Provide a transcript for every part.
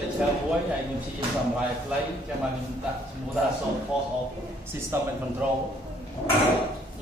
lecture មួយហើយខ្ញុំជាសម្រាប់ខ្លីចាំមកខ្ញុំដាក់ឈ្មោះថា short course of system and control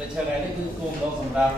lecture ថ្ងៃនេះគឺគោលបំណងសម្រាប់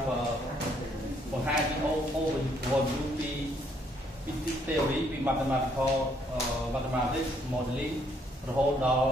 បង្ហាញពី overview ពីពី theory ពី mathematical mathematics modeling រហូតដល់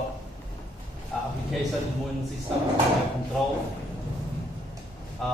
application ជាមួយនឹង system control អឺ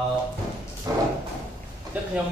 ចឹងខ្ញុំ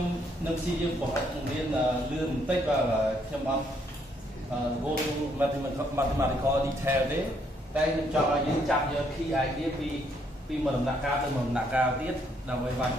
នឹងព្យាយាមបង្ហាញរៀនលឿនបន្តិចបាទខ្ញុំអត់ go to mathematical detail ទេតែខ្ញុំចង់ឲ្យយើងចាប់យក key idea ពីពីមួយដំណាក់កាលទៅមួយដំណាក់កាលទៀតដើម្បីបាន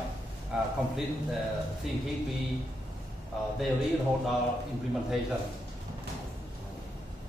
complete thinking ពី theory រហូតដល់ implementation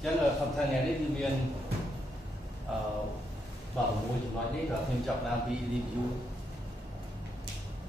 ចឹង content ថ្ងៃនេះគឺមានអឺដល់មួយចំណុចនេះក៏ខ្ញុំចាប់ដើមពី review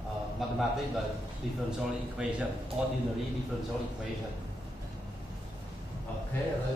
uh, mathematics và differential equation, ordinary differential equation. Ờ, ok rồi,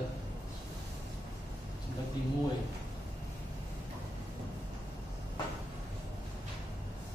chúng ta tìm mùi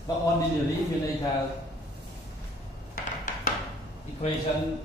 và ordinary bên đây là equation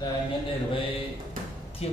đây nhận đề về thiên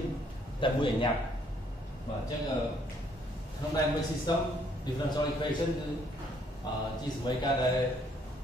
tại mùi ở nhạc. Và chắc là hôm nay với system differential equation ờ, chứ số với cả đây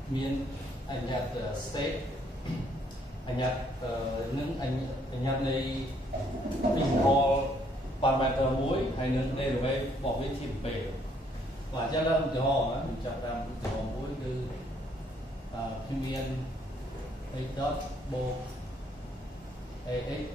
miền អញ្ញត្តិ state អញ្ញត្តិនឹងអញ្ញត្តិនៃ physical parameter មួយហើយនឹង derivative របស់វាធៀបពេលបាទអញ្ចឹងដល់ឧទាហរណ៍ណាខ្ញុំចាប់តាមឧទាហរណ៍មួយគឺអឺខ្ញុំមាន a dot បូក ax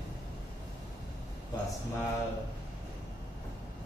បាទស្មើ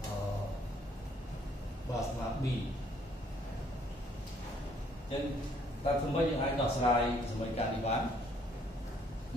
អឺបាទស្មើ b ចឹង តែធ្វើម៉េចយើងអាចដោះស្រាយសមីការនេះបាន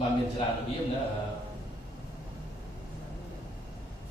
បានមានច្រើនរបៀបណា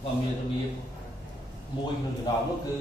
បានមានរបៀបមួយក្នុងចំណោមនោះគឺ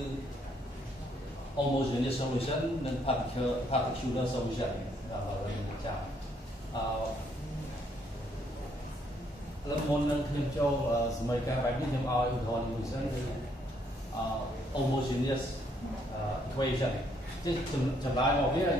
homogeneous solution និង particular particular solution ដល់ហើយចាំអឺលមុននឹងខ្ញុំចូលសមីការបែបនេះខ្ញុំឲ្យឧទាហរណ៍មួយសិនគឺអឺ homogeneous equation chứ chẳng, lại mà biết là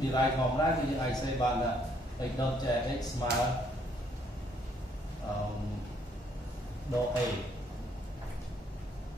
đi, lại còn ra thì ai xây bàn là ờ, ai đâm ờ, x mà độ a.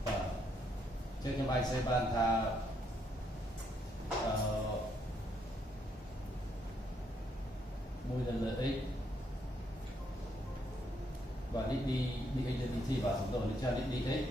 Và chứ nhưng ai xây bàn là uh, mùi là lợi đi đi đi identity và chúng tôi sẽ đi đi ấy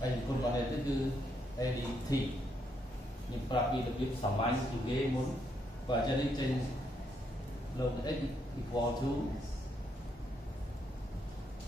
anh còn còn này tức cứ ADT ខ្ញុំប្រាប់ពីរបៀបសាមញ្ញជាងគេមុនបើអញ្ចឹងនេះចេញលោក x equal to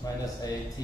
minus at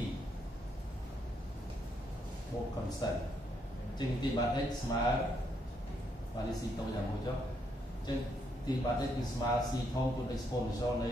បូក constant ចឹងទីបាត x ស្មើបាទនេះ c តូចយ៉ាងមួយចុះចឹងទីបាត x គឺស្មើ c ធំគុណ exponential នៃ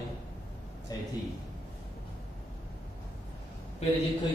at ពេលដែលយើងឃើញ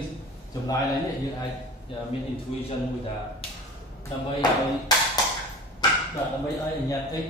ចម្លើយឡើងនេះយើងអាចមាន intuition មួយថា ដើម្បីឲ្យបាទដើម្បីឲ្យអញ្ញត្តិ x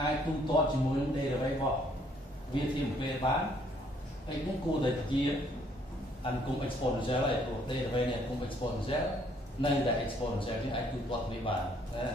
អាចទូទាត់ជាមួយនឹង derivative របស់វាធៀបពេលបាន x នេះគួរតែជាអនុគម exponential ហើយព្រោះ derivative នៃអនុគម exponential នៅតែ exponential នេះអាចទូទាត់គ្នាបានណា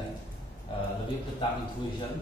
របៀបគិតតាម intuition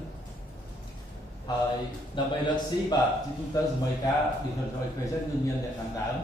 ហើយដើម្បីរក c បាទជាទូទៅសមីការ differential equation គឺមានលក្ខខណ្ឌដើម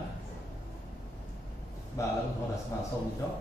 បាទឥឡូវគាត់ថាស្មើ0នេះចុះ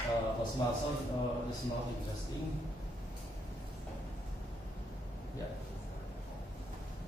uh, was not so, uh, is not interesting. Yeah.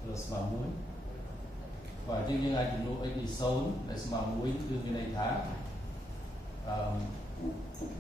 Plus mà muối. Và tuy nhiên I do know it is sold as mà muối tương như này thá. Um,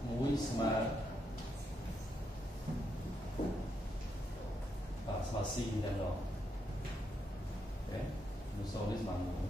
muối mà uh, mà xin đang đó. Okay. So this mà muối.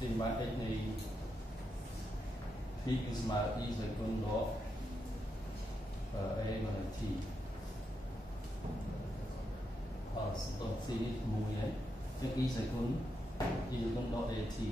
Thì mà cái này Peak is my is the good law. Uh, A và T. Ờ, Ở tổng sĩ mù ấy cho y giải quân y giải quân đó đề thì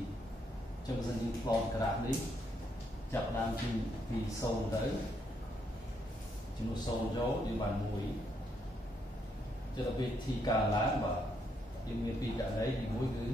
trong dân dân flon cả đạc đấy chặt đam thì vì sâu đấy. Chúng nó sâu dấu nhưng mà mùi. Cho là biết thì cả lá và nhưng mà vì cả đấy thì mỗi thứ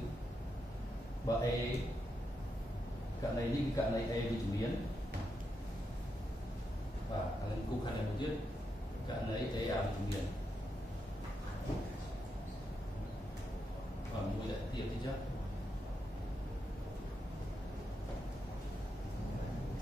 và ấy ករណីនេះគឺករណី A វិជ្ជមានបាទឥឡូវគូករណីមួយទៀតករណី A អវិជ្ជមានបាទមួយទៀតទៀតចា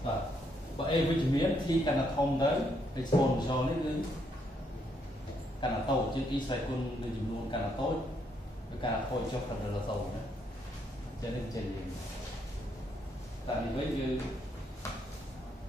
បាទបើ A វិជ្ជមាន T កាន់តែធំទៅអេក្សពនសលនេះគឺកាន់តែតូចជាង E ស្វ័យគុណនឹងចំនួនកាន់តែតូចឬកាន់តែខូចចុះទៅដល់0ណាចឹងនេះចេញវិញ នេះវិញគឺ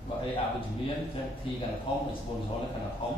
បើ A អវិជ្ជមានចឹង T កាន់តែធំ exponential នេះកាន់តែធំ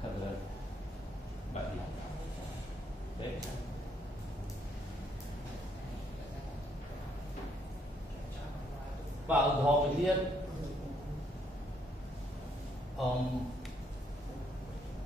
កាន់តែបែបនេះអូខេបាទឧទាហរណ៍មួយទៀតអឺ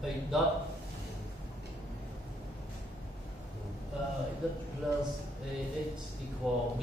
a dot uh, a dot plus a x equal b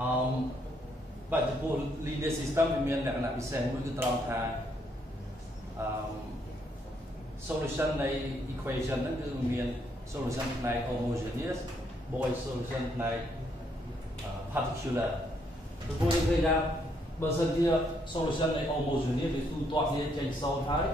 អឺបាទចំពោះ linear system វាមានលក្ខណៈពិសេសមួយគឺត្រង់ថាអឺ solution នៃ equation ហ្នឹងគឺមាន solution ផ្នែក homogeneous boy solution ផ្នែក particular ពីព្រោះនេះឃើញថាបើសិនជា solution នៃ homogeneous វាទូទាត់គ្នាចេញសូន្យហើយ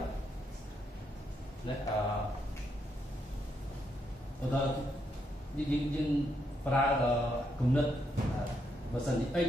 ណាអឺបើយើងយើងប្រើគំនិត បើសិនជា x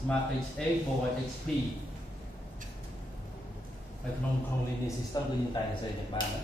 ស្មើ ha បូកឲ្យ hp ហើយក្នុងក្នុង linear system គឺយើងតែងតែសេយ៉ាងបានណា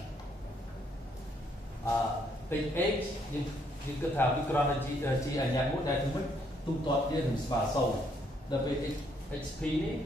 អឺ h យើងយើងគិតថាវាគ្រាន់តែជាអញ្ញមួយដែលធ្វើម៉េចទូទាត់ទៀតនឹងស្មើ0ដល់ពេល HP នេះ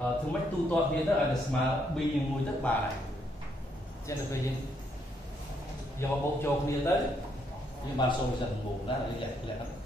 អឺធ្វើម៉េចទូទាត់ទៀតទៅឲ្យស្មើ B ជាមួយទៅបានហើយចឹងដល់ពេលយើងយកបូកចូលគ្នាទៅយើងបាន solution ដំបូងណាលក្ខណៈលក្ខណៈអឺ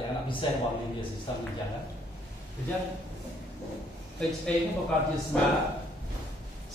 លក្ខណៈពិសេសរបស់ linear system អញ្ចឹងអញ្ចឹង HA នេះប្រកបជាស្មើ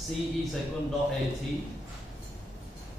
CE សេគុណដល់ AT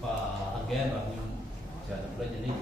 បាទ again បាទខ្ញុំចាំប្រតិនេះ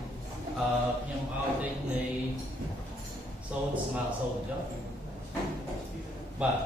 អឺខ្ញុំឲ្យលេខនៃ0ស្មើ0អញ្ចឹងបាទ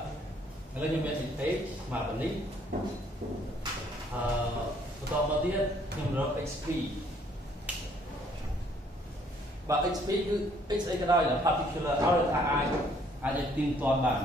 ឥឡូវខ្ញុំមានទីពេកស្មើប៉ុណ្នេះអឺបន្តមកទៀតខ្ញុំរក XP បាទ XP គឺ X អីក៏ដោយ particular ឲ្យថាអាចអាចទៀងទាត់បាន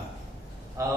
អឺ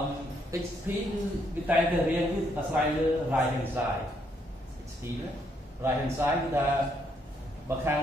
XP គឺវាតែងតែរៀនគឺអាស្រ័យលើ right hand side XP ណា right hand side គឺថាបើខាង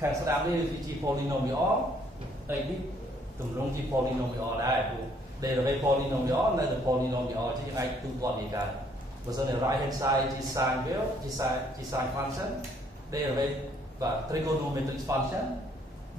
ខាងស្ដាប់នេះវាជា polynomial តែនេះទម្រង់ជា polynomial ដែរព្រោះ derivative polynomial នៅតែ polynomial ជាយើងអាចទូទាត់វាកើតបើសិនជា right hand side ជា sin វាជា sin ជា sin function derivative បាទ trigonometric function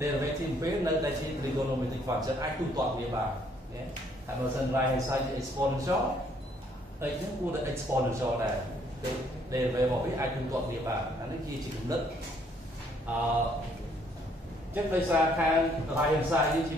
derivative ពេលនៅតែជា trigonometric function អាចទូទាត់វាបានណាហើយបើសិន right hand side ជា exponential តែយើងគួរតែ exponential ដែរ derivative របស់វាអាចទូទាត់វាបានអានេះជាជាគំនិតអឺចឹងដោយសារខាង right hand side នេះជា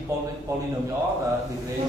polynomial degree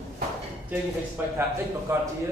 0ចឹងយើង expect ថា x ប្រកបជា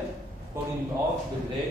polynomial degree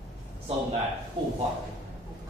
0ដែរពូផត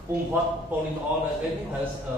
ពូផត polynomial នៅ x នេះត្រូវអឺ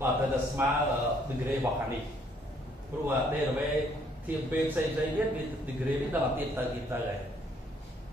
បាទត្រូវតែស្មើ degree របស់ខាងនេះព្រោះ derivative ធៀបពេលផ្សេងផ្សេងទៀតវា degree នេះដល់ទៀតទៅទៀតទៅហើយ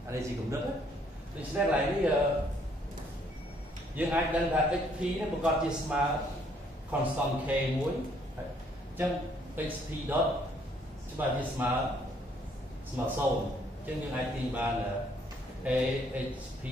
អានេះជាគំនិតដូច្នេះកន្លែងនេះយើងអាចដឹងថា xp នេះប្រកបជាស្មើ constant k មួយអញ្ចឹង xp dot ច្បាស់វាស្មើស្មើ0អញ្ចឹងយើងអាចទាញបាន ahp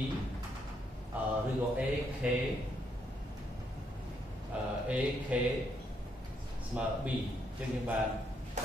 អឺឬក៏ ak អឺ ak ស្មើ b អញ្ចឹងយើងបាន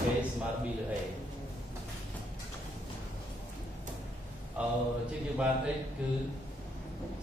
k ស្មើ b លើ a អឺអញ្ចឹងយើងបាន x គឺ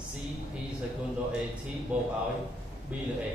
cp segundo at បូកឲ្យ b លើ a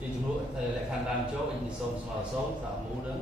យើងចំនួនលក្ខខណ្ឌដើមចូល x នេះ0ស្មើ0តាមមូលនឹង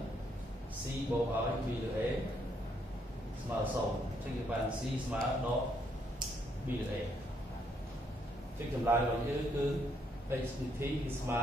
c បូកឲ្យ b លើ a ស្មើ0អញ្ចឹងយើងបាន c ស្មើដល់ b លើ a អញ្ចឹងចម្លើយរបស់យើងគឺ HPT គឺស្មើ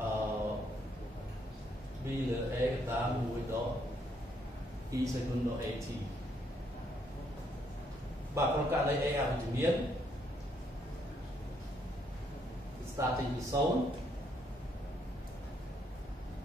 អឺ b លើ a តាម1ដល់ e segundo at បាទក្នុងករណី a អវិជ្ជមាន starting ពី0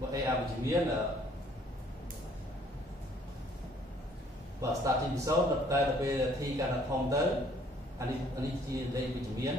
បើ a អវិជ្ជមានបាទ starting ពី0តែដល់ពេល t កាន់តែធំទៅអានេះអានេះជាលេខវិជ្ជមាន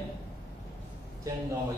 nên nói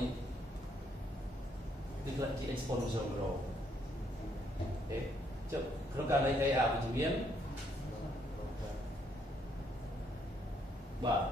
tức là chỉ exposure rồi thế chứ không cần lấy thấy à chỉ biết bà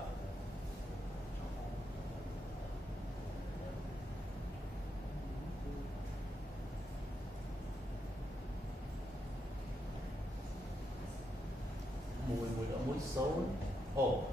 mùi mùi đó mùi xấu. Ồ.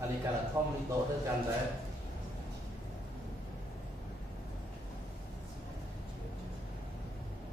Anh ấy cả là không đi tổ tới gần đấy.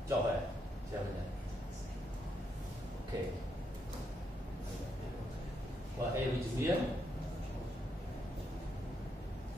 កាន់តែធំនេះតទៅកាន់តែចប់ហើយចាំវិញអូខេបើ A វិជ្ជមាន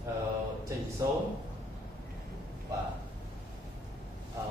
អឺចេញពី0បាទអឺ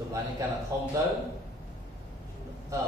តម្លៃនេះកាន់តែធំទៅអឺ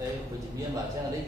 ទៅវិជ្ជមានបាទអញ្ចឹងនេះ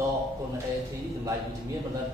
ដកគុណ AT តម្លៃវិជ្ជមានបណ្ឌិត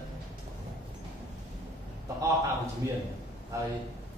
ទាំងអស់អវិជ្ជមានហើយ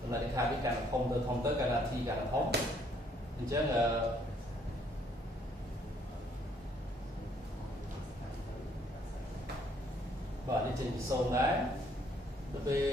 តម្លៃលេខាវាកាន់តែធំទៅធំទៅកាន់តែ T កាន់តែធំអញ្ចឹងអឺបាទនេះចេញពី0ដែរទៅពេល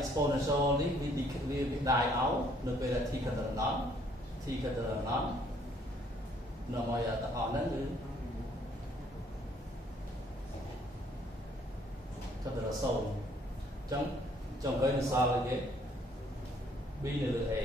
exponential នេះវាវាវាដាយអោនៅពេលដែល t កតរណ t កតរណនៅមកទាំងអស់ហ្នឹងគឺកតរ0អញ្ចឹង ចង់វិញសល់គេ b នៅលើ a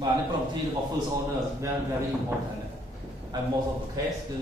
បាទនេះ property របស់ first order very very important and most of the case គឺ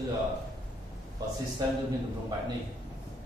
system គឺមានទម្រង់បែបនេះ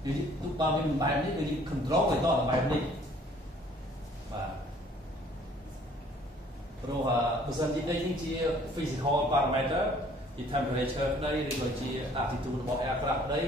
គឺទោះបើវាមិនបែបនេះគឺយើង control ឲ្យតដល់បែបនេះបាទព្រោះបើសិនជានេះជា physical parameter ជា temperature ក្តីឬក៏ជា attitude របស់ aircraft ក្តី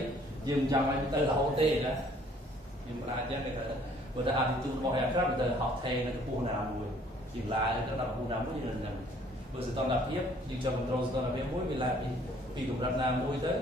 យើងចង់ឲ្យទៅរហូតទេណាយើងមិនអាចទេគេថាបើតែ attitude របស់ aircraft ទៅហោះថេនៅកម្ពស់ណាមួយជាឡាយទៅដល់កម្ពស់ណាមួយយើងនឹងបើសតនភាពយើងចង់ control សតនភាពមួយវាឡើងពីពីកម្រិតណាមួយទៅ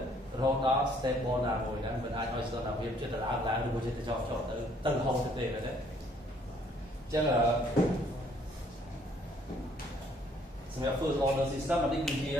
រហូតដល់ stable ណាមួយហ្នឹងមិនអាចឲ្យស្ថិរភាពចិត្តឡើងឡើងឬមួយចិត្តចោលចោលទៅទៅរហូតទៅទេណាអញ្ចឹងសម្រាប់ first order system នេះគឺជា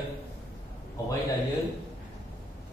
អ្វីដែលយើង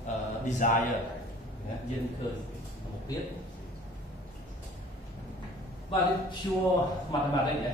អឺ desire ណា យើងឃើញមកទៀតបាទនេះ pure mathematics ណា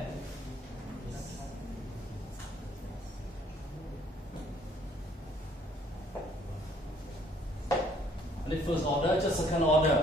the first order just second order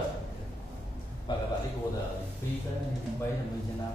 បាទបាទនេះ order ពីរទៅ3ដើម្បីចំណាំ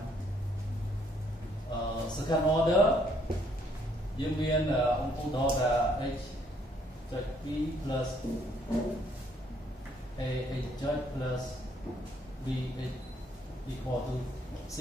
អឺ second order យើងមានឧទាហរណ៍ថា h ចុច2 plus A H plus B H equal to C.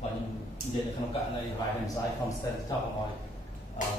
Và nhìn được không cạn này vài hình sai constant cho mọi người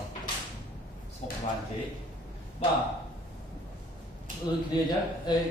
một vài thế. Và ừ kia nhé, A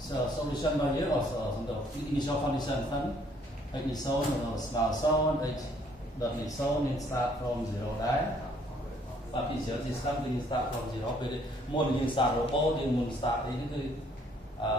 solution bao nhiêu ở sở xong đầu initial condition thân initial, is shown, H dot is start from zero đấy. របាទពី zero system គឺ start from zero ពេលមុនយើង start robot យើងមុន start អីនេះគឺអឺ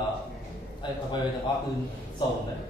អីអ្វីទាំងអស់គឺ0ដែរ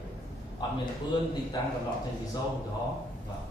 អត់មានពឿនទីតាំងកំណត់ចេញពី0ឧទាហរណ៍បាទ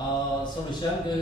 អឺ solution គឺ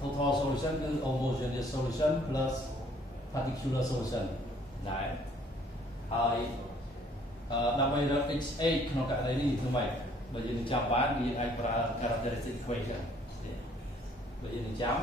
total solution គឺ homogeneous solution plus particular solution ដែរហើយអឺដើម្បីរក h8 ក្នុងករណីនេះធ្វើម៉េច បើយើងនឹងចាំបានយើងអាចប្រើ characteristic equation បើយើងនឹងចាំ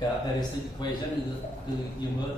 characteristic equation គឺគឺយើងមើល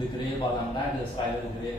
degree របស់ lambda គឺស្វែងរក degree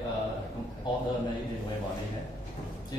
order នៃ degree របស់នេះណាជា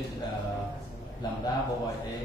lambda បូកឲ្យ a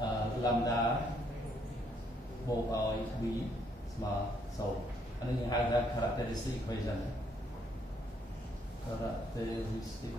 អឺ lambda បូកឲ្យ v ស្មើ0អានេះយើងហៅថា characteristic equation characteristic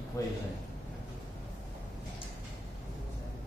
equation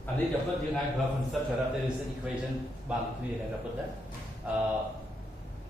អានេះក៏ពិតយើងអាចប្រើ concept characteristic equation បានគ្នាដែរក៏ពិតដែរអឺ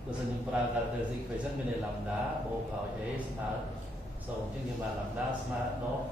បើសិនយើងប្រើ characteristic equation មាន lambda បូកឲ្យ a ស្មើ0អញ្ចឹងយើងបាន lambda ស្មើដល់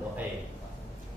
ដល់ a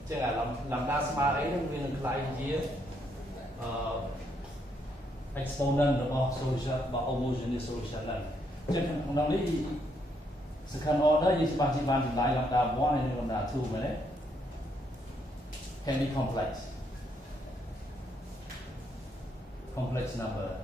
ចឹងអាលំដាស្មើអីហ្នឹងវានឹងខ្លាយជាអឺ exponent របស់ solution របស់ homogeneous solution ហ្នឹងចឹងក្នុងនេះ second order យើងច្បាស់ជាបានចម្លើយ lambda 1និង lambda 2មែនទេ can be complex. Complex number.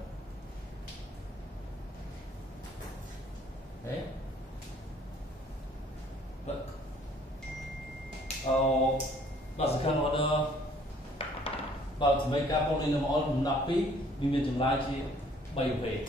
Okay? Look. Uh, but the kind order but to make up only the all not be we made to lie here by way.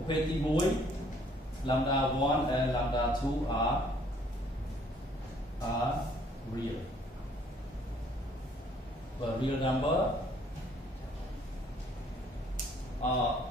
Okay, the boy lambda 1 and lambda 2 are are real. The real number are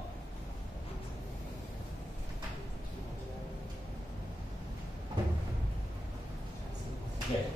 okay.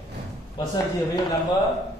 Percent the real number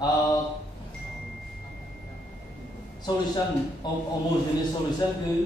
uh, solution homogeneous solution គឺ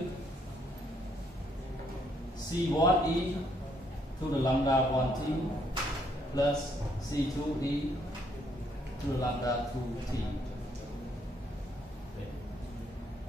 C1e to the lambda 1t plus C2e to the lambda 2t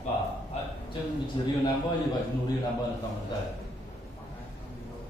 បាទអញ្ចឹងវាជា real number យើងបើចំនួន real number នៅក្នុងនោះដែរ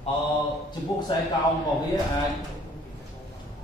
អចំពោះខ្សែកោងរបស់វាអាច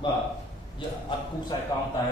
បាទយើងអត់គូខ្សែកោងតែ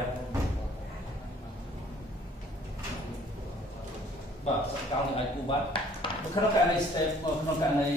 បាទខ្សែកោងនេះអាចគូបាត់ក្នុងករណី step ក្នុងករណី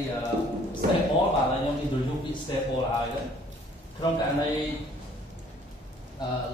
stable បាទហើយខ្ញុំនិយាយពី stable ហើយទៅក្នុងករណី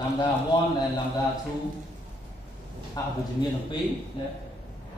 lambda 1 and lambda 2អវិជ្ជមានទាំងពីរណា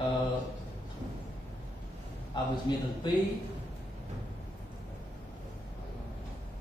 អឺអវិជ្ជមានទាំងពីរ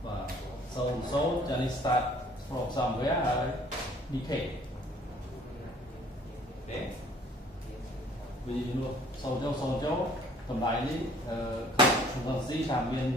បាទ0 0ចានេះ start from somewhere ហើយ decay អូខេវិធីនោះសូមចូលសូមចូលតម្លៃនេះអឺក្នុង C ថាមាន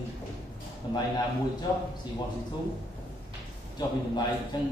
តម្លៃណាមួយចុះ C1 C2 ចុះពីតម្លៃអញ្ចឹង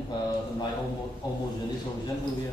តម្លៃ homogeneous solution គឺវា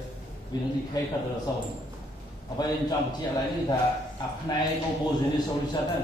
វានឹង decay ទៅដល់0អ្វីខ្ញុំចង់បញ្ជាក់ឡើងនេះថាអាផ្នែក homogeneous solution ហ្នឹង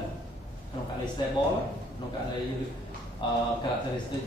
ក្នុងករណី stable ក្នុងករណីអឺ characteristic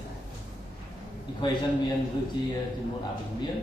equation មានឬជាចំនួនអវិជ្ជមាន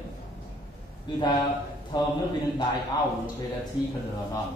គឺថា term នោះវានឹង die out នៅពេលដែល t គឺដល់ none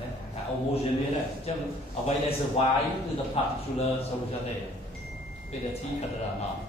ណាថា homogeneous អញ្ចឹងអ្វីដែល survive គឺ the particular solution ទេ ពេលដែល t គឺដល់ none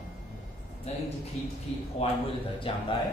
នេះគឺ key key point មួយដែលត្រូវចាំដែរ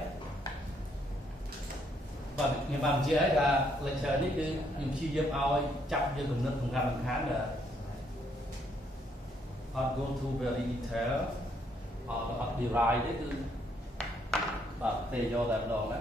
បាទខ្ញុំបាននិយាយហើយថា lecture នេះគឺខ្ញុំព្យាយាមឲ្យចាប់យើងគំនិតសំខាន់សំខាន់ដែលអត់ go to very detail អត់អត់ derive ទេគឺបាទទេយកតែម្ដងណា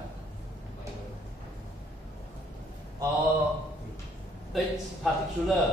អឺ h particular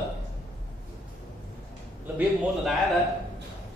របៀបមុនដដែលណា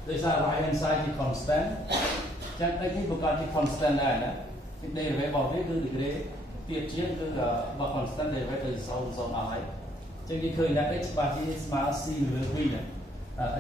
ដោយសារ right hand side ជា constant ចឹង h នេះប្រកាសជា constant ដែរណាជា derivative របស់វាគឺ degree ទៀតជាងគឺបើ constant derivative ទៅ0 0អស់ហើយចឹងគេឃើញថា h ច្បាស់ជាស្មើ c លើ2ណា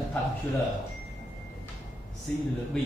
h particular c លើ b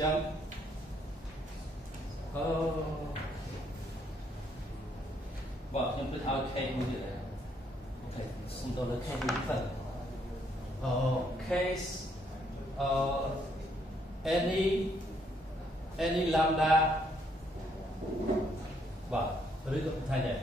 ចឹងអឺបាទខ្ញុំពិតឲ្យ K មួយទៀតអូខេសុំទៅលើ K មួយទៀ តអឺ case អឺ any any lambda បាទឬក៏ថាយ៉ាង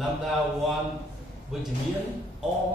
lambda 1វិជ្ជមាន or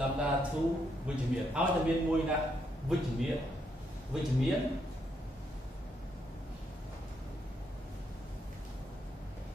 lambda 2វិជ្ជមានឲ្យតែមានមួយណាវិជ្ជមានវិជ្ជមាន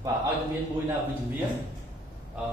បាទឲ្យតែមានមួយណាវិជ្ជមានអឺ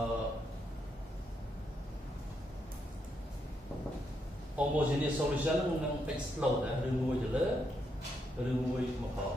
homogeneous solution នឹង explode ឬមួយទៅលើឬមួយមកក្រោម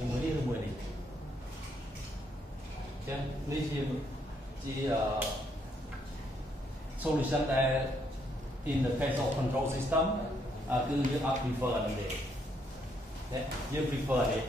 ឬមួយនេះឬមួយនេះចឹងនេះជាជា solution ដែល in the case of control system គឺយើងអត់ prefer អានេះទេណាយើង prefer នេះ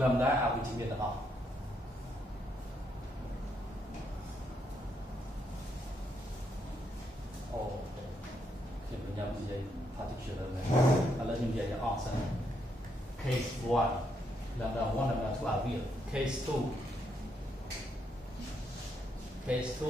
lambda អវិជ្ជមានទាំងអស់អូខ្ញុំបញ្ញានិយាយ particular មែនឥឡូវខ្ញុំនិយាយអស់សិន case 1 lambda 1 lambda 2 are real case 2 case 2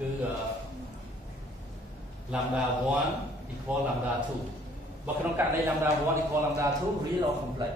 គឺ lambda 1 equal lambda 2បើក្នុងករណី lambda 1 equal lambda 2 real or complex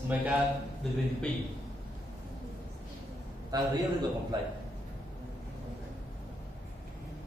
សម្រាប់ការ degree 2តើ real ឬក៏ complex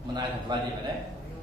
មិនអាច complex ទេមែនទេ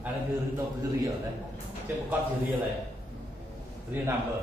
អានេះគឺឬទៅគឺ real ដែរជាប្រកាសជា real ហើយ real number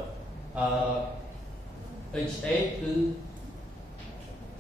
អឺ h8 គឺ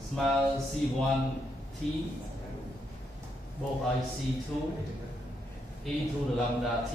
ស្មើ c1t បូកឲ្យ c2 e to the lambda t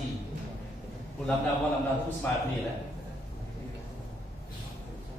ព្រោះ lambda 1 lambda 2ស្មើគ្នាណា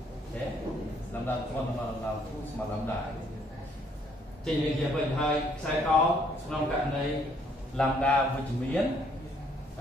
អូខេ lambda 1 lambda 2ស្មើ lambda ចេញរៀងជាវិញហើយខ្សែកក្នុងករណី lambda វិជ្ជមាន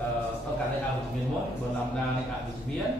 អឺករណីអវិជ្ជមានមួយបើ lambda នៃអវិជ្ជមាន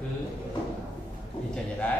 គឺវាចេញដែរ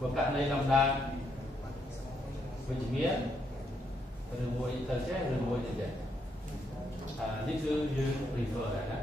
បើករណី lambda វិជ្ជមានឬមួយទៅចេះឬមួយទៅចេះអានេះគឺយើង refer ដែរណា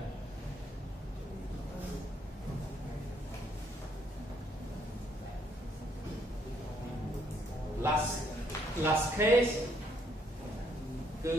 last last case គឺ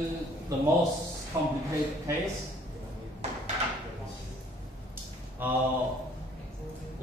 the most complicated case uh,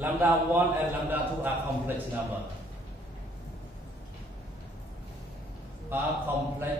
lambda 1 and lambda 2 are complex number are complex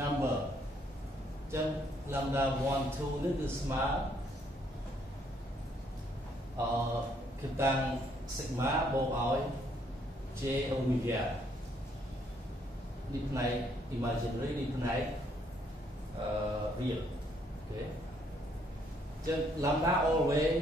number ចឹង lambda 1 2នេះគឺស្មើអឺគឺតាំង sigma បូកឲ្យ j omega នេះផ្នែក imaginary នេះផ្នែកអឺ real អូខេចឹង lambda always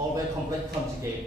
always complex conjugate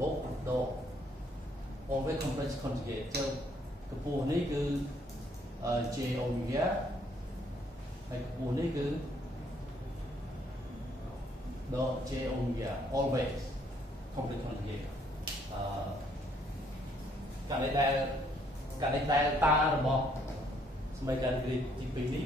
បូកដក always complex conjugate ចឹងកម្ពស់នេះគឺ j omega ហើយកម្ពស់នេះគឺដក j omega always complete conjugate អឺករណីដែលករណីដែលតារបស់ សមីការទីទី2នេះ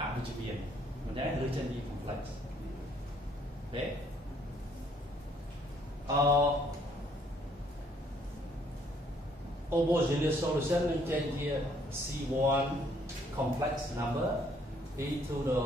អវិជ្ជមានមិនដែរឬចេញពី complex ទេអឺ homogeneous solution នឹងចេញជា C1 complex number e to the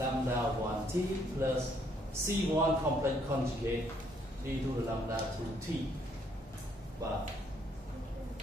lambda 1t plus C1 complex conjugate e to the lambda 2t បាទ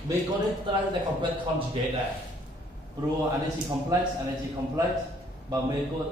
មេកូននេះត្រូវតែ complex conjugate ដែរ ព្រោះអានេះជា complex អានេះជា complex បើមេកូន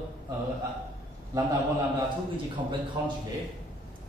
lambda 1 lambda 2គឺជា complex conjugate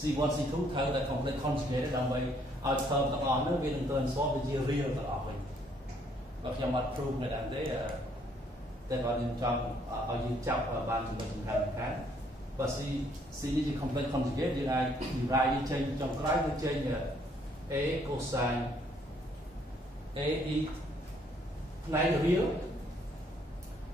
C1 C2 ត្រូវតែ complex conjugate ដើម្បីឲ្យ term ទាំងអស់នោះវានឹង transform ទៅជា real ទាំងអស់វិញបើខ្ញុំអត់ prove នៅដល់ទេតែបើខ្ញុំចង់ឲ្យយើងចាប់បានចំណុចសំខាន់សំខាន់បើ C C នេះជា complex conjugate យើងអាច derive នេះចេញចុងក្រោយទៅចេញ A cosine A E ផ្នែក real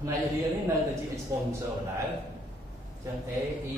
ផ្នែក real នេះនៅតែជា exponential ដដែលអញ្ចឹង A E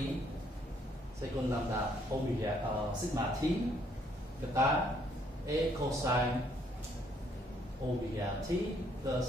second lambda omega uh, sigma t កតា A cosine omega t plus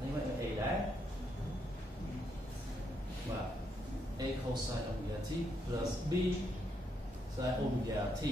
នេះមក A ដែរបាទ A cosine omega t plus B sin omega t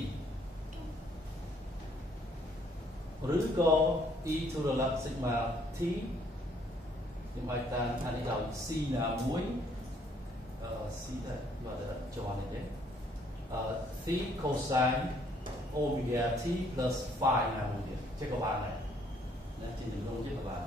ឬក៏ e to the log sigma t ខ្ញុំឲ្យតាមអានេះដល់ c ណាមួយអឺ c ដែរបាទជាប់នេះទេអឺ c cosine omega t plus phi ណាមួយទៀតចេះក៏បានដែរណាជាជំនុំចេះក៏បាន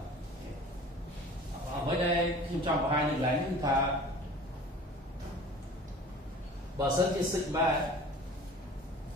អ្វីដែលខ្ញុំចង់បង្ហាញនៅកន្លែងនេះគឺថាបើសិនជា sigma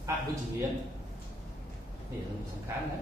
អវិជ្ជមាននេះសំខាន់ណា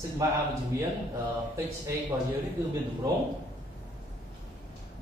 sigma អវិជ្ជមាន xa របស់យើងនេះគឺមានទម្រង់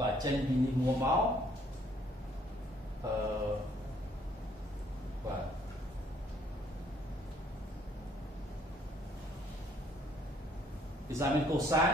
បាទចេញពីនេះមួយមកអឺបាទពីសារមានកូសាន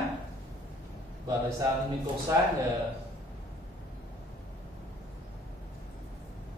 បាទដោយសារមានកូសានអឺ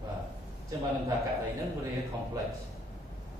បាទចឹងបាននឹងថាករណីហ្នឹងវា complex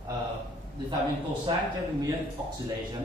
អឺ ដូចថាមានកូសានចឹងវាមាន oscillation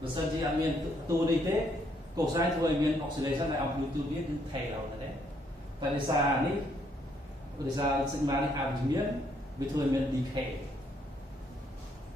បើសិនជាអត់មានតួនេះទេកូសានធ្វើឲ្យមាន oscillation ដែល amplitude វាគឺថេរដល់ណាតែដោយសារនេះដោយសារ sigma នេះអវិជ្ជមានវាធ្វើឲ្យមាន decay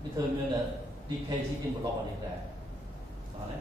វាធ្វើឲ្យមាន decay ជា envelope នេះដែរបាទណា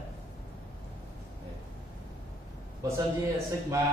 បើសិនជា sigma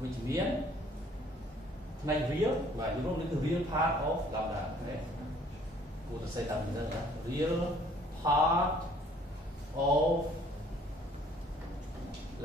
វិជ្ជមាន ផ្នែក real បាទយល់នេះគឺ real part of lambda ណាគួរតែសេតាមនេះណា real part of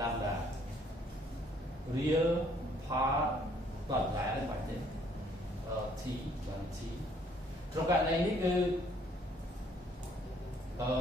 lambda real part បាទឡែនេះបាច់ទេអឺ t បាន t ក្នុងករណីនេះគឺអឺ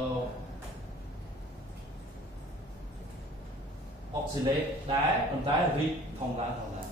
oscillate ដែរប៉ុន្តែ read ផងឡើងផងឡើង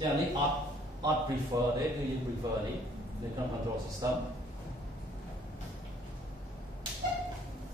ចឹងនេះអត់ អត់ prefer ទេគឺយើង prefer នេះនៅក្នុង control system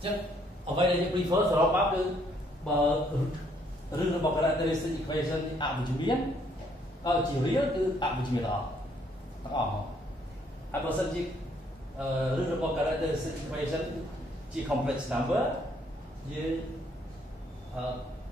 ចឹងអ្វីដែលយើង prefer សរុបមកគឺបើរឿងរបស់ characteristic equation អវិជ្ជមានក៏ជា real គឺអវិជ្ជមានទាំងអស់ទាំងអស់ហើយបើសិនជារឿងរបស់ characteristic equation ជា complex number យើង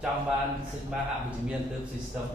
ចង់បាន sigma អវិជ្ជមានទៅ system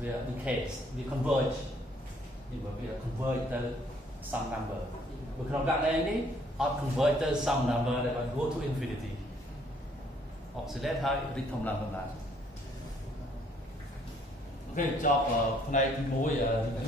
we are in case we converge. Nhưng mà we are converge tới some number. We cannot đặt đây đi or converge tới some number that will go to infinity. Hoặc sẽ lép hai đi thông làm làm lại. Ok cho uh, ngày buổi uh,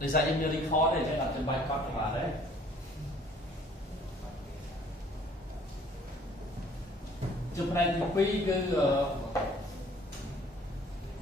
Để ra engineering khó này sẽ đặt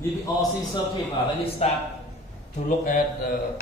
we all start to look at the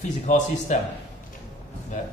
physical system. The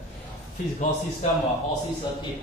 physical system or OC circuit.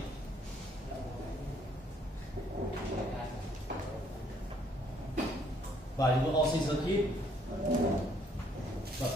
By OC circuit,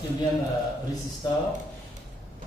បាទគឺមាន resistor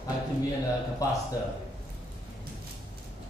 ហើយគឺមាន capacitor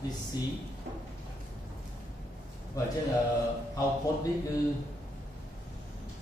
DC បាទអញ្ចឹង output នេះគឺ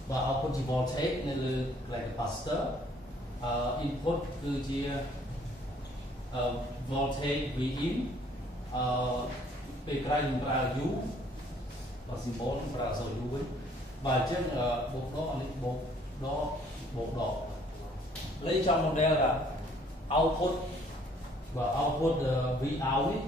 បាទ output ជា voltage នៅលើ capacitor អឺ input គឺជា voltage V in អឺពេលក្រោយយើងប្រើ U បើ symbol ប្រើអក្សរ U វិញបាទអញ្ចឹងបូកដកនេះបូកដកបូកដក lấy trong model là output và output uh, vout ấy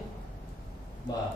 và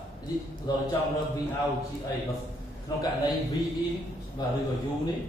rồi trong đó nó vout ga và trong cả đây in và river u ấy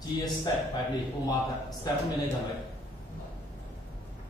chia step phải đi ô mà step mình này là vậy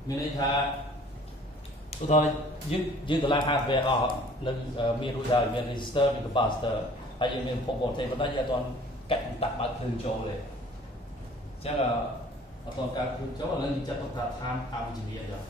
mình này là rồi dứt dứt là hạt về họ nên mình rút ra mình register mình có faster hay mình phục thì thêm vấn giai đoạn cạnh tạm bạc thường chỗ này chắc là capacitor ហើយយើងមាន port voltage ប៉ុន្តែយើងអត់ទាន់កាត់តាក់បើកភ្លើងចូលទេអញ្ចឹងអត់ទាន់កាត់ភ្លើងចូលឥឡូវយើងចាត់ទុកថាឋានអវិជ្ជមានចុះ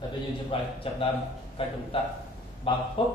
តែពេលយើងចាប់បានចាប់ដើមកាច់តាក់បើកពុប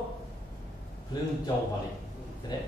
ភ្លើងចូលមកនេះឃើញទេឬ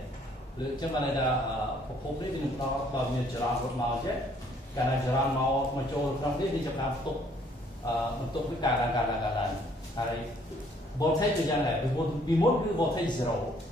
អញ្ចឹងបានន័យថាប្រភពនេះវានឹងផ្ដល់បើមានចរន្តរត់មកចេះកាលណាចរន្តមកមកចូលក្នុងនេះនេះចាប់បានផ្ទុកអឺបន្ទុកវាកើតឡើងកើតឡើងកើតឡើងហើយ voltage គឺយ៉ាងដែរពីមុនពីមុនគឺ voltage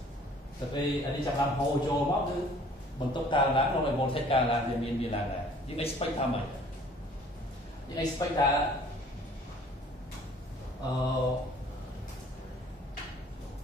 0តែពេលអានេះចាប់បានហូរចូលមកគឺបន្ទុកកើតឡើងនៅឲ្យ voltage កើតឡើងវាមានមានឡើងដែរយើង expect ថាម៉េច យើង expect ថាអឺ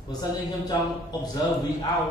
បើសិនជាខ្ញុំចង់ observe V out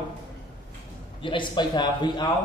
យើង expect ថា V out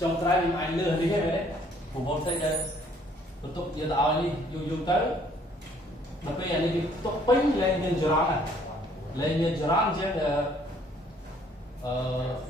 ចុងក្រោយវាអាចលើសនេះទេមែនទេព្រោះ voltage ដែលបន្ទុកយើងទៅឲ្យនេះយូរយូរទៅដល់ពេលអានេះវាផ្ទុកពេញលែងមានចរន្តលែងមានចរន្តអញ្ចឹងអឺ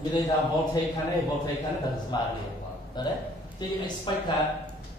មានន័យថា voltage ខាងនេះ voltage ខាងនេះត្រូវស្មើគ្នាតើទេយើង expect ថា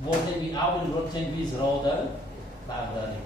voltage V out នឹងរត់ចេញពី0ទៅដល់ទៅនេះ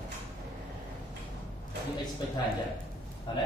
យើង expect ថាអញ្ចឹងតើទេ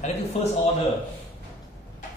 អានេះគឺ first order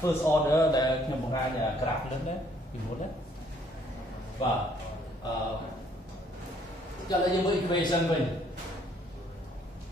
first order ដែលខ្ញុំបង្ហាញ graph នេះណាពីមុនណាបាទអឺចាំតែយើងមើល equation វិញ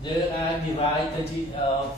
យើងអាច derive ទៅជា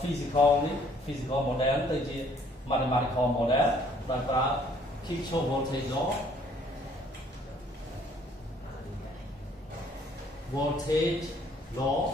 physical នេះ physical model ទៅជា mathematical model ដោយប្រើ Kirchhoff voltage law voltage law.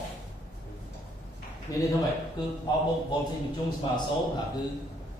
Nên nên thôi vậy cứ power voltage mình chung mà số là cứ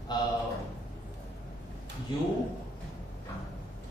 ờ, u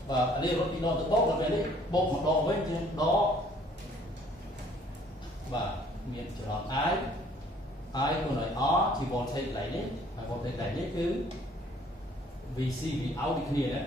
và ở đây nó đi đo từ bốc là về đấy bốc mà đo với chứ đó. Và miền trở lại ái ái của nói ó thì voltage lấy đấy mà voltage lấy đấy cứ vì si vì áo đi kia đấy.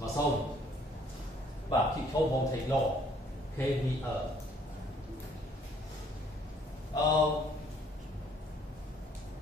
Và xong. ណឲ្យ r ជា voltage កន្លែងនេះហើយ voltage កន្លែងនេះគឺ vc v out ដូចគ្នាណាស្មើសូន្យបាទ Kirchhoff voltage law KVL អឺ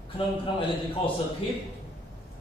ក្នុងក្នុង electrical circuit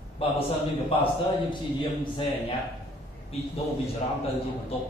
បាទបើសិនមាន capacitor យើងព្យាយាមសេអញ្ញាតពីដូរពីចរន្តទៅជាបន្ទប់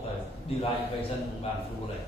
derive equation បានស្រួលហើយ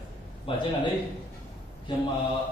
បាទអញ្ចឹងអានេះខ្ញុំ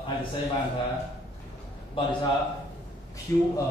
អាចសរសេរបានថាបាទដូចថា q អឺ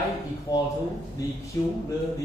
i equal to dq លើ d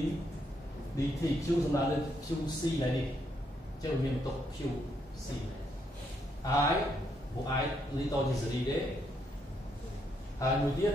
dt q សំដៅលើ qc នៅនេះចឹងមានបន្ទុក qc i ពួក i នេះតជាសេរីទេហើយមួយទៀត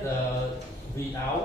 v out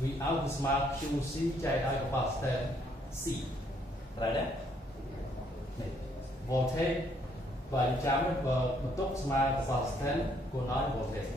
v out គឺស្មើ qc ចែកឲ្យ capacitor c ត្រូវទេនេះ voltage បាទចាំបើបន្ទុកស្មើ capacitor គួរឲ្យ voltage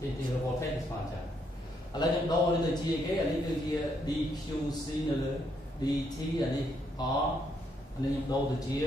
ទីទី voltage ស្មើចឹង ឥឡូវខ្ញុំដូរនេះទៅជាគេអានេះគឺជា dqc នៅលើ dt អានេះ r អានេះខ្ញុំដូរទៅជា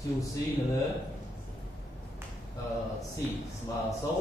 qc នៅលើអឺ c ស្មើ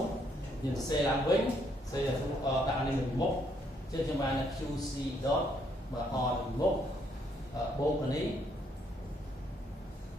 0ខ្ញុំសរសេរឡើងវិញសរសេរដាក់នេះនៅពីមុខចឹងខ្ញុំបាន qc dot បាទ r នៅពីមុខបូកនេះ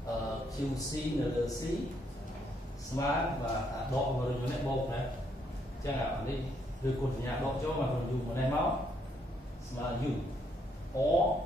អឺ qc នៅលើ c ស្មើបាទដករបស់នេះបូកណាចឹងអានេះ rồi cột chủ nhà độ cho mà còn dùng một này máu. Mà dùng. Ó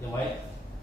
được mấy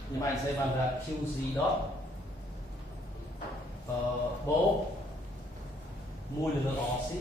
nhưng mà anh sẽ bằng là Q gì đó ờ, bố. Mùi là được ó xí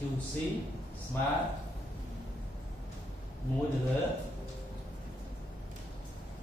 Q xí smart. Mùi là được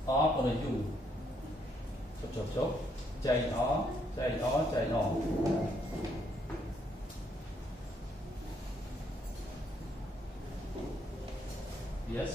ó còn là dùng. Chốt chốt chốt. Chạy ó chạy đó chạy nọ yes.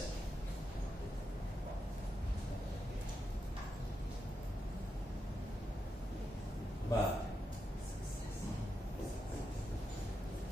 Và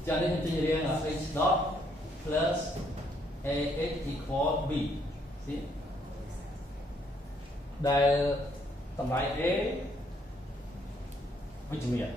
cho nên thì riêng là h dot plus a ax equal b. See? Đây tổng lại a với chữ miệt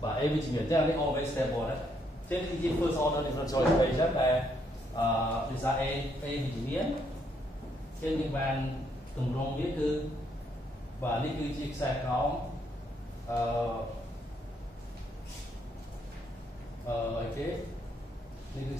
và A với chữ miệt tức là always stable đấy thế cái first order differential equation là uh, ra A A với chữ miệt trên địa bàn tùng rong biết cư và lý cư chiếc xe có uh, cái lý cư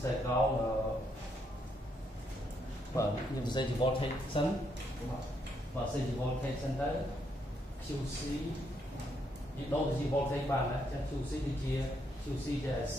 và như vậy thì voltage sẵn đúng ទសរសេរជា voltage សិនទៅ QC យើងដូរទៅជា voltage បានណាចឹង QC គឺជា QC ចែក C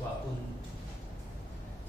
បាទគុណ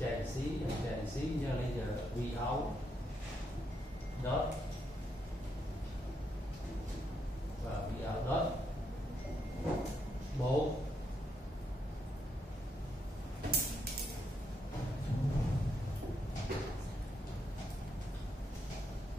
ចែក C ចែក C យើងនេះជា V out dot và bị ảo đất bố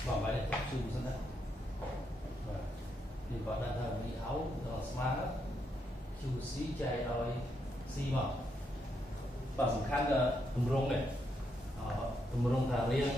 và máy để tập trung ra đấy và thì gọi là là bị áo rồi smart đó chu sĩ chạy rồi xi mà và សំខាន់ទម្រង់នេះទម្រង់ថារៀង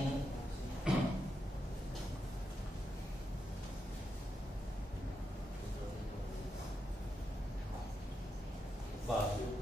បាទ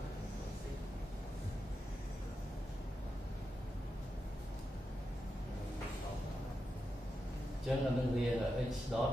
ចឹងនឹងរៀង h dot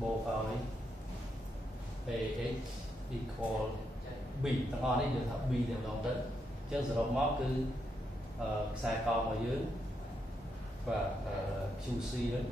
បូកឲ្យ ah equal b ទាំងអស់នេះយើងថា b តែម្ដងទៅចឹងសរុបមកគឺខ្សែករបស់យើងបាទ QC ហ្នឹង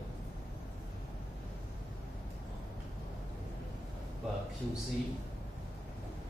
បាទ QC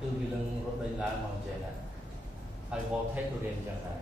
គឺវានឹងរត់ដេញឡើងមកចេះដែរហើយ voltage ក៏រៀនចឹងដែរ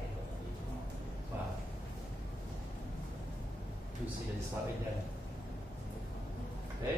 បាទ QC ដែលស្មើអីដែរអូខេ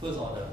first order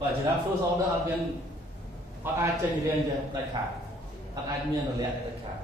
បាទចំណាំ first order អត់មានអត់អាចចេញរៀនចេះដាច់ខាតអត់អាចមានរលាក់ដាច់ខាត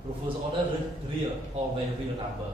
ព្រោះ first order real always real number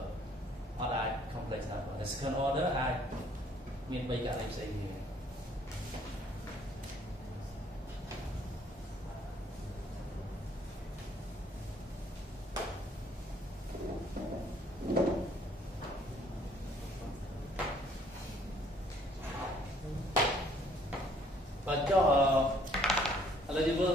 អត់អាច complex number second order អាចមាន3ករណីផ្សេងគ្នា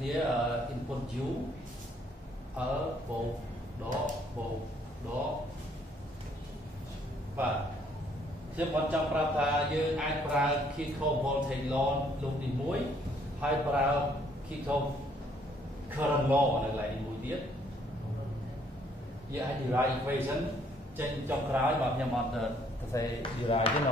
clear uh, input due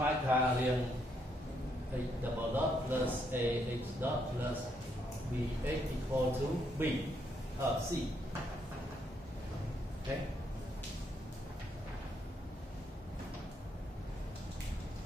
5 carrying H double dot plus A H dot plus B H equal to B ở C. Okay.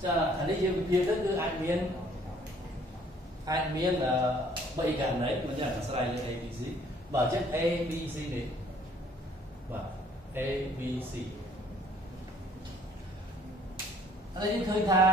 Chà, anh ấy dùng kia đó cứ anh miên anh miên là bây cả đấy mà nhận là sai sau này là ABC bảo b c này. Và a b c. ឃើញថា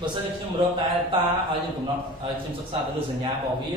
បើសិនជាខ្ញុំរក delta ឲ្យយើងកំណត់ឲ្យខ្ញុំសិក្សាទៅលើសញ្ញារបស់វា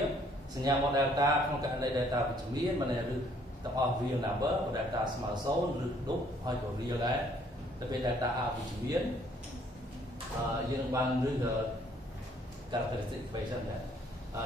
សញ្ញារបស់ delta ក្នុងករណី delta វិជ្ជមានមិនឬទាំងអស់ real number delta ស្មើ0ឬដប់ហើយក៏ real ដែរទៅពេល delta អវិជ្ជមានអឺយើងបានឬក៏ characteristic equation ដែរ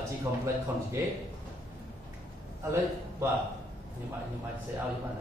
G complex conjugate ឥឡូវបាទខ្ញុំអាចខ្ញុំអាចសេឲ្យបាន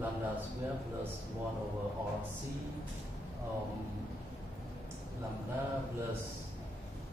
lambda square plus 1 over rc um, lambda plus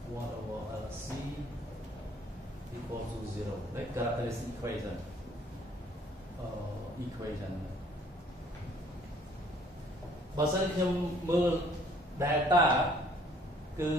1 over lc equal to 0 right characteristic equation uh, equation បើសិនខ្ញុំមើល delta គឺ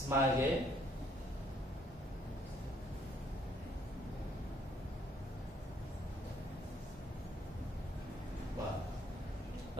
ស្មើគេ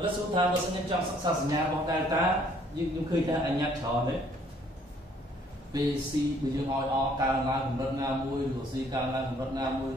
ឥឡូវសួរថាបើសិនខ្ញុំចង់សិក្សាសញ្ញារបស់ delta យើងខ្ញុំឃើញថាអញ្ញាតច្រើនទេពេល C បើយើងឲ្យ R កើនឡើងកម្រិតណាមួយឬ C កើនឡើងកម្រិតណាមួយ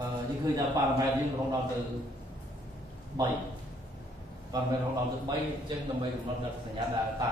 អឺយើងឃើញថាប៉ារ៉ាម៉ែត្រយើងរហូតដល់ទៅ3ប៉ារ៉ាម៉ែត្ររហូតដល់ទៅ3អញ្ចឹងដើម្បីកំណត់ដល់សញ្ញា delta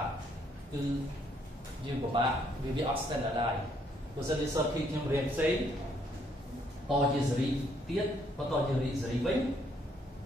គឺយើងពិបាកវាវាអត់ standardize បើសិនជា circuit ខ្ញុំរៀនផ្សេងតជាសេរីទៀតបន្តជាសេរីសេរីវិញអឺ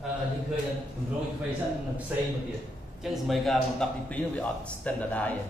យើងឃើញគម្រោង equation នឹងផ្សេងមកទៀតអញ្ចឹងសម័យកាលលំដាប់ទី2វាអត់ standardize ទេ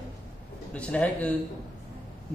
ដូច្នេះហើយគឺ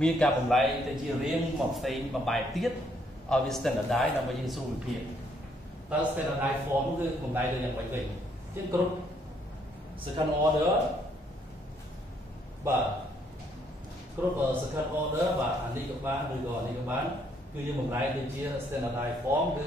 មានការបំលែងទៅជារៀងមកផ្សេងមួយបែបទៀតឲ្យវា standardize ដើម្បីយើងស្រួលវិភាគតើ standardize form គឺបំលែងទៅយ៉ាងម៉េចវិញអញ្ចឹងគ្រប់ second order បាទគ្រប់ second order បាទអានេះក៏បានឬក៏អានេះក៏បានគឺយើងបំលែងទៅជា standardized form គឺ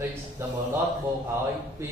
h double dot បូកឲ្យ2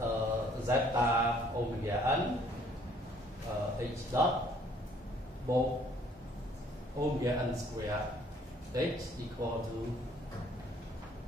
អឺ zeta omega n អឺ h dot បូក omega n square h equal to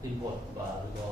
input បាទឬក៏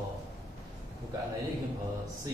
មុខករណីនេះខ្ញុំប្រើ c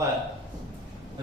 បាទ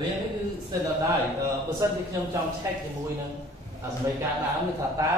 រៀននេះគឺ standardize បើសិនជាខ្ញុំចង់ check ជាមួយនឹងអាសមីការដើមគឺថាតើ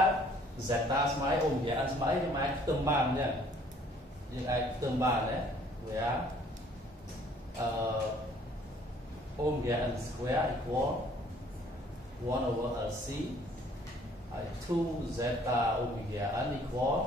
zeta ស្មើ omega n ស្មើខ្ញុំអាចខ្ទឹមបានអញ្ចឹងយើងអាចខ្ទឹមបានណាវាអឺ omega n square equal 1 over lc ហើយ 2 zeta omega n equal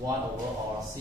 1 over rc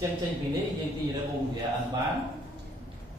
ចឹងចេញពីនេះយើងទីរើ omega n បាន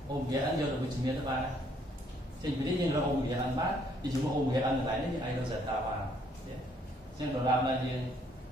omega n យកទៅវិជ្ជមានទៅបានចេញពីនេះយើងរក omega n បានពីជាមួយ omega n កន្លែងនេះយើងអាចរក zeta បានអញ្ ចឹងដល់ដល់យើង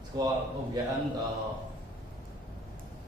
ស្គាល់ omega n អឺ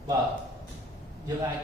បាទយើងអាច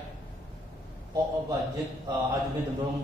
អបបាទយើងអាចមានតម្រង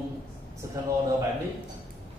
second order បែបនេះ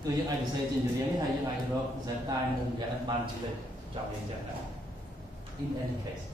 គឺយើងអាចសរសេរជាចម្រៀងនេះហើយយើងអាចរក zeta និង omega n បានជាលេខចង់និយាយចឹងដែរ in any case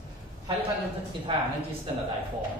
ហើយបានខ្ញុំគិតថាអានេះជា standardized form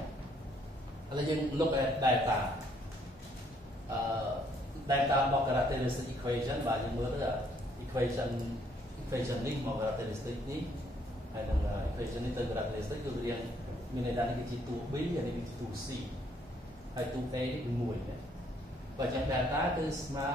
ឥឡូវយើង look at data អឺ data របស់ characteristic equation បាទយើងមើលទៅ equation equation នេះមក characteristic នេះហើយនឹង equation នេះទៅ characteristic គឺរៀងមានន័យថានេះគឺជាតួ b ហើយនេះគឺជាតួ c ហើយតួ a នេះគឺ1ណាបើអញ្ចឹង delta គឺស្មើ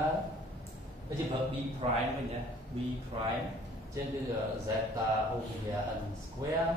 ដូចជាប្រើ b prime វិញណា b prime អញ្ចឹងគឺ zeta omega n square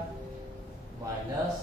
minus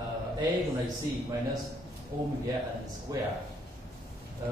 uh, a គុណ c minus omega n square អឺ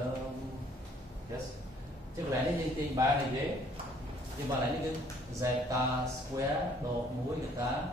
yes chứ lại những cái ba yang timbang nhưng mà lại những cái zeta square độ muối người ta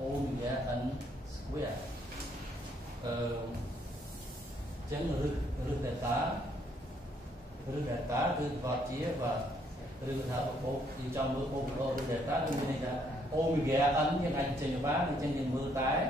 omega ấn square. Ờ chẳng rực rực delta rực delta từ vật chia và rực delta bộ thì trong mưa bộ độ rực delta từ như này omega ấn nhưng anh nhà bán thì trên những mưa tái.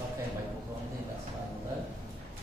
Ok, bảy bộ con thì đã lớn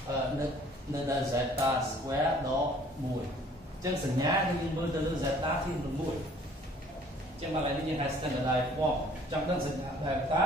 rồi đấy នបូកផងទេដាក់ស្មើទៅអឺនៅនៅដល់ zeta square ដក1អញ្ចឹងសញ្ញានេះយើងមើលទៅលើ zeta ទី6អញ្ចឹងមកឡើយនេះយើងហៅ standardized form ចង់ដឹងសញ្ញា delta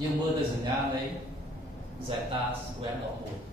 យើងមើលទៅសញ្ញានៃ zeta square ដក1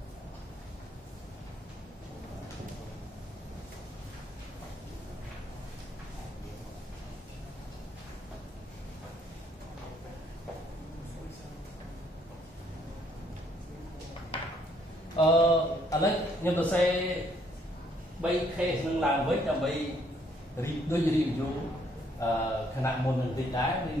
ខណៈមុននឹងតិចដែរមាន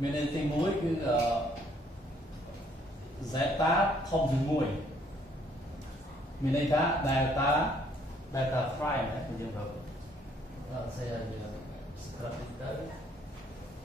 មានន័យទី1គឺអឺ zeta ធំជាង1មានន័យថា delta delta prime ណាយើងទៅអឺសេឲ្យយើង script ទៅ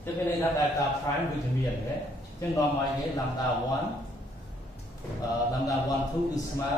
ទៅមានន័យថា delta prime វិជ្ជមានណាអញ្ចឹងនាំមកគេ lambda 1 lambda 1 2គឺស្មើ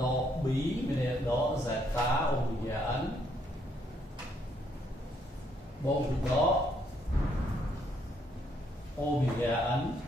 ដក b មានន័យដក zeta omega n Bobito Obia ấn.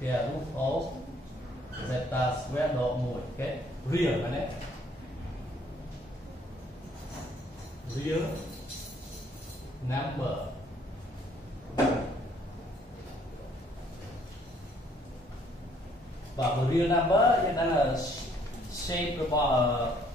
Kia lúc phố Zeta square độ mùi Cái real mà đấy Real Number Và real number Hiện đang là shape của uh,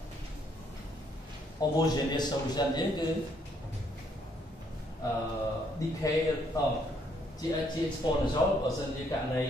homogeneous ờ, solution đến cái អឺ decay តជាជា exponential បើសិនជាករណី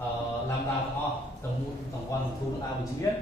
អឺ lambda ទាំងអស់ទាំងមូលទាំង1ទាំង2នឹងអវិជ្ជមាន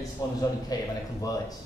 exponential decay মানে converge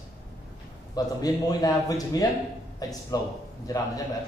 បើតែមានមួយណាវិជ្ជមាន explode ច្រឡំអញ្ចឹងណា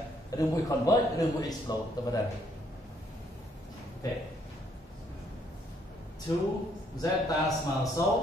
ឬមួយ converge ឬមួយ explode ទៅបណ្ដាអូខេ2 zeta ស្មើ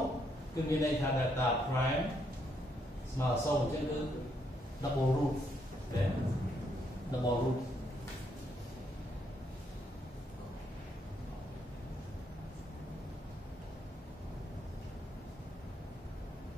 0គឺមានន័យថា delta prime ស្មើ0អញ្ចឹងគឺ double root để nó bò luôn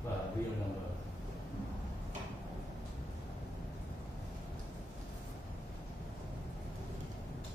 và real number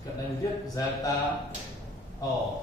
cần anh viết delta o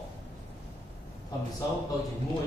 hầm số tôi chỉ mui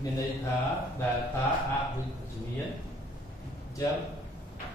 nên đây là delta a với chữ nghĩa. Chấm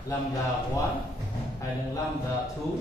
lambda 1 and lambda 2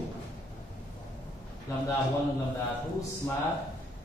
lambda 1 and lambda 2 smart.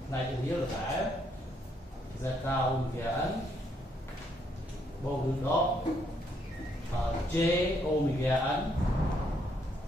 Này chủ yếu là tải zeta omega n bao nhiêu đó. J omega n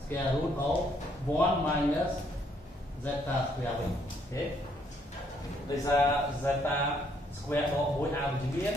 square root of 1 minus zeta square wing thế đây là zeta square đó mỗi a của chữ biến.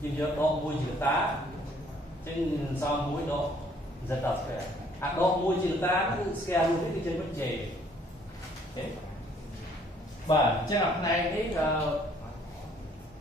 Nhìn nhớ đó mỗi chữ tá កដក1ជាតាចឹងសំ1ដក zeta square អាដក1ជាតាគឺ square root នេះគឺចេញវិញ j អូខេបាទអញ្ចឹងអាផ្នែកនេះអឺ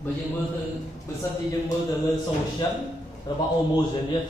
បើយើងមើលទៅបើសិនជាយើងមើលទៅលើ solution របស់ homogeneous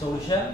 solution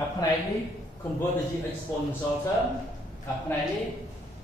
អាផ្នែកនេះ convert ទៅជា exponential term អាផ្នែកនេះ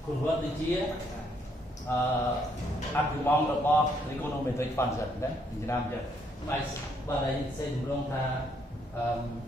convert ទៅជាអឺ argument របស់ trigonometric function ណាចំណាំចឹងបាទបាទ và đây badai saya jumlong ta um,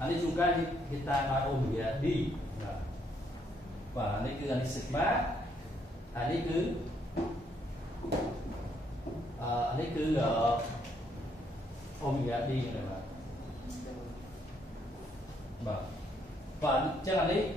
ani jungka kita ba ôn ya di và anh ấy cứ ani anh ấy cứ anh ấy cứ ôn om ya này mà và và chắc là đấy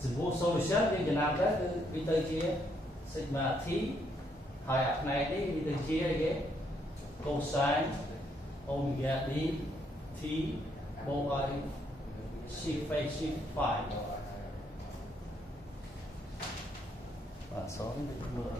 dịch vụ solution như việt nam đó cứ vi tư chia sigma thí hồi học này đấy vi tư chia cái cosine omega đi thì bộ gọi shift phay shift phải bản số được nữa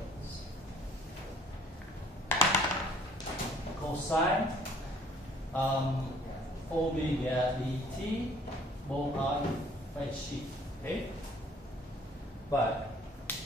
cosine um, omega dt bộ gọi phay shift thế vậy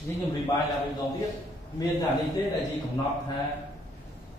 nhưng mà mình bài là mình còn biết miền thảo lý tết là gì cũng not ha.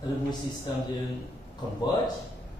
Từ một system dương convert,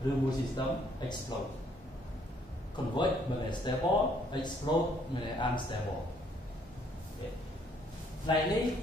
remove system, explode. converge mình là stable, explode mình là unstable. Okay. Này đi,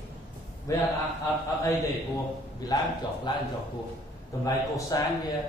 về ở ở đây để cô bị lãng chọc lãng chọc cô, tầm này cô sáng kia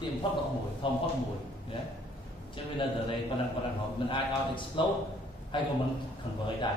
tìm phát lọ mùi, thông phát mùi, nhé. Cho nên là từ đây, phần năng phần năng hỏi mình ai out explode hay còn mình convert đây.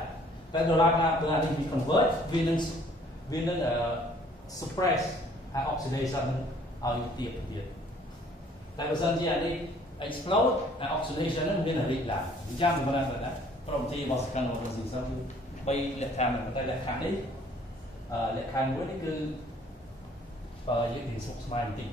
Tại đồ la ra, bữa anh mình convert, vì nên vì nên ờ, suppress hay oxidation ឲ្យទៀតទៀតតែបើសិនជាអានេះ explode ហើយ oxidation នឹងមានរីកឡើងអញ្ចឹងមិនបានទេណាប្រមទីរបស់ scanner គឺ3លក្ខខណ្ឌប៉ុន្តែលក្ខខណ្ឌនេះអឺលក្ខខណ្ឌមួយនេះគឺបើយើងនិយាយសុខស្មារតីបន្តិច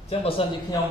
អញ្ចឹងបើសិនជាខ្ញុំ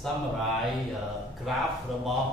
summarize graph របស់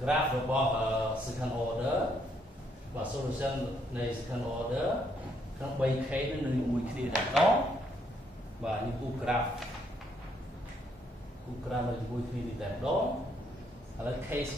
graph របស់ second order បាទ solution នៃ second order ក្នុង 3k នឹងនៅមួយគ្នាតែម្ដងបាទនេះគូ graph គូ graph នៅជាមួយគ្នានេះតែម្ដងឥឡូវ case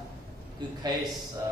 1គឺ case អឺ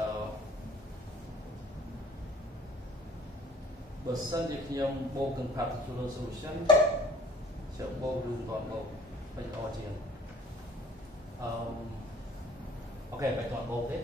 បើសិនជាខ្ញុំបូកនឹង particular solution ខ្ញុំបូកឬមិនទាន់បូកពេញល្អជាងអឺអូខេបែរគាត់បូកទេ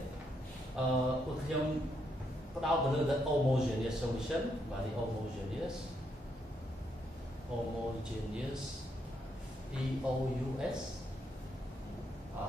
អឺពួកខ្ញុំ ផ្ដោតទៅលើ the homogeneous solution បាទនេះ homogeneous homogeneous E O U S អឺ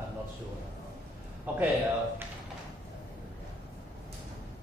I'm not sure អូខេ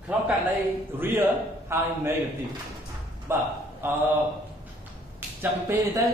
ក្នុងករណី real ហើយ negative បាទអឺចាំពេលនេះទៅ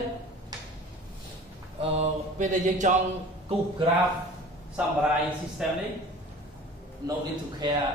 អឺពេលដែលយើងចង់គូស graph summarize system នេះ no need to care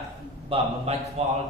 បាទមិនបាច់ខ្វល់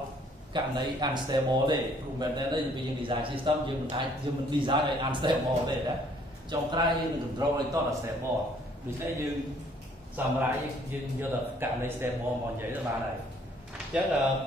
ករណី unstable ទេព្រោះមែនតើយើងយើង design system យើងមិនអាចយើងមិន design ឲ្យ unstable ទេណាចុងក្រោយយើងនឹង control ឲ្យតដល់ stable ដូច្នេះយើងសម្រាប់យើងយកតែករណី stable មកនិយាយទៅបានហើយអញ្ចឹង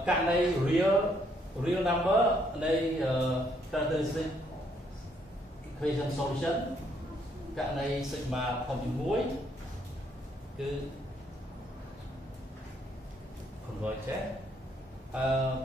ករណី real real number នៃ characteristic equation solution ករណី sigma ធំជា1គឺ converge ចេះអឺ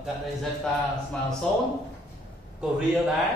ករណី zeta ស្មើ0ក៏ real ដែរ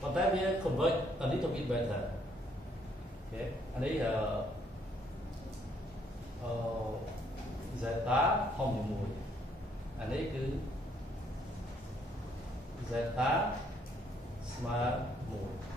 ប៉ុន្តែវា converge អានេះទៅវា better អូខេអានេះអឺអឺ zeta ធំជា1អានេះគឺ zeta ស្មើ1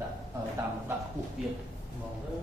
ដាក់តាមដាក់ខ្ពស់ទៀតមកទៅ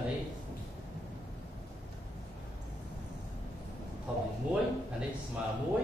đây thùng muối à, anh ấy mà muối.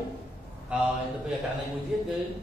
Ờ, Rồi từ bây giờ cái này muối tiết cứ.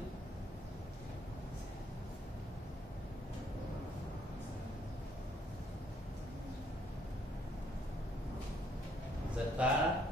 Giật tá.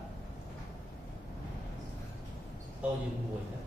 Tôi dùng mùi đó.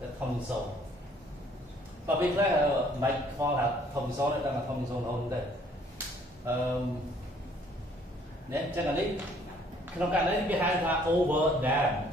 Để thông sầu và việc này over them.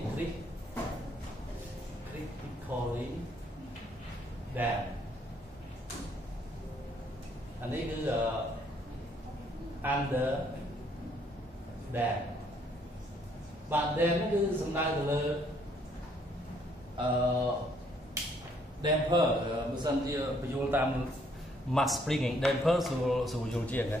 Springing damper ស្រួលស្រួលយល់ជាងណា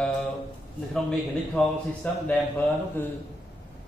អឺនៅក្នុង mechanical system damper នោះគឺ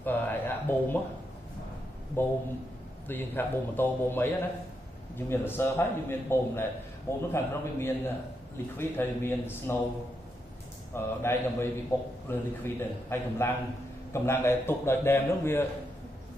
អាចអាបូមបូមដូចយើងថាបូមម៉ូតូបូមអីណាយើងមាន reserve ហើយយើងមានបូមដែរបូមនោះខាងក្នុងវាមាន liquid ហើយមាន snow អឺដៃដើម្បីវាបុកលើ liquid ទៅហើយកម្លាំងកម្លាំងដែលទុកដោយ dam នោះវា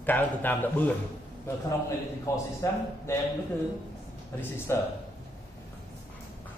កើនទៅតាមល្បឿននៅក្នុង electrical system dam នោះគឺ resistor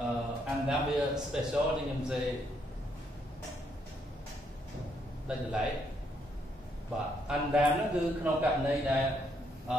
អឺ undam វា special ที่ខ្ញុំសេដាច់ឡែកបាទ undam ហ្នឹងគឺក្នុងករណីដែលអឺ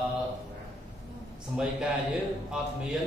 សមីការយើងអត់មាន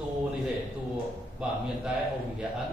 តួនេះទេតួបាទមានតែ omega n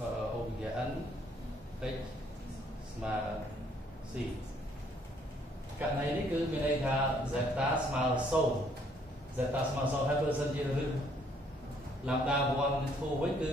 អឺ omega n h ស្មើ c ករណីនេះគឺមានន័យថា zeta ស្មើ0 zeta ស្មើ0ហើយបើសិនជារឹស lambda 1 2វិញគឺ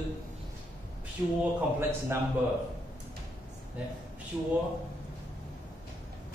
pure complex number ណា pure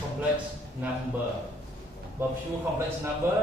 complex number បើ pure complex number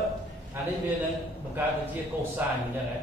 អានេះវានឹងបង្កើតទៅជា cosine អញ្ចឹងហ៎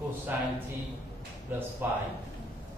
cosine t plus phi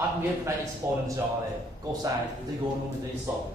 អត់មានផ្នែក exponential ទេ cosine trigonometry សុទ្ធ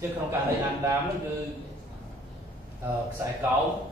ជាក្នុងករណីអានដាមនោះគឺអឺខ្សែកោងខ្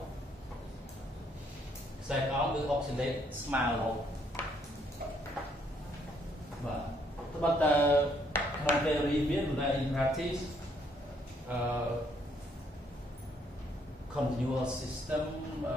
សែកោងគឺ oscillate ស្មើរហូតបាទត្បិតតែក្នុង theory មានប៉ុន្តែ in practice អឺ continuous system អឺ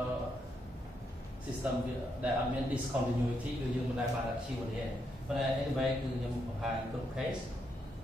system ដែលអត់មាន discontinuity គឺយើងមិនដែលបាន achieve ទេប៉ុន្តែ anyway គឺខ្ញុំបង្ហាញគ្រប់ case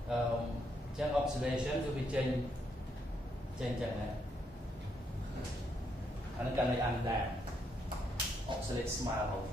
អឺអញ្ចឹង observation គឺវាចេញចេញចឹងណាអានេះកាន់តែ under obsolete smile ហូត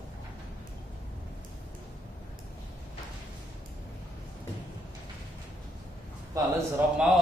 បាទឥឡូវសរុបមក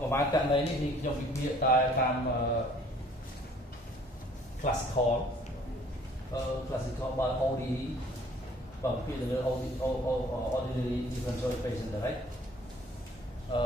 ប្រហែលករណីនេះខ្ញុំវិភាគតែតាម classical អឺ classical បើ ODE បើវិភាគទៅលើ ordinary differential equation ដែរអឺ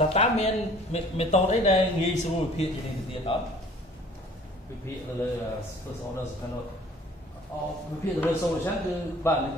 តើតើមានមេតូតអីដែលងាយស្រួលវិភាគជានេះទៅទៀតអត់ វិភាគទៅលើ first order second order អូវិភាគទៅលើ solution គឺបាទគឺ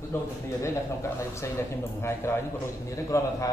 គឺដូចគ្នាទេនៅក្នុងករណីផ្សេងដែលខ្ញុំនឹងបង្ហាញក្រោយនេះក៏ដូចគ្នាដែរគ្រាន់តែថា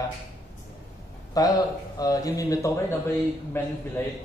តើយើងមាន method អីដើម្បី manipulate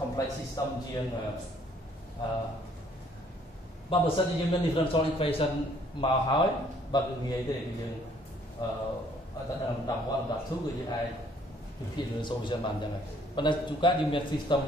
complex system ជាងអឺបើបើសិនជាយើងមាន differential equation មកហើយបើគឺងាយទេគឺយើងអឺតែដល់10 1 10 2គឺយើងអាចវិភាគលើ solution បានចឹងហើយ ប៉ុន្តែជួនកាលយើងមាន system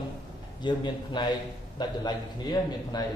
យើងមានផ្នែកដាច់ដライគ្នាមានផ្នែក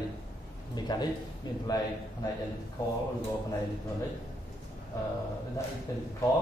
mechanic មានផ្នែកផ្នែក electrical ឬក៏ផ្នែក electronic អឺដាក់ electrical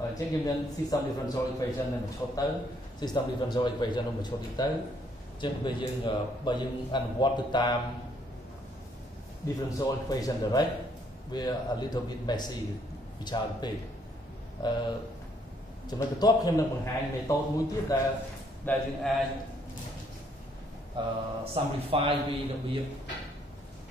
អញ្ចឹងយើងមាន system differential equation នឹងឈប់ទៅ system differential equation នឹងឈប់ទៀតទៅអញ្ចឹងពេលយើងបើយើងអនុវត្តទៅតាម differential equation direct វា a little bit messy វិច្រើនពេកអឺ ចំណុចបន្ទាប់ខ្ញុំនឹងបង្ហាញ method មួយទៀតដែលដែលយើងអាចអឺ simplify ពីរបៀប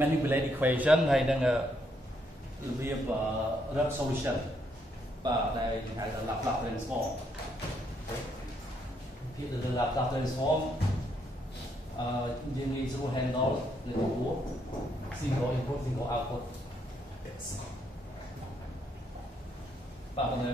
manipulate equation ហើយនឹងរបៀប resolution បាទដែលគេហៅថា Laplace transform ភាគទៅលើ Laplace transform អឺយើងងាយស្រួល handle នៅក្នុង single input single output បាទនៅ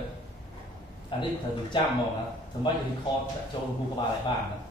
อันนี้เธอดูจ้ามองนะสมมติอยู่ที่คอจะโชว์ภูกระบาลอะไรบ้างนะ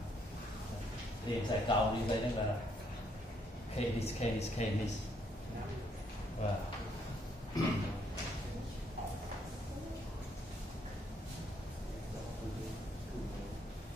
เรียนใส่เกาเรียนใส่นั่นไปละเคมิสเคมิสเคมิสว่า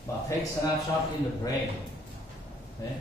บอก take snapshot in the brain เนี่ย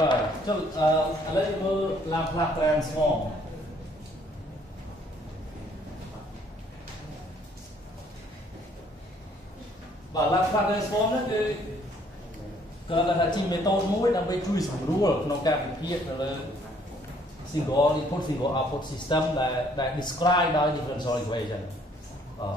បាទចុះអឺឥឡូវមើល Laplace transform បាទ Laplace transform ហ្នឹងគឺគាត់ថាជាមេតូតមួយដើម្បីជួយសម្រួលក្នុងការវិភាគទៅលើ single input single output system ដែលដែល describe ដោយ differential equation អឺ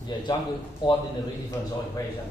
និយាយចំគឺ ordinary differential equation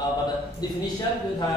អឺ but definition គឺថា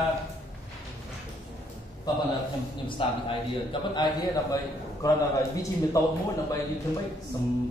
បើប៉ុន្តែខ្ញុំខ្ញុំ start ពី idea តែប៉ុន្តែ idea ដើម្បីគ្រាន់តែវាជា method មួយដើម្បីយើងធ្វើម៉េច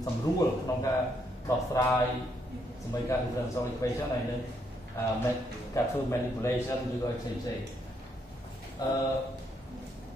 សម្រួលក្នុងការដោះស្រាយសម្រាប់ការ differential equation ហើយនឹង make ការធ្វើ manipulation ឬក៏ផ្សេងផ្សេងអឺ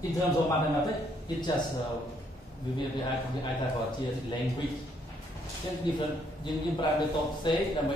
in terms of mathematics it just វាវាវាអាចវាអាចថាគាត់ជា language ចឹង different យើងយើងប្រើ method ផ្សេងដើម្បី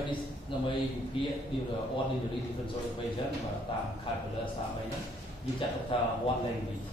ដើម្បីវិភាគពី ordinary differential equation តាម calculus តាមអីហ្នឹង យើងចាត់ទុកថា one language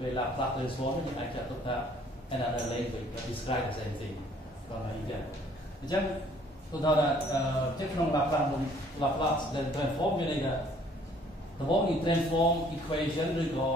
ពេល Laplace transform យើងអាចចាត់ទុកថា another language that describe the same thing គាត់ថាអញ្ចឹងអញ្ចឹងឧទាហរណ៍ថាក្នុង Laplace Laplace transform មានន័យថាដំបូងយើង transform equation ឬក៏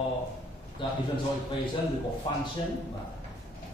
differential equation ឬក៏ function បាទ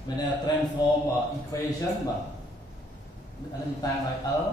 មានន័យថា transform equation បាទអានេះតាមដោយ L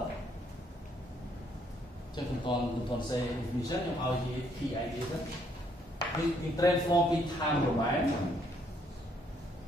ចឹងខ្ញុំតន់ខ្ញុំតន់ say definition ខ្ញុំឲ្យជា key idea ទៅ គឺគឺ transform ពី time domain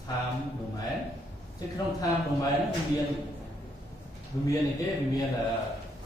time domain ចឹងក្នុង time domain ហ្នឹងវាមានវាមានអីគេវាមាន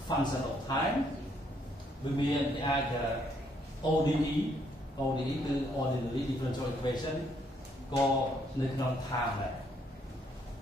function of time វាមានគេអាច ODE ODE គឺ ordinary differential equation ក៏នៅក្នុង time ដែរ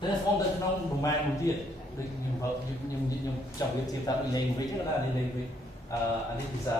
transform ទៅក្នុង domain មួយទៀតដូចខ្ញុំខ្ញុំខ្ញុំចង់និយាយធៀបតាម language ហ្នឹងណា language អឺអានេះភាសា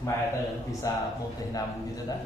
ខ្មែរទៅភាសាបរទេសណាមួយទៀតណា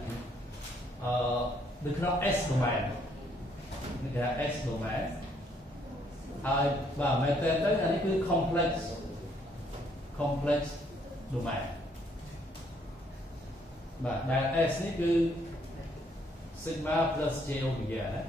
អឺនៅក្នុង S domain នេះគេហៅ S domain ហើយបាទមែនតើទៅអានេះគឺ complex complex domain បាទដែល S នេះគឺ sigma plus j omega ណា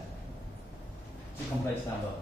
ជា complex number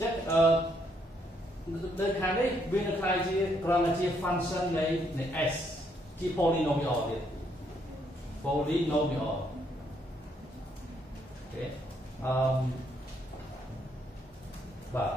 ចឹងអឺនៅខាងនេះវានៅខ្លាយជាគ្រាន់តែជា function នៃនៃ S ជា polynomial ទៀត polynomial អូខេអឺបាទ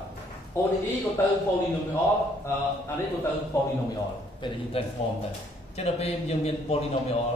ODE ក៏ទៅ polynomial អឺអានេះក៏ទៅ polynomial ពេលដែលយើង transform ទៅចឹងដល់ពេលយើងមាន polynomial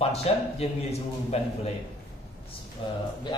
function យើងងាយស្រួល manipulate អឺវា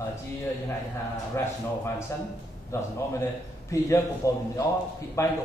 អាចជាយើងអាចថា rational function rational មានភាគយើងក៏ polynomial ភាគបែកក៏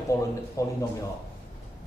polynomial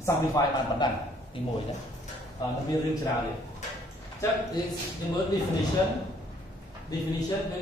simplify បានប៉ុណ្ណឹង ទី1ណាអឺមានរឿងច្រើនទៀតចឹងយើងមើល definition definition គឺ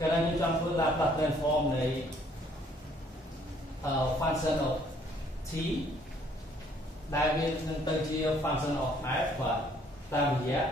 កាលណាយើងចង់ធ្វើ Laplace transform នៃអឺ function of t ដែលវានឹងទៅជា function of f បាទតាមរយៈ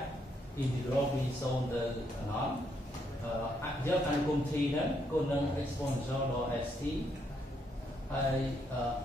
integral ពី0ទៅ anon អឺយកអនុគម t ហ្នឹងគុណនឹង exponential ដល់ st ហើយ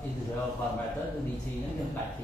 integral parameter គឺ dt ហ្នឹងយើងដាច់ t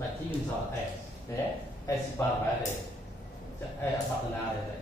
ដាច់ t យើងសល់ x ទេ s parameter ចាអេអបតនាទេ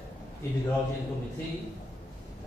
integral ជាគុណ t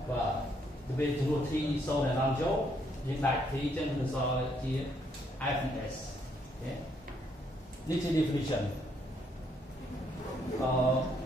បាទពេលចំនួន t 0ដល់ចូលយើងដាច់ t ចឹងនឹងសល់ជា f s ទេនេះជា definition អឺ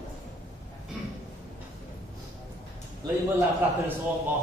លេខមើល Laplace transform របស់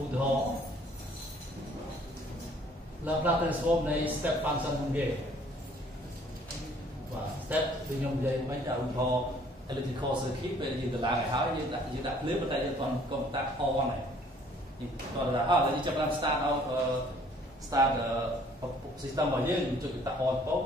ឧទាហរណ៍ Laplace transform នៃ step function ហ្នឹងគេបាទ step ដូចខ្ញុំនិយាយមិញតែឧទាហរណ៍ electrical circuit ពេលយើងទៅឡើងឲ្យហើយយើងដាក់យើងដាក់ភ្លើងប៉ុន្តែយើងគាត់កុំតាក់ on ហើយយើងគាត់ថាអើឥឡូវចាប់ផ្ដើម start out start system របស់យើងយើងចុចតាក់ on ទៅ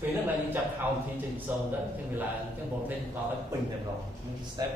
ពេលហ្នឹងឡើងយើងចាប់ count ទីចេញពី0ទៅចឹងវាឡើងចឹង voltage បន្តឲ្យពេញតែម្ដងនេះ step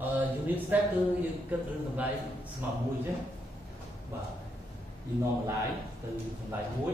អឺ unit step គឺយើងគិតរឿងតម្លៃស្មើមួយចឹងបាទ យើង normalize ទៅតម្លៃមួយ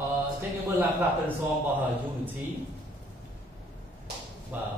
អឺចឹងយើងមើល Laplace transform របស់ unity បាទ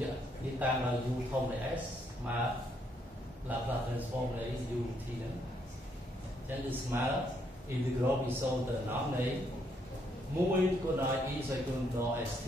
យើងតាមនៅ u ធំនៃ s មក Laplace transform នៃ unity ហ្នឹងចឹងគឺស្មើ integral ពី0ទៅ0នៃ1គុណដោយ e ស្អីគុណដល់ st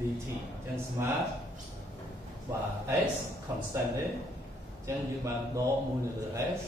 dt ចឹងស្មើបាទ s constant ទេចឹងយើងបានដក1នៅលើ s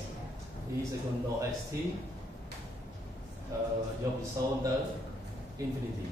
y secondo st uh, dòng sâu tới infinity.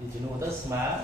Thì chỉ nuôi tất smart.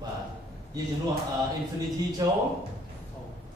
Và y chỉ nuôi uh, infinity chỗ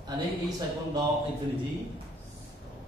anh ấy y secondo infinity.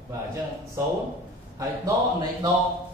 Và chẳng xấu hãy đo này đo.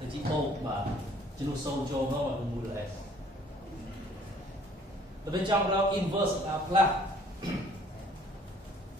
Là chỉ ô mà chỉ nuôi sâu chỗ nó mà mua lại bên trong đó inverse là flat.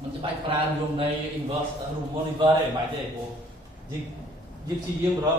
មិនច្បាច់ប្រើនិយមនៃ inverse រូបមន្ត inverse ទេបាច់ទេព្រោះយើងយើងព្យាយាមរក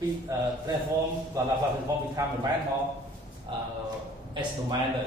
ពី transform បាទ transform ពី time domain មក s domain ទៅ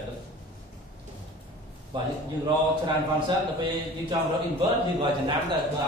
បាទយើងរកច្រើន function ទៅពេលយើងចង់រក inverse យើងក៏ចំណាំដែរបើ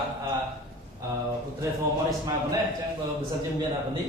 អឺ transform មកនេះស្មើប៉ុណ្ណេះអញ្ចឹងបើបើសិនជាមានអាប៉ុណ្នេះ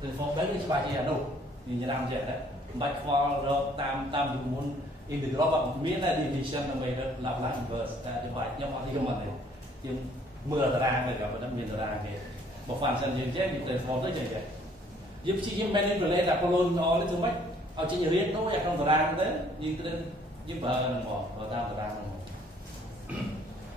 transform ដែរគឺច្បាស់ជាអានោះយើងចំណាំចេះដែរមិនបាច់ខ្វល់រកតាមតាមរូបមន្ត integral បាក់មានតែ division ដើម្បីរក Laplace inverse តែខ្ញុំបាច់ខ្ញុំអត់ទីមកទេយើងមើលតារាងទៅក៏មិនមានតារាងទេបើ function យើងចេះវា transform ទៅចេះចេះយើងព្យាយាម manipulate តែ colon ល្អនេះធ្វើម៉េចឲ្យចេញរៀនដូចអាក្នុងតារាងទៅយើងត្រូវយើងប្រើនឹងមកប្រើតាមតារាងហ្នឹងមក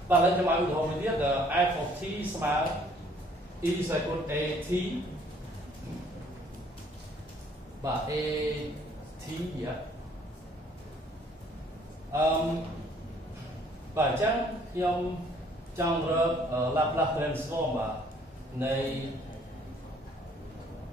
បាទឥឡូវខ្ញុំឲ្យឧទាហរណ៍មួយទៀត f of t ស្មើ e ស្មើគុណ at បាទ at យ៉ា អឺមបាទអញ្ចឹងខ្ញុំចង់រក Laplace transform បាទនៃ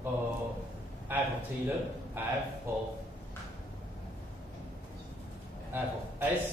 អឺ f of t លើ f of f of s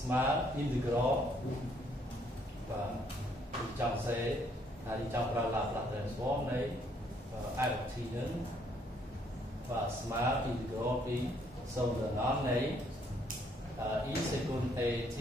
ស្មើ integral បាទចង់សេហើយចង់ប្រើ Laplace transform នៃ f of t នឹងបាទស្មើ integral ពី0ដល់0នៃ uh, is equal AT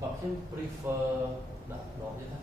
hoặc you prefer là đó như thế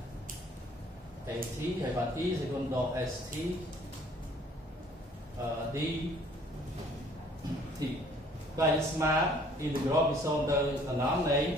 t e t hay là is equal dot st uh, d thì đây smart integral bị xong từ nó này.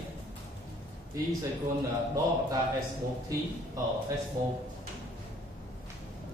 Is equal đó ta s bộ t ở s bộ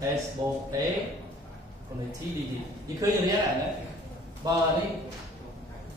s bộ e còn này t đi gì? Như khơi như thế này đấy và đi.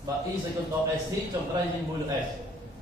បាទ e សេគុណដល់ s នេះចុងក្រោយនេះ1លើ s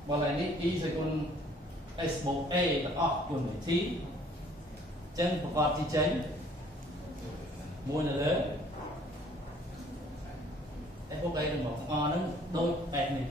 បើឡើយនេះ e សេគុណ s បូក a ទាំងអស់គុណនឹង t ចឹងប្រកបទីចេញ1នៅលើ s បូក a នឹងមកទាំងអស់ហ្នឹងដូច s នេះ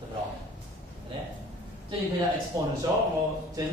ទៅរកណាចឹងនិយាយថា exponential មកចេញ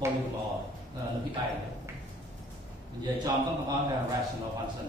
មកនេះមកនៅពីឯងនិយាយចំទៅទាំងអស់ថា rational function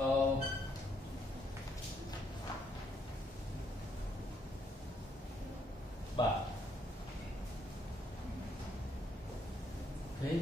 អឺបាទ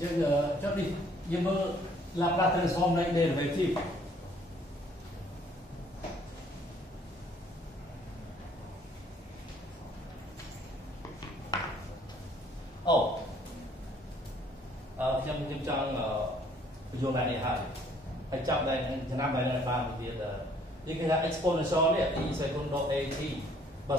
ហើយចឹងចុះនេះយើងមើល Laplace transform នៃ derivative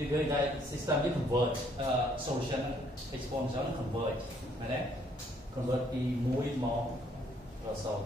you build that system, you convert uh, solution exponential convert right there. convert đi mũi mó rồi sau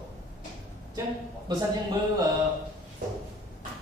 chứ bữa sáng chân ờ, mưa là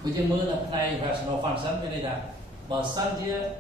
bữa chân mưa là này rational function cái này là bữa sáng chưa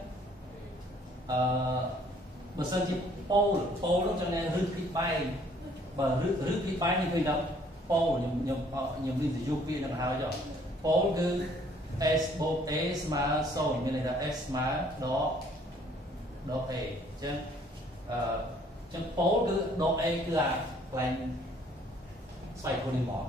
ờ, bữa sáng chưa pole pole lúc cho nên rước cái bay và rước rước cái bay như thế đó pole nhầm nhầm nhầm mình sử dụng kia đang hào cho. Pole cứ ល់ប៉ូលខ្ញុំខ្ញុំខ្ញុំរៀនទៅយកពាក្យនឹងហើយចុះប៉ូលគឺ s បូក a ស្មើ0មានន័យថា s ស្មើដកដក a អញ្ចឹងអឺចឹងប៉ូលគឺដក a គឺអាកន្លែងស្វ័យគុណនេះមក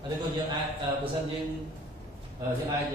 អត់ទេក៏យើងអាចបើសិនយើងយើងអាច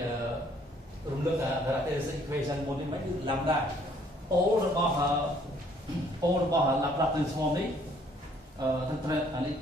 រំលឹកថា characteristic equation មុននេះមិនគឺ lambda អូរបស់អូរបស់ Laplace transform នេះអឺទៅអានេះ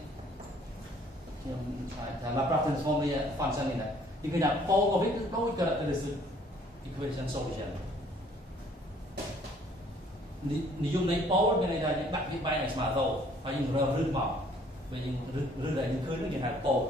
ខ្ញុំអាចថា Laplace transform នេះ function នេះដែរ និយាយថាអូក៏វាគឺដូច characteristic equation solution និយមនៃប៉ូលមានន័យថាយើងដាក់វាបែងឲ្យស្មើទៅហើយយើងរើរឹសមកពេលយើងរឹសរឹសដែលយើងឃើញនេះគេហៅប៉ូល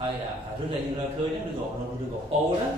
ហើយអារឹសដែលយើងរើឃើញហ្នឹងឬក៏ឬក៏ប៉ូលហ្នឹង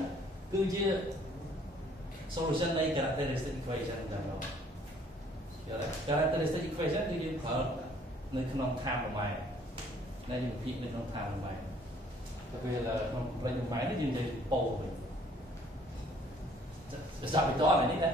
គឺជា solution នៃ characteristic equation ចឹងទៅយល់ទេ characteristic equation គឺយើងប្រើនៅក្នុង time domain នៅយើងពិភាក្សានៅក្នុង time domain ទៅពេលក្នុង complete domain នេះយើងនិយាយពី pole វិញ ចាប់ពីតនេះណា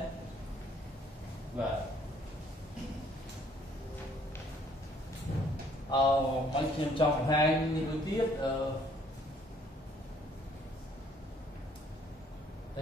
បាទអឺមកខ្ញុំចង់បង្ហាញនេះមួយទៀតអឺ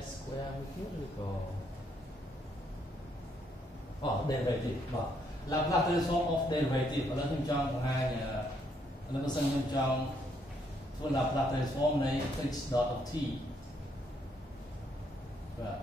S square មួយទៀតឬក៏អូ derivative បាទ Laplace transform of derivative ឥឡូវខ្ញុំចង់បង្ហាញឥឡូវបើសិនខ្ញុំចង់ ធ្វើ Laplace transform នៃ h dot of t បាទ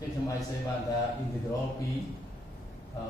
ចឹងខ្ញុំអាចសេបានថា integral ពីអឺ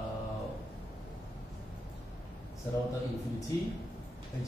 0ទៅ infinity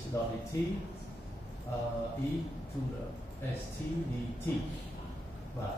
h dot dt អឺ e to the st dt បាទ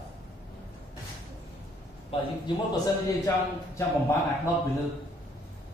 បាទយល់បើសិនជាចង់ចង់បំផាន់អាដុតពីលើ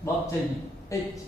ដុតចេញ h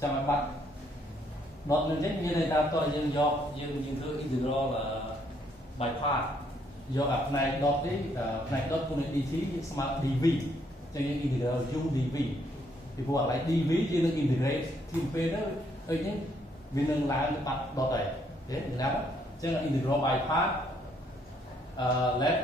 ចង់ឲ្យបាត់ ដុតនឹងចេញមានន័យថាតើយើងយកយើងយើងធ្វើ integral by part យកអាផ្នែកដុតនេះផ្នែកដុតគុណ dt ស្មើ dv ចឹងយើង integral u dv ពីព្រោះអាឡៃ dv យើងនឹង integrate ទីពេលទៅអីនេះវានឹងឡើងបាត់ដុតហើយទេណាចឹង integral by part uh, let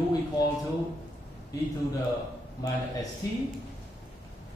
u equal to e to the minus st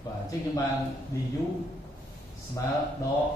បាទអញ្ចឹងយើងបាន du ស្មើដល់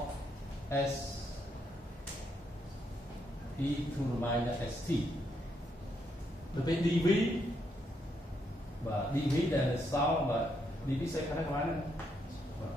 s e to the minus st ដល់ពេល dv បាទ dv ដែលសល់បាទ dv សេខហ្នឹងបានបា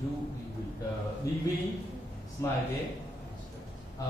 ទ u dv dv ស្មើគេអឺ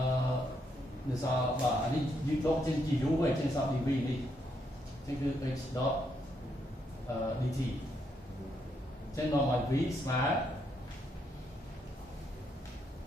នៅសល់បាទអានេះយើងដកចេញជា u ហើយចេញសល់ dv នេះចឹងគឺ h dot អឺ dt ចឹងនាំឲ្យ v ស្មើ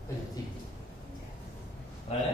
dt ហើយ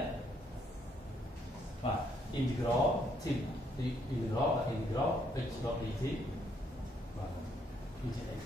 បាទ integral t integral បាទ integral h dot dt បាទគឺជា x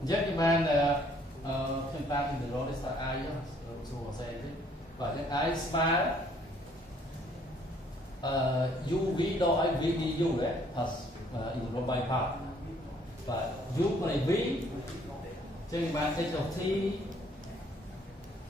អញ្ចឹងគេបានអឺខ្ញុំបាន integral នេះស្អាត i សួរផ្សេងទៀតបាទអញ្ចឹង i ស្មើអឺ uv ដល់ i v du ហ៎ plus integral by part បាទ u នៃ v ចឹងបាន h of t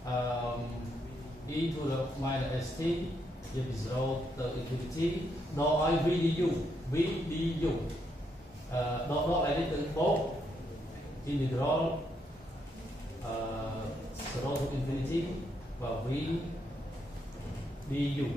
អឺ e to the minus st ជាពី0ទៅ infinity ដល់ i v du v du អឺដកដកឲ្យនេះទៅបូក integral អឺ0 to infinity បាទ v du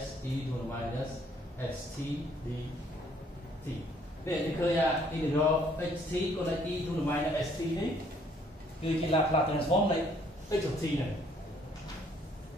s e to the minus st dt នេះយើងឃើញថា integral xt ក៏នៅ e to the minus st នេះគឺជា Laplace transform នៃ Faculty này.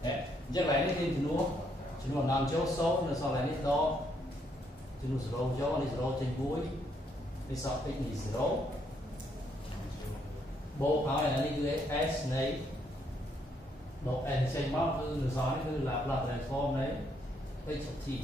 Eh chắc nó nên thì nó thì nó làm chỗ số nó sau lại nó đó? Thì nó zero chỗ nên zero trên cuối thì sau tích thì zero bộ pháo này là nên cái s này. Bộ n xanh bao cứ nó gió cứ làm là transform đấy. Faculty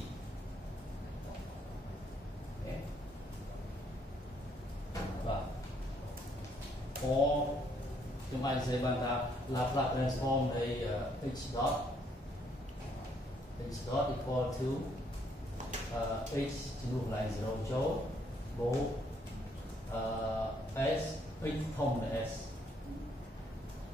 và for បាទ or ខ្ញុំអាចនិយាយបានថា Laplace transform នៃ h dot h dot equal to uh, h ជំនួសកន្លែង0ចូលបូក uh, s h ធំនៅ s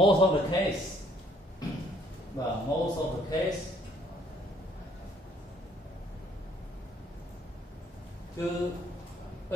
most of the case បាទ most of the case គឺ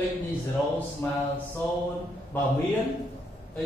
x នៃ0ស្មើ0 បើមាន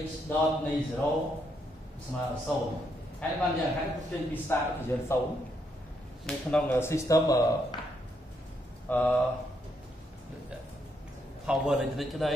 x dot នៃ0ស្មើ0ហើយបានយ៉ាងហ្នឹងចេញពី start equation 0នៅក្នុង system អឺ power នៃតិចក្តី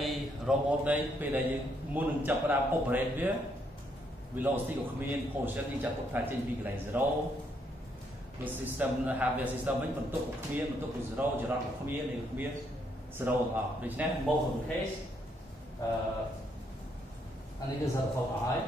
robot នៃពេលដែលយើងមុននឹងចាប់ផ្ដើម operate វា velocity ក៏គ្មាន position យើងចាប់ទុកថាចេញពីកន្លែង0ព្រោះ system hardware system វិញបន្ទុកក៏គ្មានបន្ទុកក៏0ចរន្តក៏គ្មាននេះគ្មាន0ទាំងអស់ដូច្នេះ most of the case អឺអានេះគឺសារផុសអស់ហើយ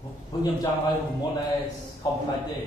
ពួកខ្ញុំចង់ឲ្យប្រមូលដែល complex ទេ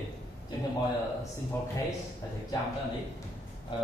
ចឹងខ្ញុំឲ្យ simple case តែចាំទៅនេះអឺ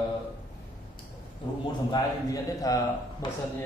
រូបមន្តសម្រាប់វាមានទេថាបើសិនជា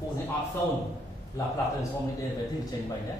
ពួកនេះអត់ phone Laplace transform នេះ derivative ចេញវិញណា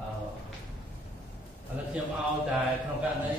អឺឥឡូវខ្ញុំឲ្យតែក្នុងករណី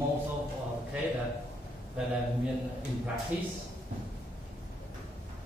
most of case ដែលដែលមាន in practice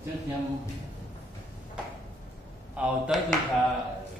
ចឹងខ្ញុំ ឲ្យទៅគឺថា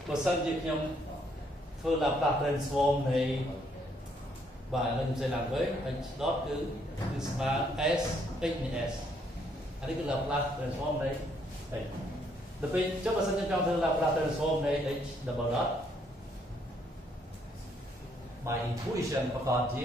បើសិនជាខ្ញុំធ្វើ Laplace transform នៃ បាទនឹងផ្សេងឡើងវិញ h dot គឺគឺស្មើ s x នៃ s អានេះគឺ Laplace transform នៃ h ដល់ពេលចុះបើសិនជាចង់ធ្វើ Laplace transform នៃ h double dot by intuition ប្រកបជា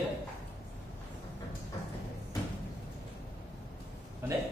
អានេះ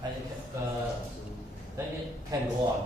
ហើយអឺ តែនេះ can go on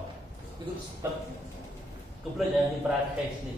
គឺស្ទឹកកុំភ្លេចឲ្យប្រើ case នេះ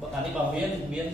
បើអានេះបើមានមាន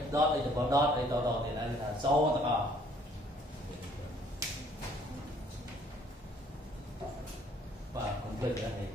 h dot អី double dot អីតតទៀតហើយថាសូទាំងអស់បាទកុំភ្លេចអានេះ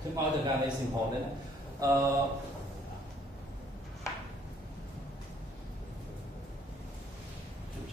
ខ្ញុំឲ្យទៅការនេះ simple ទេអឺចង់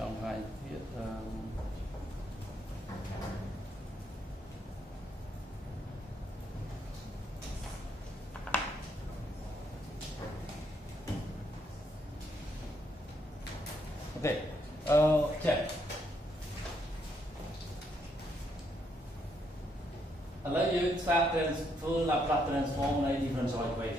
伤害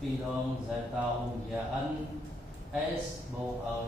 bidon giải tàu hùng anh s bộ ở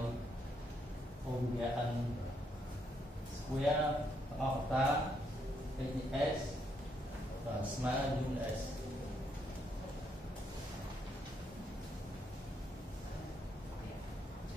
hùng dạ anh square octa ta s, và smart unit s.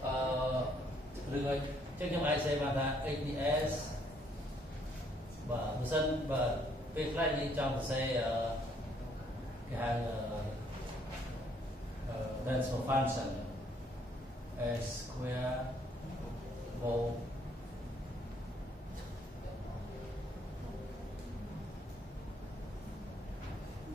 Ờ đừng ơi chắc nhóm ai xem mà ta ADS và dân và việc lại đi trong xe ờ, cái hàng ờ, បាទពេលខ្លះយើងចង់សរសេរអឺគេហៅអឺ transfer function s square បូក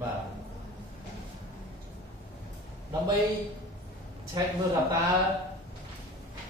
បាទដើម្បី check មើលថាតើ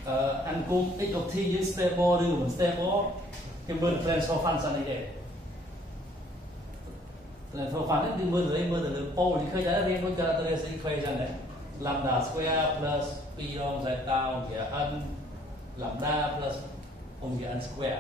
អឺអនុគម x of t យើង stable ឬមិន stable គេមើល transfer function នេះទេ transfer 反正你们人们的波，你可以在那边我讲这个是 equation 的，lambda square plus b on down 也 n lambda plus on 也 n square，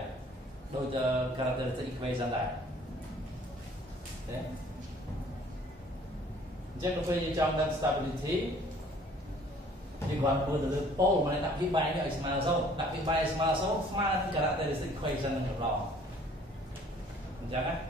都叫 characteristic equation 来。对。Chắc nó phải trong đang stability thì còn vừa từ pole mà đặt cái bài như smart số đặt cái bài smart số smart thì characteristic equation là nhiều lắm. Chắc á.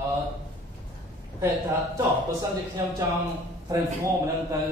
អញ្ចឹងណាអឺតែថាចុះបើសិនជាខ្ញុំចង់ transform នឹងទៅ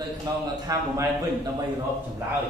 ទៅក្នុង time domain វិញដើម្បីរកចម្លើយ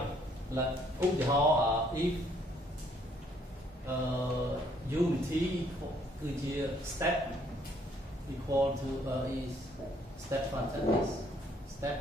ឧទាហរណ៍ if អឺ unity គឺជា step equal to uh, is step function is step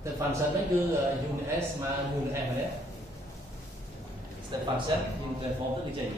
step function ហ្នឹងគឺ unit s ស្មើ unit m ហ្នឹង sẽ phản xét những cái form rất là dày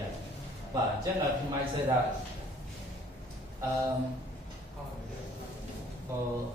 và chắc là khi mai xảy ra, um, face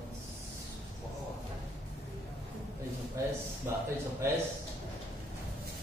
H of S và H of S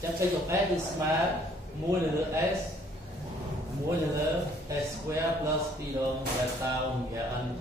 chắc face of S is mà mua là S mua là S square plus P đồng là tao nghĩa ăn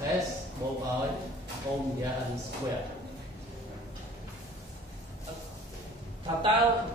S bộ gói ôm nghĩa ăn square. Thật tao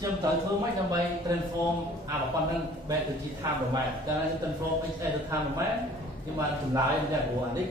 ខ្ញុំត្រូវធ្វើម៉េចដើម្បី transform អាប្រព័ន្ធហ្នឹង back ទៅជា time domain តែ transform x ទៅ time domain ខ្ញុំបានចម្លើយតែព្រោះអានេះ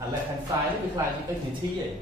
អា left hand side នេះវាខ្លាចជា x នាទីឯង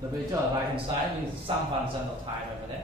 ដល់ពេលចុះ right hand side វា some function of time ហ្នឹងណា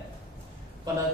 ប៉ុន្តែ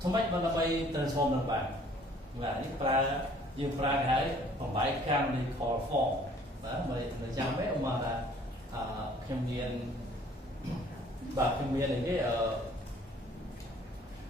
ធ្វើម៉េចបើដើម្បី transform នឹងបានបាទនេះប្រើយើងប្រើគេហៅបំបែក canonical form បាទមើលចាំទេឧបមាថាអឺខ្ញុំមានបាទខ្ញុំមានអីគេអឺ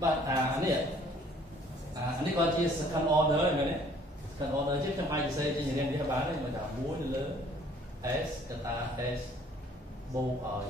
បាទអានេះអានេះក៏ជា second order ហ្នឹងណា second order ជាខ្ញុំអាចសរសេរជារៀងនេះបានទេមកថា1នៅលើ s កតា s បូកឲ្យ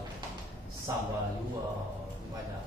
some value មកថា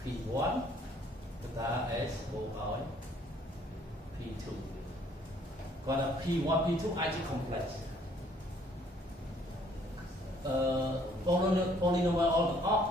p1 កតា s បូកឲ្យ p2 គាត់ថា p1 p2 អាចជា complex អឺ polynomial អល់ទាំងអស់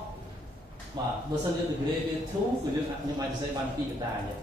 បាទបើសិនជា degree វា2គឺយើងខ្ញុំអាចសរសេរបាន2កតាអញ្ចឹង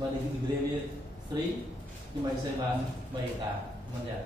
បើ degree វា3ខ្ញុំអាចសរសេរបាន3កតាមិនទេ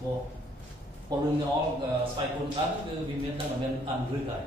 ព្រោះ polynomial ស្វ័យគុណដល់គឺវាមានតែមិនមាន n ឬហើយ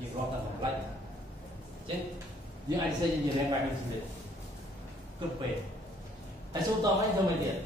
យើងរកតែ complex អញ្ចឹងយើងអាចសរសេរជា rank បែបនេះទៀតគិតពេកហើយសូមតបឲ្យធ្វើមិនទៀត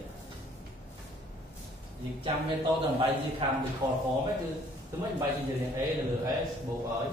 យើងចាំមេតូដើម្បីជាខាង recall form ហ្នឹងគឺធ្វើម៉េចបាយជារៀង A នៅលើ S បូកឲ្យ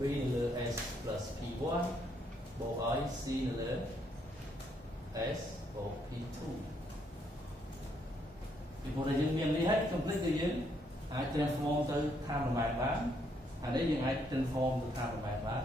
B នៅលើ S P1 បូកឲ្យ C នៅលើ S បូក P2 ពីព្រោះតែយើងមាននេះហើយ complete គឺយើងអាច transform ទៅ time domain បានអានេះយើងអាច transform ទៅ time domain បាន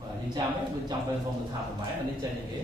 បាទយើងចាំទេយើងចង់ transform ទៅ time domain អានេះចេញយ៉ាងគេ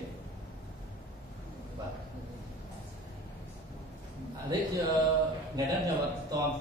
បាទអានេះជាថ្ងៃនេះខ្ញុំអត់តន់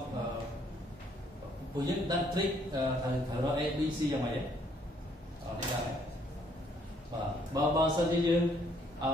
ពួកយើងដឹង trick ត្រូវត្រូវរក A B C យ៉ាងម៉េចទេអត់នេះដែរបាទបើបើសិនជាយើងអឺ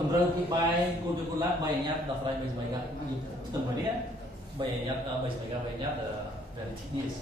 តម្រូវពីបាយគូទៅគូឡា3អញ្ញត្តិដល់ស្រ័យ3ស្បែកកាស្ទឹងមួយនេះ3អញ្ញត្តិ3ស្បែកកា3អញ្ញត្តិ very tedious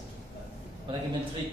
ប៉ុន្តែគេមាន trick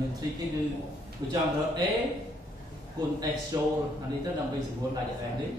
មាន trick គេគឺបើចង់រក A គុណ x ចូលអានេះទៅដើម្បីសម្រួលដាច់ n នេះ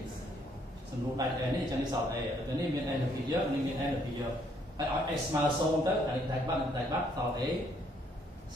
សម្រួលដាច់ n នេះអញ្ចឹងនេះសល់ A ទៅនេះមាន n ទៅពីយកនេះមាន n ទៅពីយក ហើយឲ្យ x ស្មើ0ទៅអានេះដាច់បាត់នឹងដាច់បាត់សល់ A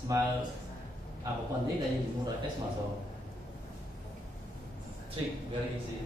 ស្មើអាប្រព័ន្ធនេះដែលយើងជំនួសឲ្យ x ស្មើ0 trick very easy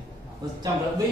បើចាំរក B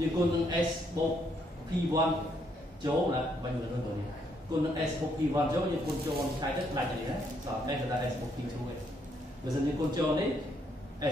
យើងគុណនឹង s បូក p1 ចូលណាបាញ់មើលនឹងនេះគុណនឹង s បូក p1 ចូលយើងគុណចូលឆៃទៅដាច់នេះណាសល់ x ទៅ s បូក p2 ឯងបើសិនយើងគុណចូលនេះ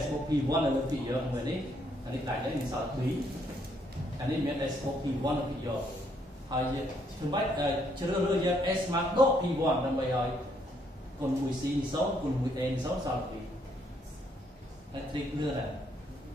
s បូក p1 នៅលើពីយកមើលនេះអានេះដាច់ហើយនេះសល់ b អានេះមាន s បូក p1 នៅពីយកហើយយើង ធ្វើម៉េចជ្រើសរើសយក s មកដក p1 ដើម្បីឲ្យគុណ 1c នេះ0គុណ 1a នេះ0សល់2ហើយ trick លឿនដែរ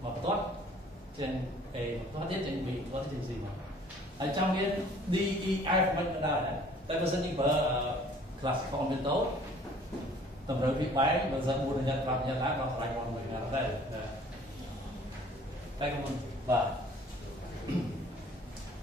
មកបន្ទាត់ចេញ A បន្ទាត់ទៀតចេញ B បន្ទាត់ចេញ C មកហើយចង់មាន D E F មិនដែរតែបើសិននេះប្រើ classical method តម្រូវពីបែងបើសិនមួយរយៈ5រយៈឡើងក៏ខ្លាញ់មកមួយដែរដែរតែក៏មិនបាទ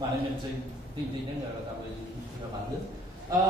បាទនេះមានផ្សេង ទីទីហ្នឹងតាមវាបានលឿនអឺ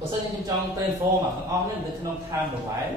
បើសិនជាខ្ញុំចង់ transform អាទាំងអស់នេះនៅក្នុង time domain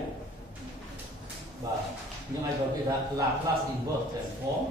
បាទខ្ញុំឲ្យគាត់គេថា Laplace inverse transform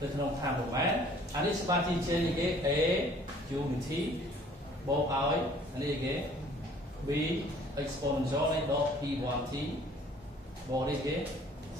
ទៅក្នុង time domain អានេះច្បាស់ជាជានេះគេ A unity បូកឲ្យអានេះគេ B exponential នៃដក P1t បូកនេះគេ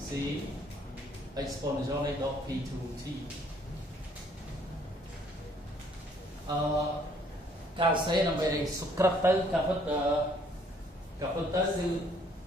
C exponential នៃដក P2t អឺការសេដើម្បីឲ្យសុក្រឹតទៅការពិតការពិតទៅគឺ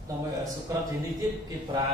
ដើម្បីឲ្យសុក្រឹតជានេះទៀតគេប្រើ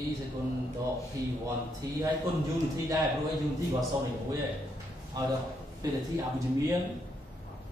e សេគុណដក p1t ហើយគុណ unity ដែរព្រោះ unity ក៏0ឯមួយដែរឲ្យដល់ពេលដែល t អវិជ្ជមាន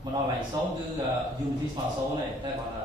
មកដល់កន្លែង0គឺ unity ស្មើ0ដែរតែគាត់ថា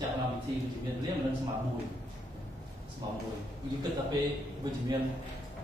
ចាប់ដល់វិធីវិជ្ជមានវាមិនស្មើ1ស្មើ1យើងគិតថាពេលវិជ្ជមាន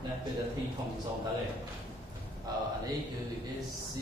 ណាពេលដែល t ធំជាង0ទៅឯង អឺអានេះគឺ is c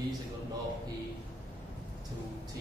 e សេគុណដក p 2t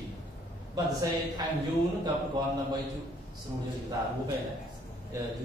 បើទៅសេ time u ហ្នឹងក៏ប្រព័ន្ធដើម្បីស្រួលយកតារូបឯង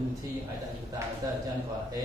unity អាចដាក់យកតាទៅអញ្ចឹងគាត់ a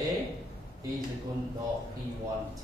e សេគុណដក p1t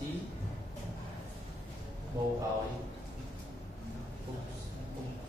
បូកឲ្យ oops oops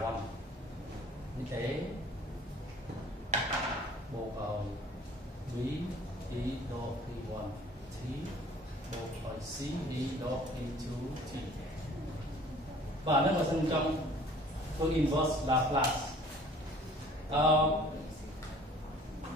1នេះ a បូកឲ្យ b e ដក p1t បូកឲ្យ c e ដក p2t បាទហ្នឹងបើសិនចង់ធ្វើ inverse Laplace អឺ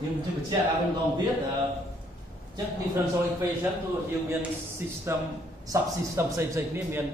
យើងជម្រាបបញ្ជាក់ឲ្យម្ដងទៀតអឺចឹង differential equation ទោះយើងមាន system subsystem ផ្សេងផ្សេងគ្នាមាន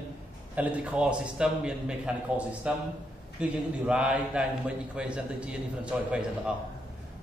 electrical system មាន mechanical system គឺយើង derive dynamic equation ទៅជា differential equation ទាំងអស់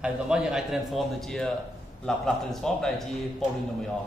ហើយដល់មកយើងអាច transform ទៅជា Laplace transform ដែលជា polynomial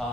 អឺ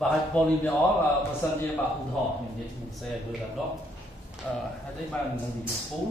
បាទ polynomial បើសិនជាបាទឧទាហរណ៍ខ្ញុំនិយាយខ្ញុំផ្សេងឲ្យមើលដល់អឺហើយនេះបាននឹង useful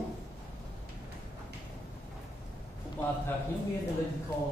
ឧបមាថាខ្ញុំមាន electrical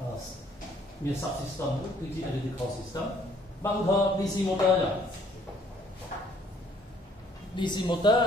អឺមាន subsystem គឺជា electrical system បើឧទាហរណ៍ DC motor ចុះ DC motor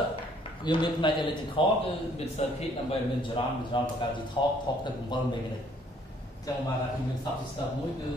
វាមានផ្នែក electrical គឺមាន circuit ដើម្បីមានចរន្តចរន្តបង្កើតជា torque torque ទៅ7មេនេះអញ្ចឹងមកថាខ្ញុំមាន subsystem មួយគឺ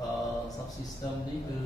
អឺ subsystem នេះគឺ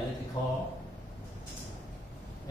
electrical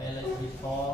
electrical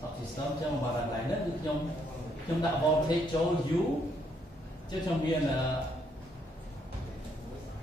subsystem ចឹងបាទកន្លែងហ្នឹងគឺខ្ញុំខ្ញុំដាក់ voltage ចូល U ចឹងខ្ញុំមាន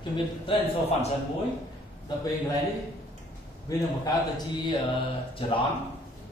ខ្ញុំមាន transfer function មួយដល់ពេលកន្លែងនេះ វានឹងបង្កើតទៅជាចរន្ត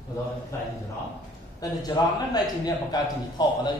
បន្តខ្លាយជាចរន្តតែចរន្តហ្នឹងដែលជាអ្នកបង្កើតជាថកឥឡូវ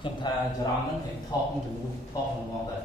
ខ្ញុំថាចរន្តហ្នឹងគេថកនឹងជាមួយថកហ្នឹងមកដែរ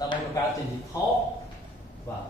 ដើម្បីបង្កើតជាថកបាទ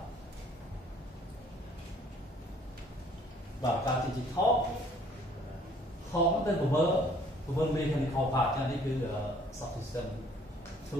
បាទការជាថកខំទៅពវើពវើមេខានីខលផាតចានេះគឺ subsystem 2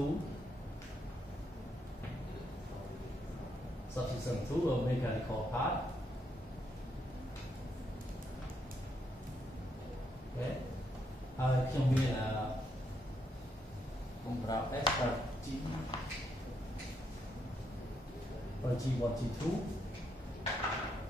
subsystem 2 mechanical part អូខេ ហើយខ្ញុំមានអឺខ្ញុំប្រាប់ S ប្រាប់ G បើ G1 G2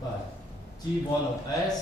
បាទ G1 of S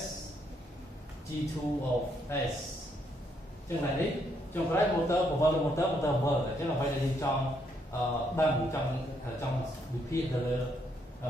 G2 of S ចឹងថ្ងៃនេះចុងក្រោយ motor power motor motor power អញ្ចឹងអ្វីដែលយើងចង់អឺដឹងចង់ចង់វិភាគទៅលើ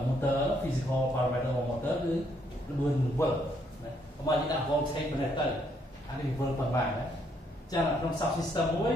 motor physical parameter របស់ motor គឺល្បឿន volt ណាប្រហែលយើងដាក់ voltage ប៉ុណ្ណេះទៅ អានេះ volt ប៉ុន្មានណាចឹងក្នុង subsystem មួយ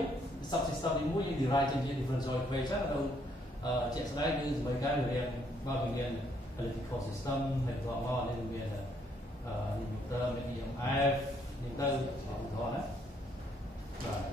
subsystem នេះមួយយើង derive ចេញជា differential equation ទៅជាក់ស្ដែងគឺសមីការវាមានបើវាមាន electrical system ហើយបន្តមកនេះវាមាន limiter មាន EMF នេះទៅឧទាហរណ៍ណាបាទ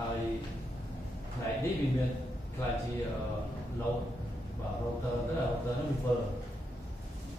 ហើយផ្នែកនេះវាមានខ្លាចជា load បាទ router ទៅ router នោះវាធ្វើ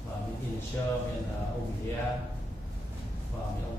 បាទមាន initial មាន ohmia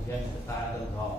vàng cái tài đơn thọ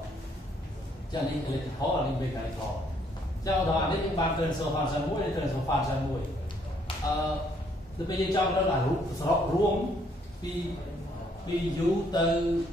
cho nên cái lịch khó là về cái thọ cho đó nên những bạn cần số phản sản mũi cần số phản sản mũi. Ờ, từ bây giờ trong đó là rộng ruộng. Đi đi dú từ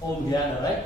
ôm vàng rồi đấy.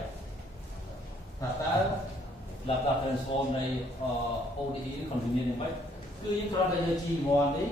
Thật ra là cả này ờ, ô đi còn tự nhiên như vậy. Cứ những con này chỉ mòn đấy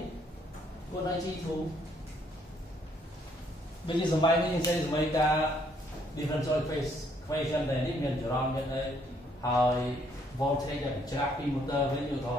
con này chỉ thu. Bây giờ sớm mai mình sẽ sớm mai cả G1 នេះគួរឲ្យ G2 បើជាសម័យនេះយើងចេះសម័យការ differential equation តែនេះមានចរន្តមានអីហើយ voltage ដែលច្រាស់ពី motor វិញយល់ថា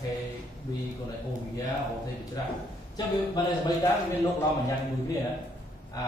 KB គុណ omega voltage ច្រាស់ចឹងវាបើតែសម័យការមានលោកឡំបញ្ញត្តិមួយវាអា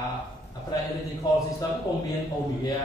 អាផ្នែក electrical system ក៏មាន omega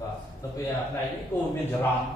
បាទទៅពេលអាផ្នែកនេះក៏មានចរន្ត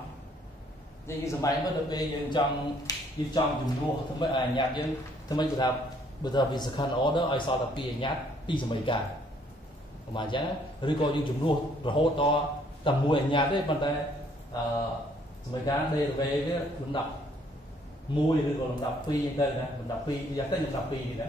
នេះគឺសម័យមកទៅពេលយើងចង់យើងចង់ជំនួសធ្វើម៉េចអាញាតយើងធ្វើម៉េចគេថាបើថាវា second order ឲ្យសល់តែពីអាញាតពីសម័យការ ប្រហែលអញ្ចឹងឬក៏យើងជំនួសរហូតដល់តែមួយអាញាតទេប៉ុន្តែអឺសម័យការ derivative វាលំដាប់1ឬក៏លំដាប់2អញ្ចឹងទៅណាលំដាប់2យ៉ាងទៅលំដាប់2នេះណា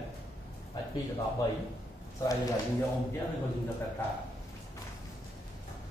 អាច2ទៅដល់3ស្រ័យថាយើងយកអូមីយ៉ាឬក៏យើងយកកាត់កាត់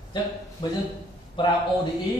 អញ្ចឹងបើយើងប្រើ ODE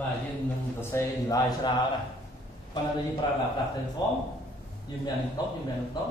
បាទយើងនឹងសរសេរ delay ច្រើនណាប៉ុន្តែយើងប្រើ Laplace transform យើងមានដុំយើងមានដុំ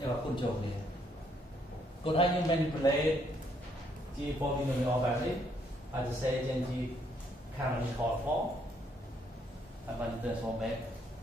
យើងក៏គុណចូលគ្នា គុណហើយយើង manipulate ជា polynomial បែបនេះអាចសរសេរចេញជា canonical form ហើយបាន transform back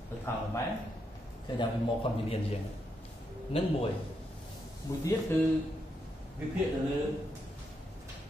ទៅខាងម៉ែគឺយ៉ាងវាមក convenient ជាងនឹងមួយមួយទៀតគឺវិភាគទៅលើ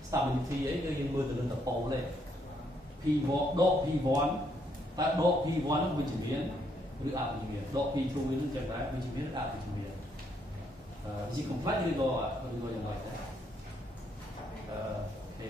stability អីគឺយើងមើលទៅលើតប៉ូលទេ P1 ដក P1 តើដក P1 នឹងវិជ្ជមានឬអវិជ្ជមានដក P2 វិញចឹងដែរវិជ្ជមានឬអវិជ្ជមាន uh, is it completely legal ạ legal ra ngoài đấy uh, thế.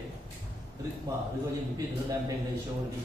Ờ, mở legal nhưng mình biết được đang đang ratio đi.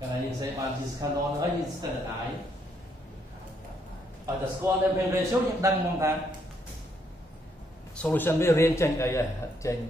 Cái này nhìn thấy bạn chỉ cần nói nữa nhìn standard ái ở the score đang đang ratio nhưng đang mong rằng solution với riêng trên à, à, cái trên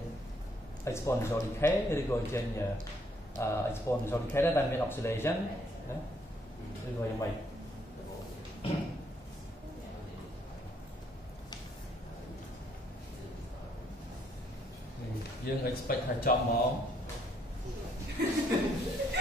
à, exponential decay legal trên uh, exponential decay đang bên oxidation. Legal như vậy យ៉ាងម៉េចយើង expect ថាចប់មក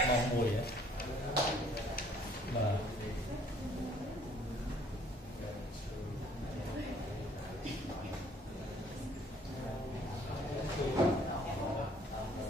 មកមួយហ៎បាទ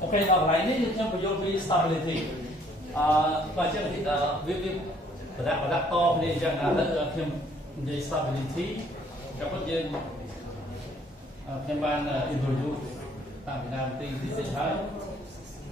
អូខេដល់កន្លែងនេះខ្ញុំបញ្យល់ពី stability អឺបើចឹងវាវាបដាក់បដាក់តគ្នាអញ្ចឹងឥឡូវខ្ញុំនិយាយ stability ក៏ប៉ុន្តែយើងខ្ញុំបាន introduce តាមពីដើមទីទីតិចហើយ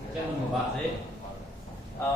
អញ្ចឹងមិនពិបាកទេអឺ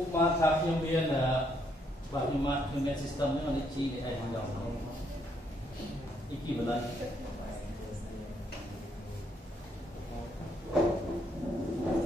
ឧបមាថាខ្ញុំមានបាទខ្ញុំមកខ្ញុំមាន system នេះនេះ G នេះអីហ្នឹងដល់ equivalent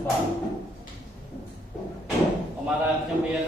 បាទឧបមាថាខ្ញុំមាន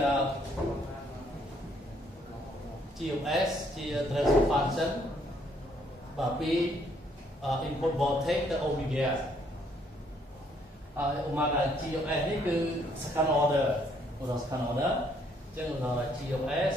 GOS ជា transfer function បាទពី input voltage ទៅ omega ហើយឧបមាថា GOS នេះគឺ scan order ឧទាហរណ៍ scan order អញ្ចឹងឧទាហរណ៍ GOS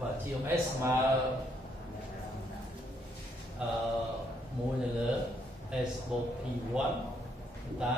បាទ GOS ស្មើអឺមួយនៅលើ S បូក P1 តា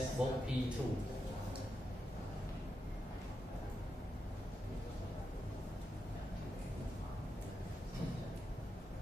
S បូក P2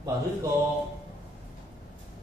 បាទឬក៏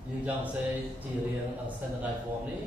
យើងចង់សេជារៀង standardized form នេះ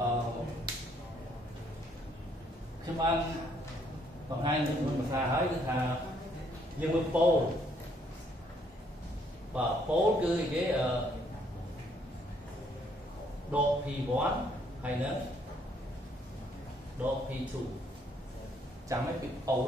អឺខ្ញុំបានបង្ហាញនឹងមួយភាសាហើយគឺថាយើងមើលប៉ូលបាទប៉ូលគឺគេអឺ ដក P1 ហើយនឹងដក P2 ចាំឲ្យពីអូន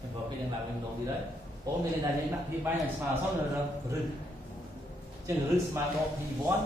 ចំពោះពីនឹងឡើងវិញដងទៀតហើយអូនមានតែលេខដាក់វាបាញ់ឲ្យស្មើអសនៅរឹសចឹងរឹសស្មើដក P1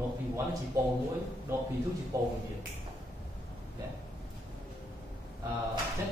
ដក P1 ជាប៉ូលមួយដក P2 ជាប៉ូលមួយទៀតណាអឺចឹង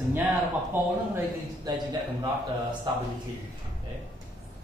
សញ្ញារបស់ប៉ូលហ្នឹងគឺដែលជាអ្នកកំណត់ stability អូខេ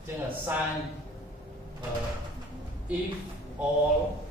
ចឹង sign អឺ if all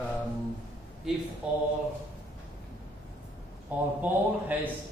um, if all all pole has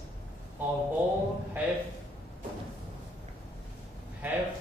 all pole have have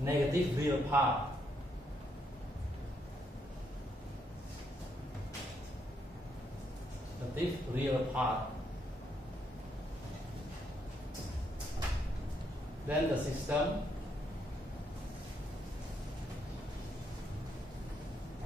negative real part. Negative real part then the system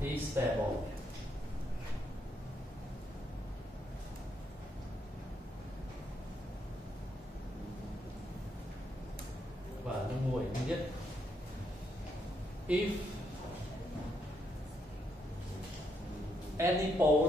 is stable. Và nó nguội nhất if any pole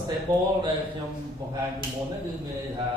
unstable ដែលខ្ញុំបង្ហាញពីមុនហ្នឹងគឺមានន័យថា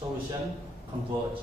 solution converge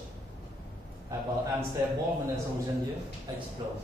ហើយបើ unstable មានន័យ solution យើង explode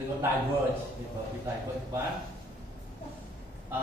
ឬក៏ diverge ពីពី diverge បានអឺ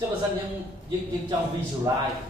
ចុះបើសិនយើងយើងយើងចង់ visualize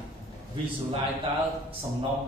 visualize តើសំណុំ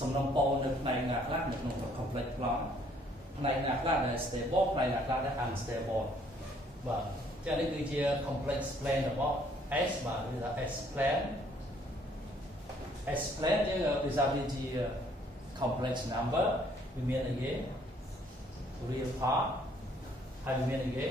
សំណុំពោនៅផ្នែកណាខ្លះនៅក្នុង complex plot ផ្នែកណាខ្លះដែល stable ផ្នែកណាខ្លះដែល unstable បាទចានេះគឺជា complex plane របស់ S បាទគឺថា S plane S plane យើងភាសាវាជា complex number វាមានអីគេ real part ហើយវាមានអីគេ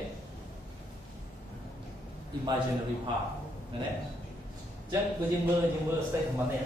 imaginary part ណាណាអញ្ចឹងបើយើងមើលយើងមើល statement នេះ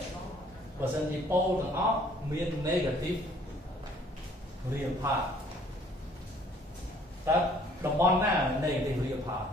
បើសិនជា pole ទាំងអស់មាន negative real part តើតំបន់ណា negative real part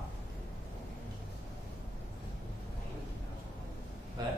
បាទ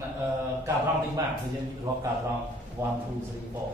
អឺការរំទីម៉ាក់គឺយើងរាប់ការរំ1 2 3 4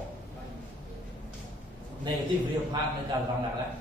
negative real part នៃការរំណាស់ណា3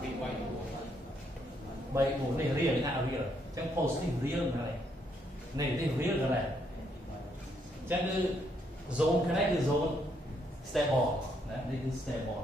4នេះ real នេះអត់ real អញ្ចឹង positive real ណា negative real ណាអញ្ចឹងគឺ zone ខាងនេះគឺ zone stable ណានេះគឺ stable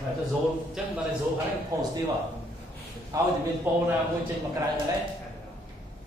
ហើយទៅ zone អញ្ចឹងបើតែ zone ខាងនេះ positive អត់ឲ្យតែមាន pole ណាមួយចេញមកក្រៅទៅនេះ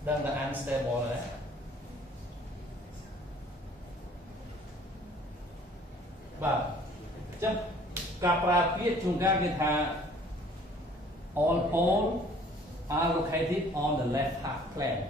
ដឹងថា unstable ហើយបាទអញ្ចឹងការប្រើពាក្យជួនកាលគេថា all pole are located on the left half plane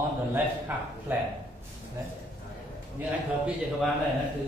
on the left half plane ណា nhưng anh hợp viết cho các bạn này nó từ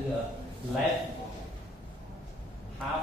left half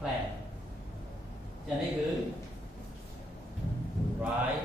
plan จะนี่คือ right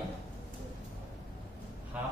half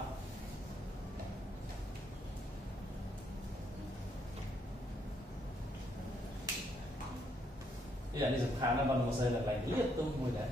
อย่างนี้สำคัญนะบางคนเซอร์อะไรเรียกตุ้มมือแหละ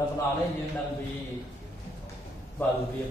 ឥឡូវបណ្ដោះនេះយើងដឹងពីបើរបៀប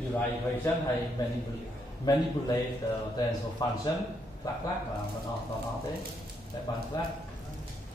derivation ហើយ manipulate manipulate the transfer function ខ្លះខ្លះបាទមិនអស់តអស់ទេតែបានខ្លះ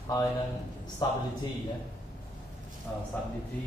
ហើយនឹង stability ណាអឺ stability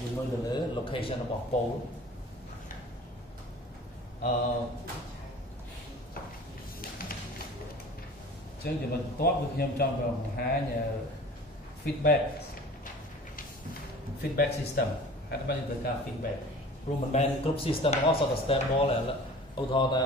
យើងមើលទៅលើ location របស់ pole អឺចឹងជាបន្តបន្ទាប់គឺខ្ញុំចង់បង្ហាញ feedback feedback system ហេតុម៉េចយើងត្រូវការ feedback ព្រោះមិនមែនគ្រប់ system ទាំងអស់សុទ្ធតែ stable ឧទាហរណ៍ថា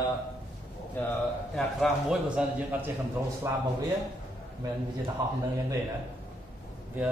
អាក្រាមមួយបើសិនជាយើងអត់ចេះ control ស្លាបរបស់វាមិនវាជាទៅហោះនឹងយ៉ាងទេណាវា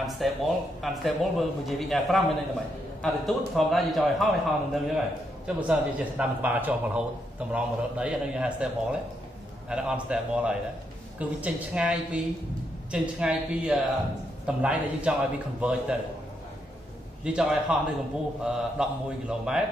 unstable unstable បើនិយាយពី aircraft មានន័យថាម៉េច attitude ធម្មតាយើងចង់ឲ្យហោះឲ្យហោះនឹងនឹងហ្នឹងហើយចុះបើសិនជាចេះស្ដាំក្បាលចុះរហូតតម្រង់មករកដីអានឹងយើងហៅ stable ទេអានឹង unstable ហើយណាគឺវាចេញឆ្ងាយពីចេញឆ្ងាយពី តម្លៃដែលយើងចង់ឲ្យវា convert ទៅយើងចង់ឲ្យហោះនៅកម្ពស់11គីឡូម៉ែត្រ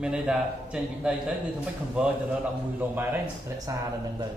មានន័យថាចេញពីដីទៅគឺធ្វើម៉េច convert ទៅដល់11គីឡូម៉ែត្រហ្នឹងរក្សានៅនឹងទៅ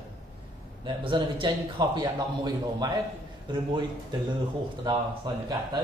តែបើសិនវាចេញខុសពីអា11គីឡូម៉ែត្រឬមួយទៅលើហួសទៅដល់សញ្ញាកាសទៅ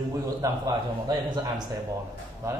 ឬមួយក៏ដាំក្បាលចូលមកដីហ្នឹងគឺ unstable បាទ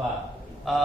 បាទអឺ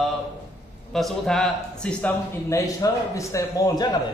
បើសួរថា system in nature វា stable អញ្ចឹងអត់ទេ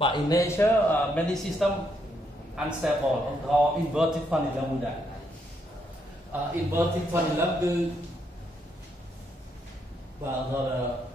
បាទ in nature uh, many system unstable ឧទាហរណ៍ inverted pendulum មួយដែរអឺ inverted pendulum គឺបាទឧទាហរណ៍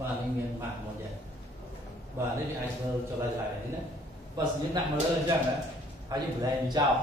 បាទនេះមានម៉ាក់មួយដែរបាទនេះវាអាចធ្វើចល័យចល័យនេះណាបើសម្រាប់ដាក់មកលើអញ្ចឹងណាហើយយើងប្រឡែងវាចោល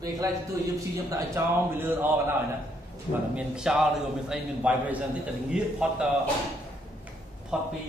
ពេលខ្លះទូយើងព្យាយាមដាក់ឲ្យចំវាលឿនល្អក៏ដោយណាបាទមានខ្យល់ឬក៏មានស្អីមាន vibration តិចតែងាកផុតទៅផុតពី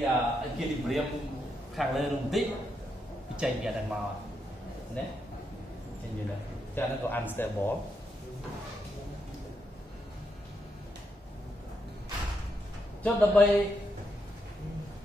equilibrium ខាងលើនោះបន្តិចវាចេញវាដល់មកណា ចេញមានតែហ្នឹងក៏ unstable ចុះដើម្បី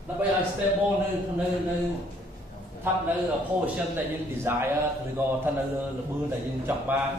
ដើម្បីឲ្យ stable នៅនៅនៅស្ថិតនៅ position ដែលយើង desire ឬក៏ស្ថិតនៅលើល្បឿនដែលយើងចង់បាន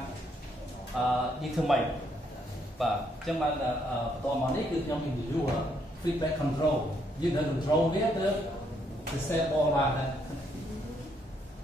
អឺយើងធ្វើម៉េចបាទអញ្ចឹងបានបន្តមកនេះគឺខ្ញុំ interview feedback control យើងត្រូវ control វាទៅ stable បានដែរ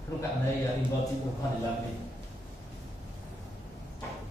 ក្នុងករណី inverting pendulum នេះ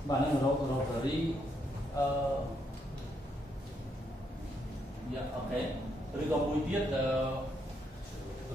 បាទនឹង rotary អឺយ៉ាអូខេឬក៏មួយទៀតអឺ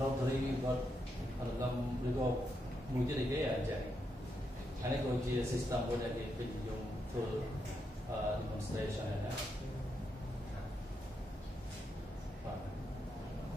rotary គាត់អនុកម្មឬក៏មួយទៀតអីគេអញ្ចឹងអានេះក៏ជា system មួយដែលគេពេញនិយមធ្វើ demonstration ណា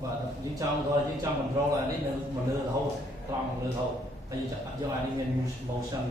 បាទយើងចង់គាត់យើងចង់ control អានេះនៅមកលើរហូតត្រង់លើរហូតហើយយើងយកអានេះមាន motion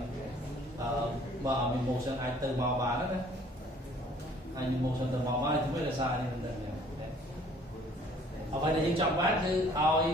អឺបើមាន motion អាចទៅមកបានណាហើយ motion ទៅមកបានធ្វើឲ្យសារនេះមិនដឹងអ្វីដែលយើងចង់បានគឺឲ្យ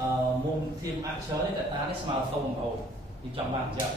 អឺមុំ team action នេះ data នេះស្មើ0រហូតយើងចង់បានអញ្ចឹង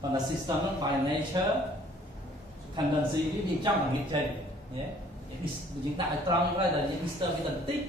ប៉ុន្តែ system ហ្នឹង by nature tendency នេះយើងចង់បង្រៀនចេញញ៉េ យើងដាក់ឲ្យត្រង់ហ្នឹងតែយើង disturb វាបន្តិច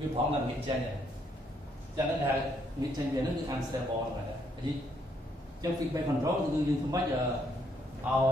វាប្រងតែបង្រៀនចេញហើយចឹងហ្នឹងហៅបង្រៀនចេញវាហ្នឹងគឺ unstable ហ្នឹងបាទហើយចឹង feedback control គឺយើងធ្វើម៉េចឲ្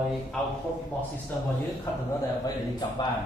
យ output របស់ system របស់យើងខិតទៅរកដែលអ្វីដែលយើងចង់បាន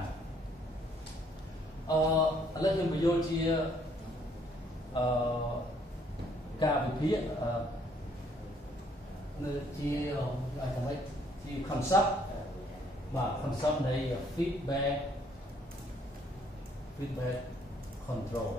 អឺឥឡូវខ្ញុំបញ្យល់ជាអឺការវិភាគអឺនៅជាអាចថាម៉េចជា concept បាទ concept នៃ feedback feedback control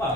បាទ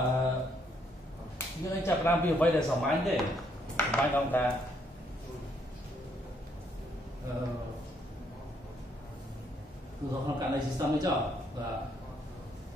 យើងអាចចាប់ផ្ដើមពីអ្វីដែលសាមញ្ញទេសាមញ្ញដល់ថាអឺគឺក្នុងករណី system នេះចុះបាទ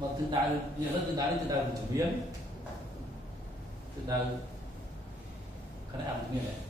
បើទិសដៅយើងលើទិសដៅនេះទិសដៅជំនាញទិសដៅខណៈអភិញ្ញា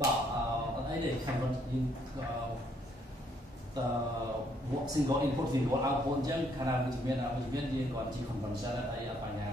បាទអត់អីទេខាងយើងអឺ single input single output អញ្ចឹងខាងវិជ្ជមានវិជ្ជមានយើងគាត់ជា convention ហើយអត់បញ្ហា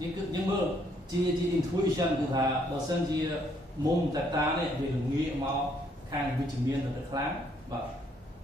យើងគឺយើងមើលជាជា intuition គឺថាបើសិនជាមុំតាតានេះវាល្ងាកមកខាងវិជ្ជមានទៅខ្លាំងបាទ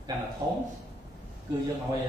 កាន់តែធំគឺយើងឲ្យ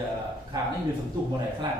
ខាងនេះវាសន្ទុះមកដែរខ្លាំង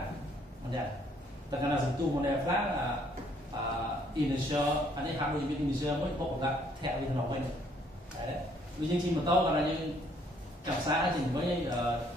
អញ្ចឹងតែកាលណាសន្ទុះមកដែរខ្លាំងអាអា initial អានេះហាក់ដូចមាន initial មួយបុកដាក់ធាក់វាក្នុងវិញហើយវាយើងជិះម៉ូតូកាលណាយើងចាប់សារជិះវិញ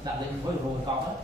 ដាក់លេខមួយរោកង់អឺ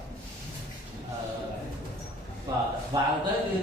បាទវាលទៅគឺ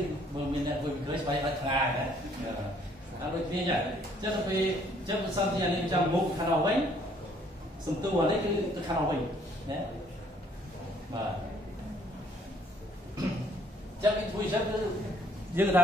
មានអ្នកមួយវិក្រស្បែកបាច់ថ្ងៃណាអត់ដូចគ្នាចឹងចឹងទៅពេលចឹងបើសិនជាអានេះចាំមុខខាងនោះវិញសន្ទុះអានេះគឺទៅខាងនោះវិញណាបាទចឹង intuition គឺយើងថា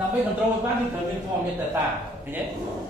ដើម្បី control បានយើងត្រូវមានព័ត៌មាន data ឃើញទេ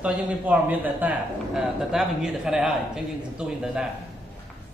តើយើងមានព័ត៌មាន data data វាងាកទៅខាងនេះហើយអញ្ចឹងយើងសន្ទុះយើង data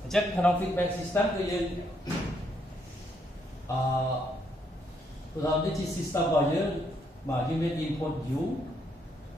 អញ្ចឹងក្នុង feedback system គឺយើងអឺព្រោះនេះជា system របស់យើងបាទយើងមាន input u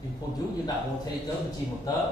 input u យើងដាក់ voltage ទៅជា motor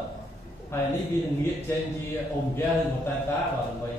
ហើយនេះវានឹងងាកចេញជា ohmia ឬ theta បាទដើម្បី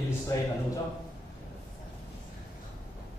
illustrate អានោះចុះ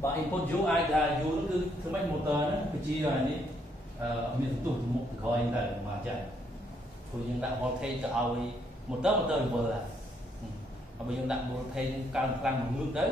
បាទ input u អាចថា u នោះគឺធ្វើម៉េច motor ហ្នឹងគឺជាអានេះអឺមានសន្ទុះទៅមុខទៅក្រោយទៅមកចាព្រោះយើងដាក់ voltage ទៅឲ្យ motor motor វាវិលដែរហើយបើយើងដាក់ voltage កើនខ្លាំងមួយងើបទៅ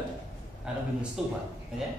អានោះវានឹងស្ទុះបាទឃើញទេ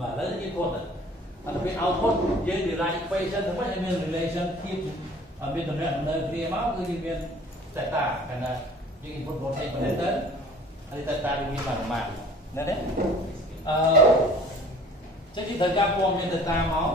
បាទឥឡូវយើងគាត់ទៅអត់ពេល output យើង derive equation ទៅវិញឲ្យមាន relation ភាពមានតំណែងនៅគ្នាមកគឺវាមាន theta កាលណាយើង input voltage ប៉ុណ្ណេះទៅហើយ theta វាមានប្រមាណណាទេ អឺចឹងយើងត្រូវការព័ត៌មាន theta មក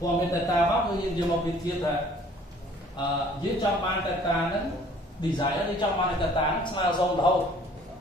ព័ត៌មាន theta មកគឺយើងយកមកវិធានថាអឺយើងចង់បាន theta ហ្នឹង design យើងចង់បាន theta ហ្នឹងស្មើ0រហូត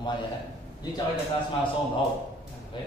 មកយ៉ាងហ្នឹងយើងចង់ឲ្យ theta ស្មើ0រហូតអូខេ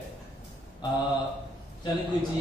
អឺចឹងនេះគឺជា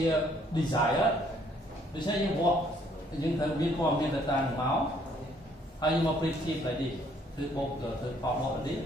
desire ដូច្នេះយើងវត្តយើងត្រូវមានព័ត៌មាន data នឹងមកហើយយើងមក predictive lại នេះធ្វើបូកធ្វើផលបូកនេះ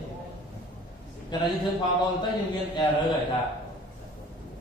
កាលណាយើងធ្វើផលបូកទៅយើងមាន error ហើយថា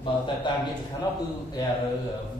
បើ data ងាកទៅខាងនោះគឺ error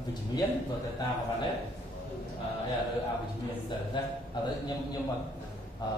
វិជ្ជមានបើ data មកខាងនេះ error អវិជ្ជមានទៅណាឥឡូវខ្ញុំខ្ញុំមក អឺ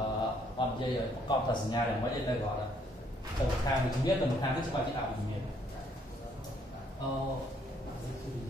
អត់និយាយប្រកបថាសញ្ញាយ៉ាងម៉េចទេទៅគាត់ទៅខាងវិជ្ជាទៅខាងនេះច្បាស់ជាអវិជ្ជាអឺ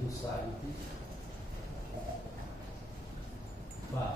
user ID បាទ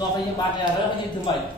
តោះពេលយើងបាន error យើងធ្វើម៉េចបាទ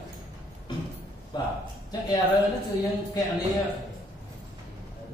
អញ្ចឹង error នេះគឺយើងកណនី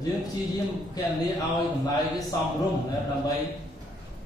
យើងព្យាយាមកណនីឲ្យតម្លៃវាសមរម្យណាដើម្បី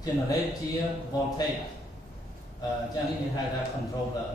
generate ជា voltage អឺចឹងនេះគេហៅថា controller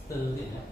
ស្ទើរទៀតណា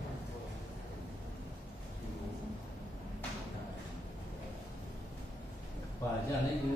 បាទចឹងនេះគឺ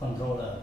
controller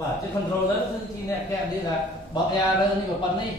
បាទជា controller គឺជាអ្នកកែនេះថាបើ error នេះវាប៉ុណ្នេះ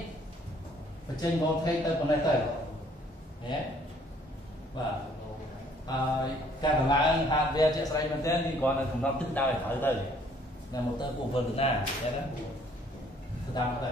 បញ្ចេញ voltage ទៅប៉ុណ្ណេះទៅហ៎បាទហើយការតម្លើង hardware ជាក់ស្ដែងមែនទែនវាគ្រាន់តែកំណត់ទិសដៅឲ្យត្រូវទៅណា motor ពោះវិលទៅណាតែណាទៅតាមទៅ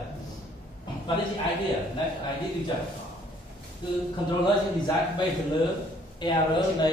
បាទនេះជា idea ណា idea គឺចឹងគឺ controller ជា design បែបទៅលើ error នៃ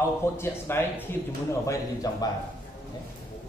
output ជាក់ស្ដែងធៀបជាមួយនឹងអ្វីដែលយើងចង់បាន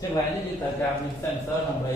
ចឹងឡើយនេះយើងត្រូវការមាន sensor ដើម្បី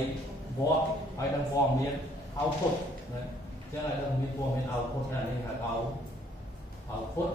វាស់ឲ្យដឹងព័ត៌មាន output ណាចឹងឲ្យដឹងមានព័ត៌មាន output ណានេះហៅ out output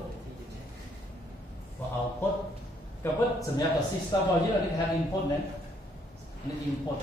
បើ output ក៏ពិតសម្រាប់ system របស់យើងនេះហៅ input ណានេះ input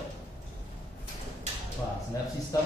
បាទសម្រាប់ system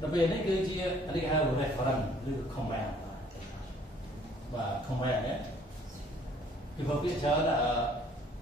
ដល់ពេលនេះគឺជានេះគេហៅ reference ឬ command បាទ command ណាពីព្រោះវាច្រើន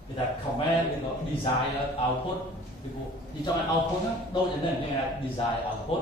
គេថា command វាក៏ design output ពីព្រោះទីចង់ឲ្យ output ហ្នឹងដូចតែនេះគេហៅ design output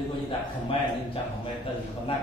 ឬក៏គេថា command យើងចាំ command ទៅប៉ុណ្ណា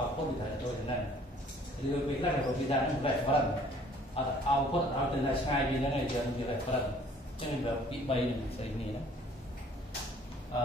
output វាត្រូវដូចតែនេះឬពេលខ្លះគេគេថា reference អត់ output ឲ្យទៅនៅឆ្ងាយពីហ្នឹងឯងយើងនិយាយ reference ចឹងវាពី3នឹងស្អីគ្នាណាអឺ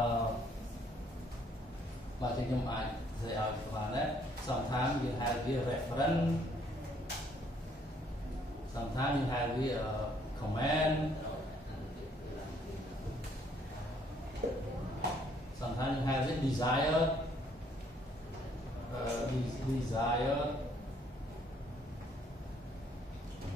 បាទខ្ញុំអាចនិយាយឲ្យបានដែរ sometimes you have the reference Sometimes you have the uh, command. Sometimes you have the desire. Uh, desire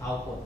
output.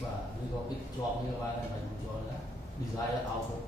và như có cái chọn như các bạn này mình chọn là desire output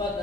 but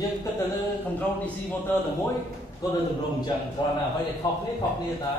យើងគិតទៅលើ control DC motor ទៅមួយក៏នៅទម្រង់អញ្ចឹងគ្រាន់តែអ្វីដែលខុសគ្នាខុសគ្នាតែ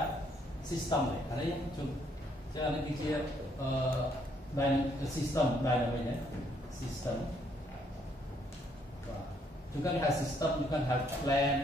system ទេអានេះជួនចឹងអានេះគឺជាអឺ system dynamic ណា system បាទ you can have system you can have plan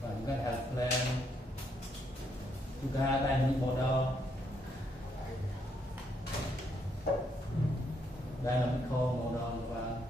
បាទ you can have plan you can have dynamic model dynamical model បាទ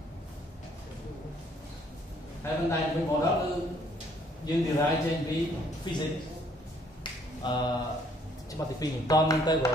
ហើយបណ្ដាញវិញ model គឺយើង derive ចេញពី physics អឺច្បាប់ទី2មិនតន់ទៅក៏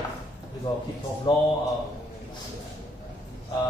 ឬក៏ Kirchhoff law អឺអឺ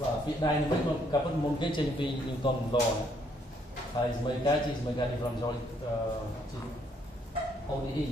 បាទពាក្យដៃនេះមិនក៏ប៉ុន្តែមុនគេចេញពី Newton law ណាហើយសមីការជាសមីការ differential អឺជា ODE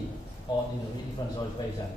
ordinary differential equation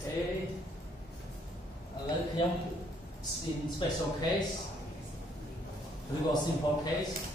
Okay. Welcome in special case. We go simple case.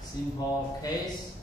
Simple case.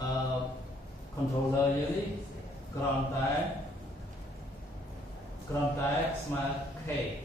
Uh, controller really Ground time. Ground time smart K.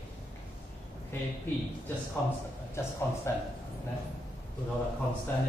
KP just constant just constant. นะตัวเรา constant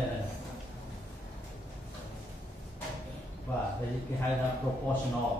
បាទគេហៅថា proportional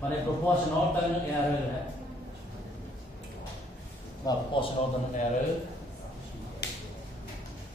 បាទ proportional ទៅនឹង error ណាបាទ proportional ទៅនឹង error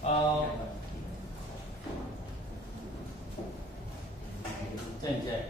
អឺចេញចេញ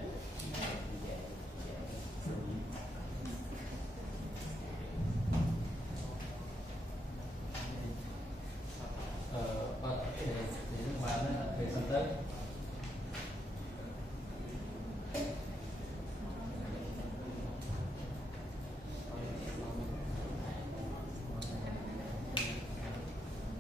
អឺបាទអូខេនេះបានហើយអូខេសិនទៅ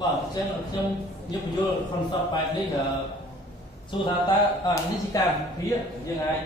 បាទអញ្ចឹងខ្ញុំយកពយល់ concept បែបនេះអឺ សួរថាតើអានេះជាការវិភាគយើងអាច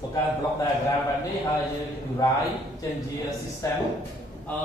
បង្កើត block diagram បែបនេះហើយយើង derive ចេញជា system អឺ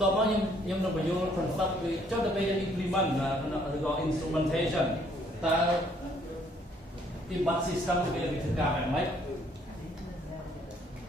តោះមកខ្ញុំខ្ញុំនឹងបញ្យល់ concept វាចុះទៅពេលយើង implement ឬក៏ instrumentation តើ implement system វាវិធីការបែបម៉េច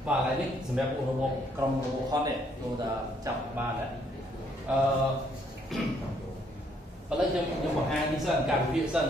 បាទឥឡូវនេះសម្រាប់របបក្រុមរបបខននេះលោកថាចាប់បានដែរអឺឥឡូវខ្ញុំខ្ញុំបង្ហាញនេះសិនការវិភាគសិន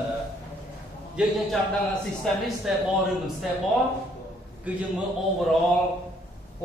យើងយើងចាប់ដឹង system នេះ stable ឬមិន stable គឺយើងមើល overall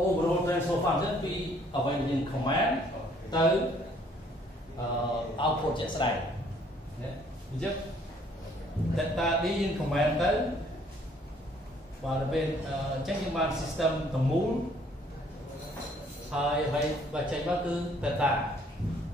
overall transfer function ពីអ្វីដែលយើង command ទៅអឺ output ជាក់ស្ដែងណាអញ្ចឹង data នេះយើង command ទៅបាទទៅពេលអញ្ចឹងយើងបាន system ទាំងមូល ហើយហើយបើចេញមកគឺ data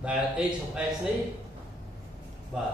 ដែល h of x នេះបាទ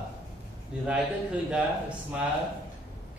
derive ទៅឃើញថាស្មើ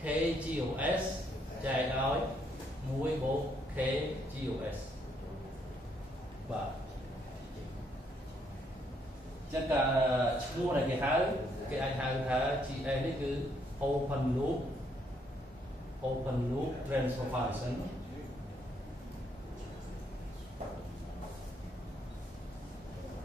k GOS ចែកឲ្យ1បូក k GOS បាទចឹងតាឈ្មោះដែលគេហៅគេអាចហៅថា GA នេះគឺ open loop open loop transfer function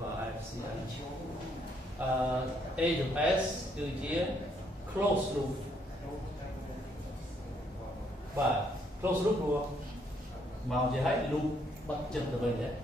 បាទ FCI អឺ AWS គឺជា close loop បាទ close loop ព្រោះមកជាឲ្យ loop បិទចិត្តទៅវិញដែរ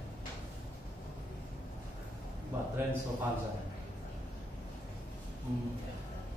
បាទ transfer function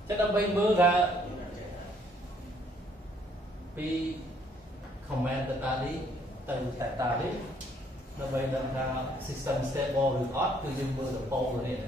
ចឹងដើម្បីមើលថាពី comment data នេះទៅ data នេះ ដើម្បីដឹងថា system stable ឬអត់គឺយើងមើលទៅពោលនេះ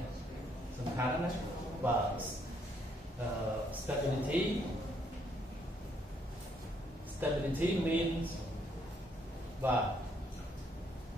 សំខាន់ណាបាទ stability stability means បាទ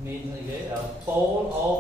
means អីគេ pole of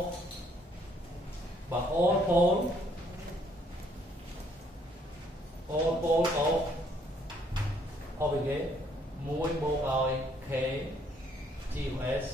បាទ all pole all pole of of អីគេ1បូកឲ្យ k GMS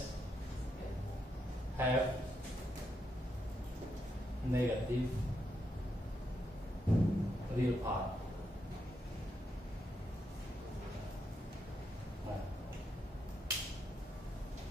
have negative real part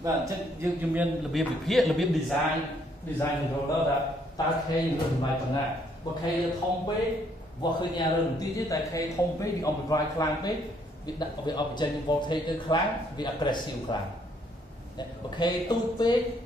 បាទអញ្ចឹងយើងយើងមានរបៀបវិភាគរបៀប design design controller ថាតើ K លើតម្លៃប៉ុណ្ណាបើ K លើធំពេកវាឃើញញ៉ារើបន្តិចទេតែ K ធំពេកវា amplify ខ្លាំងពេកវាដាក់វាអបចេញ voltage ទៅខ្លាំងវា aggressive ខ្លាំងបើ K ទូចពេកអឺ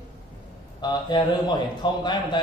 error មករៀងធំដែរប៉ុន្តែ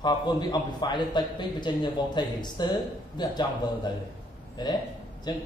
ផលគុណវា amplify ទៅតិចពេកបញ្ចេញ voltage រៀងស្ទើរវាអត់ចង់វិលទៅឃើញទេអញ្ចឹង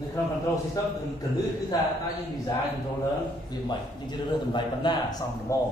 នៅក្នុង control system កលឹះគឺថាតើយើង design controller វាមិនយើងជ្រើសរើសតម្លៃប៉ុណ្ណាសមល្មម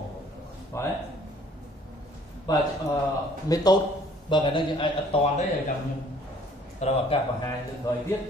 បាទបាទអឺ method បើកាលនេះយើងអាចអត់តន់ទេចាំខ្ញុំត្រូវឱកាសបង្ហាញលើក្រោយទៀត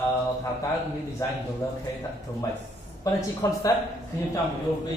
អឺថាតើមាន design controller K ថាធ្វើម៉េចប៉ុន្តែជា concept ខ្ញុំចង់បញ្យល់ពី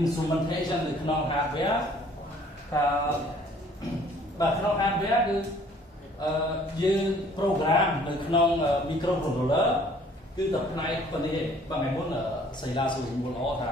instrumentation នៅក្នុង hardware ថាបាទក្នុង hardware គឺអឺយើង program នៅក្នុង microcontroller គឺតែផ្នែកប៉ុណ្នេះទេបាទថ្ងៃមុនសីឡាសួរសំណួរល្អថា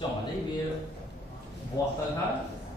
ចុះអានេះវាវាស់ទៅហើយ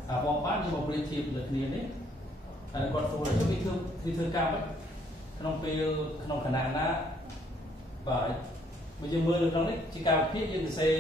អាបងបានយើងមកប្រៀបធៀបលើគ្នានេះហើយគាត់សួរថាវាធ្វើវាធ្វើការមិនក្នុងពេលក្នុងគណៈណាបាទបើយើងមើលនៅក្នុងនេះជាការវិភាគយើងសរសេរ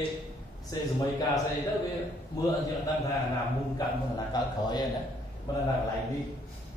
sejumai ka se đó we mưa anh chẳng đang je tan tha na mun kan mun la ka đấy, na mun la lại đi.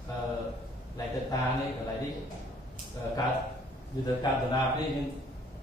Ờ, lại tự ta này cái lại đi. Cả như thế cả tuần nào đi nhưng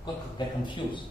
có cái confuse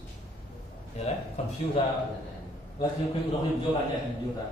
hiểu đấy? Confuse ra. Là khi khi nó hình dung ra nhỉ hình dung ra.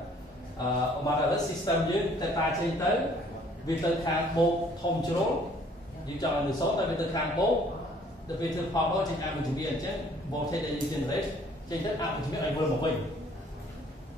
Ờ, mà là cái system dưới tự ta trên tới vì tự khang bộ thông chốt như cho người số tại vì tự khang bộ tại vì tự phòng đó thì ai mình chuẩn bị chứ bộ thế đây như trên đất ao chính là vương một mình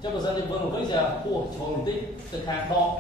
cho một gia đình vương một mình giờ của chồng tích từ hàng đo.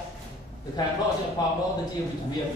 Từ hàng đo cho phòng đo từ chiều bị chủ biên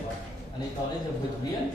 anh ấy tới từ bị chủ biên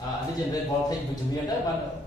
à anh ấy trên bên bò thành bị chủ biên đấy bạn vâng.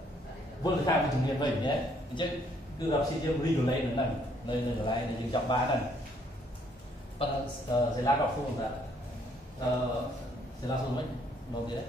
vương từ hàng bị chủ biên vậy nhé. Chứ cứ gặp xin riêng đi đồ lên nữa lần nơi nơi đồ lấy này dừng chọc ba lần. Bắt sẽ lá gặp phương ra sẽ lá xuống mấy đầu tiên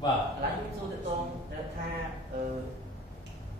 và lá những số tự tôn đã tha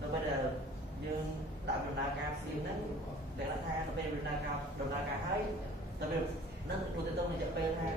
តែសិលាក៏សួរថាអឺសិលាសួរមិនមកទៀតសួរទៀតបាទឥឡូវខ្ញុំសួរទៅតងថាអឺដើម្បីយើងដាក់ដំណើរការផ្សេងហ្នឹងដែលថាទៅពេលដំណើរការដំណើរការហើយទៅពេលនឹងទូទៅទៅរយៈពេលថា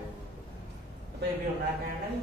ពេលវាដំណើរការហ្នឹង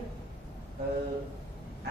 អឺ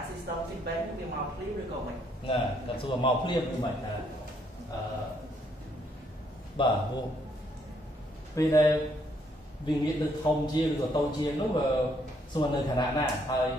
assistant feedback ហ្នឹងវាមកភ្លាមឬក៏មិនណាគាត់សួរមកភ្លាមគឺមិនថាអឺបាទពួកពេលដែលវាងាកទៅធំជាងឬក៏តូចជាងនោះវាសួរនៅខណៈណាហើយ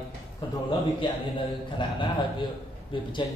controller វាគណនានៅខណៈណាហើយវា វាបញ្ចេញ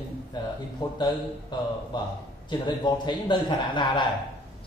input ទៅអឺបាទ generate voltage នៅខណៈណាដែរ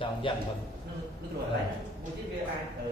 ចង់យ៉ាងហ្នឹង នឹងនឹងរកឡើងមួយទៀតវាអាចអឺ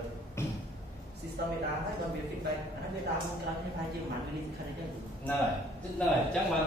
system វាដើមហើយបើវា feedback អាហ្នឹងវាដើមមកក្រោយនេះថាជាប្រហែល millisecond អញ្ចឹង ហ្នឹងហើយហ្នឹងហើយអញ្ចឹងបាន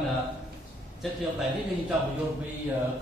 ចិត្តជាតែនេះយើងចង់បញ្យល់ពី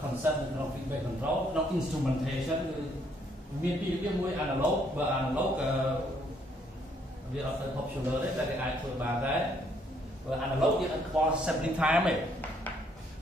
concept នៅក្នុង feedback control ក្នុង instrumentation គឺមានពីរបៀបមួយ analog បើ analog វាអត់ទៅ popular ទេតែគេអាចធ្វើបានដែរ បើ analog យើងអត់ខ្វល់ sampling time ទេ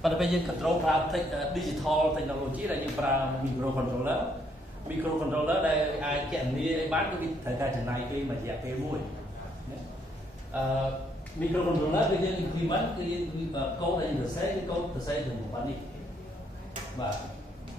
ប៉ុន្តែពេលយើង control ប្រើ digital technology ដែលយើងប្រើ microcontroller microcontroller ដែលអាចគណនាឲ្យបានគឺវាត្រូវការចំណាយពេលមួយរយៈពេលមួយអឺ microcontroller គឺយើង implement គឺយើងកូដដែលយើងសរសេរគឺកូដសរសេរទៅប៉ុណ្នេះបាទ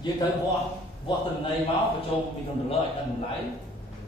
យើងត្រូវវាស់វាស់ទិន្នន័យមកបញ្ចូល microcontroller ឲ្យដល់តម្លៃ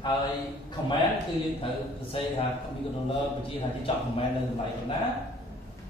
ហើយ command គឺយើងត្រូវសរសេរថា microcontroller បញ្ជាថាជាចប់ command នៅតម្លៃប៉ុណ្ណា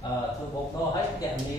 អឺធ្វើបូកដោហើយកណនា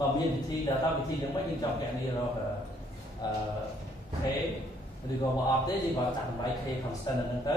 បើមានវិធី data វិធីយ៉ាងម៉េចយើងចង់កណនារកអឺ k ឬក៏បើអត់ទេយើងក៏ដាក់តម្លៃ k constant ហ្នឹងទៅ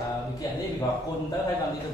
អឺវិធីនេះវាក៏គុណទៅហើយបានវាទៅ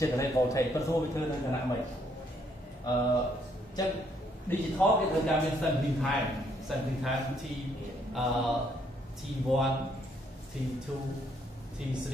generate voltage ប៉ុន្តែវាធ្វើនៅគណៈម៉េចអឺចឹង digital វាត្រូវការមាន sampling time sampling time t អឺ t1 t2 t3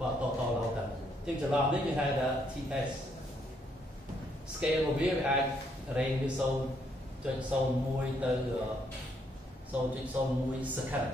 បើតតរហូតដល់ចឹងច្រឡំនេះគេហៅថា ts scale របស់វាវាអាច range វា0.01ទៅ0.01 second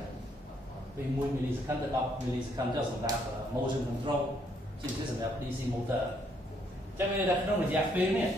ពី1 millisecond ទៅ10 millisecond ចុះសម្រាប់ motion control ជាពិសេសសម្រាប់ DC motor ចឹងមានតែក្នុងរយៈពេលនេះ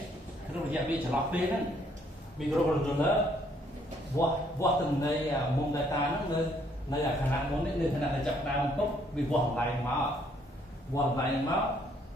ក្នុងរយៈពេលចន្លោះពេលហ្នឹង microcontroller វាស់វាស់ទំនេរមុំ data ហ្នឹងនៅនៅអាខណៈមុននេះនៅខណៈដែលចាប់ដើមពុកវាវាស់តម្លៃមកវាស់តម្លៃមក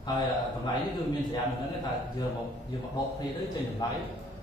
ហើយតម្លៃនេះគឺមានប្រយោជន៍ហ្នឹងថាយកមកយកមកដកគ្នាទៅចេញតម្លៃ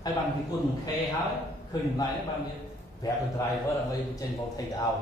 ហើយបានពីគុណនឹង K ហើយឃើញតម្លៃនេះបានវាប្រាប់ទៅ driver ដើម្បីចេញ voltage ទៅឲ្យ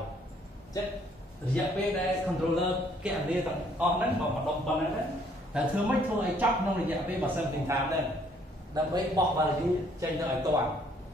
ចឹងរយៈពេលដែល controller កណនាទាំងអស់ហ្នឹងមកដុំប៉ុណ្ណឹងណាតែធ្វើម៉េចធ្វើឲ្យចប់ក្នុងរយៈពេល sampling time ហ្នឹងដើម្បីបោះ value ចេញទៅឲ្យតាន់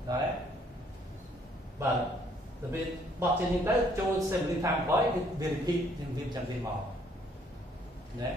ដល់ទេ បាទទៅពេលបោះចេញទៅចូល sampling time ក្រោយវា repeat យើងវាចាំវាមកណា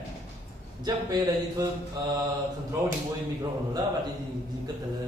អញ្ចឹងពេលដែលយើងធ្វើ control ជាមួយ microcontroller បាទយើងគិតទៅលើ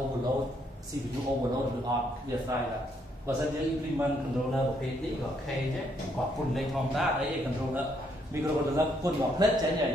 overload CPU overload ឬអត់វាស្រ័យថាបើសិនយើង implement controller ប្រភេទនេះក៏ K ចេះគាត់គុណលេខធម្មតាអី controller microcontroller គុណមកផ្លិតចេញហើយ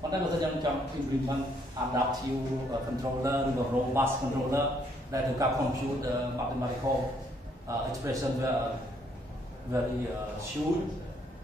ប៉ុន្តែបើសិនយើងចង់ implement adaptive controller ឬក៏ robust controller ដែលទៅกับ compute mathematical expression very huge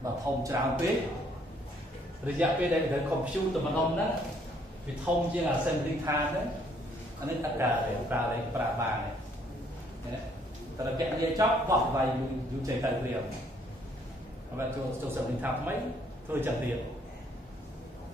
បើធំច្រើនពេករយៈពេលដែលត្រូវ compute ទៅម្ដងហ្នឹងវាធំជាង assembly time ហ្នឹងអានេះអត់ការទេប្រើលេខប្រើបានទេណាតែកញ្ញាចប់បោះវាយយូរចេញទៅព្រាមហើយចូលចូល assembly time ថ្មីធ្វើចឹងទៀត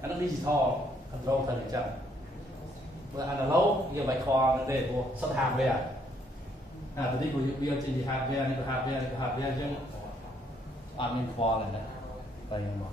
អានេះ digital control ទៅចឹង បើ analog យើងមិនខ្វល់ទេព្រោះសុទ្ធ hardware អាទៅនេះវាចេញពី hardware នេះក៏ hardware នេះក៏ hardware អញ្ចឹងអត់មានខ្វល់ទេណាតែមក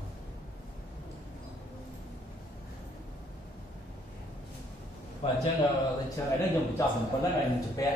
បាទអញ្ចឹងលេខថ្ងៃនេះខ្ញុំបញ្ចប់ប៉ុណ្ណឹងហើយខ្ញុំជម្រាប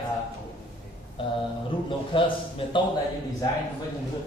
អឺ root locus method ដែលយើង design ដើម្បីយើងរឹត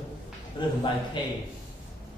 រឹតតម្លៃ k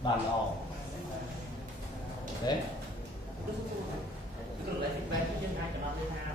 បានល្អអូខេ គឺរក feedback យើងអាចកំណត់ថារ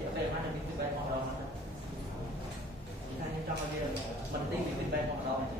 យៈពេលប៉ុន្មានដែលមាន feedback មកម្ដងហ្នឹងថាយើងចង់ឲ្យវាមិនទី feedback មកម្ដងទេ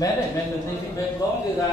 មែនទេមែនមិនទី feedback ម្ដងគឺថា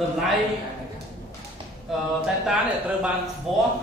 តម្លៃអឺ data នេះត្រូវបានវាស់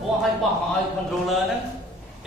វាស់ឲ្យបោះមកឲ្យ controller ហ្នឹង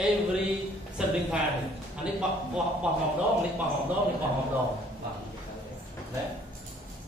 every sampling time អានេះបោះបោះបោះមកម្ដងនេះបោះមកម្ដងនេះបោះមកម្ដងបាទណា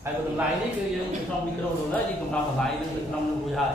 ហើយតម្លៃនេះគឺយើងក្នុង microcontroller យើងកំណត់តម្លៃនឹងនៅក្នុងនោះរួចហើយ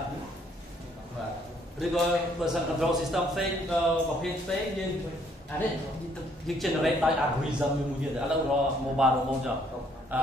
បាទឬក៏បើសិន control system ផ្សេងប្រភេទផ្សេងយើងអានេះយើង generate ដោយ algorithm មួយទៀតឥឡូវរក mobile robot ចុះអឺ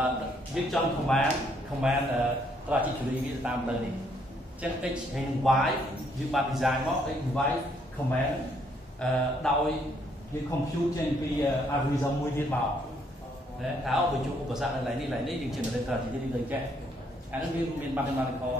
យើងចង់ command command ត្រជាជលីវាតាមលើនេះអញ្ចឹង x ហើយ y យើងបាន design មក x y command អឺដោយ យើង compute ចេញពី algorithm មួយទៀតមក ណាថាបើជួបឧបសគ្គនៅឡើយនេះឡើយនេះយើង generator ជានេះដូចចេះអានេះវាមាន mathematical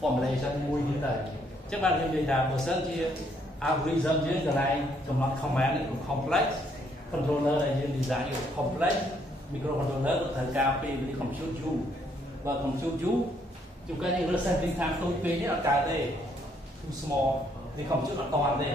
formulation មួយទៀតដែរអញ្ចឹងបានខ្ញុំនិយាយថាបើសិនជា algorithm យើងកន្លែងកំណត់ command នេះ complex controller ដែលយើង design វា complex microcontroller ត្រូវការពេលវេលា compute យូរបើ compute យូរជួនកាលយើងរើស sampling time តូចពេកនេះអត់កើតទេ too small នេះ compute អត់តាន់ទេ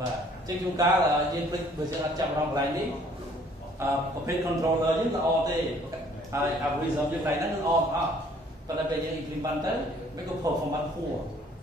បាទអញ្ចឹងជួនកាលយើងភ្លេចបើសិនអត់ចាប់អារម្មណ៍កន្លែងនេះអឺ ប្រភេទ controller យើងល្អទេហើយ algorithm យើងកន្លែងហ្នឹងគឺល្អអត់ប៉ុន្តែពេលយើង implement ទៅវាក៏ performance poor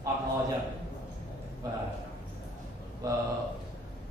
អត់ល្អចឹងបាទបើ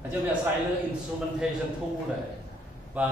អញ្ចឹងវាអាស្រ័យលើ instrumentation tool ដែរបើ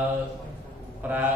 ប្រើ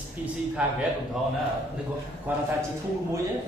HPC target ឧទាហរណ៍ណាឬក៏គាត់ថាជា tool មួយឯង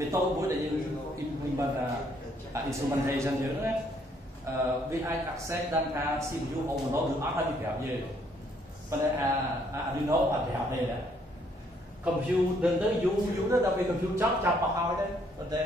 method មួយដែលយើង implement instrumentation យើងណាអឺ វាអាច access ដឹងថា CPU overload ឬអត់ហើយវាប្រាប់យើងប៉ុន្តែអា Arduino អត់ប្រាប់ទេណា compute ដឹងទៅយូរយូរទៅដល់ពេល compute ចប់ចាប់បោះហើយដែរប៉ុន្តែ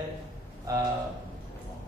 អឺ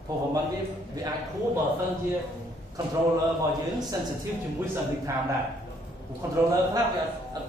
performance វាវាអាចខួរបើសិនជា controller របស់យើង sensitive ជាមួយ sampling time ដែរ controller ខ្លះវាអត់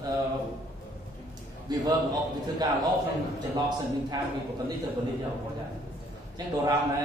វា work មកវាធ្វើការល្អក្នុងចន្លោះ sampling time ពីប៉ុណ្នេះទៅប៉ុណ្នេះយកមកដែរអញ្ចឹងដរាបណា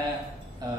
អឺ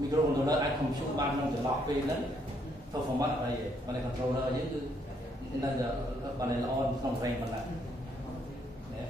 microcontroller អាច compute បានក្នុងចន្លោះពេលហ្នឹង performance អីទេបើ controller យើងគឺនៅបើល្អក្នុង range ប៉ុណ្ណាណា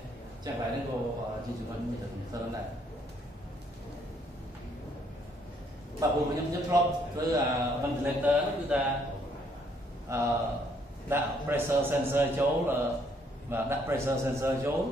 ចាក់ហើយហ្នឹងក៏ជាចំណុចមួយដែលសំខាន់ដែរបាទពួកខ្ញុំខ្ញុំធ្លាប់ធ្វើអា ventilator ហ្នឹងគឺថាអឺដាក់ pressure sensor ចូលបាទដាក់ pressure sensor ចូល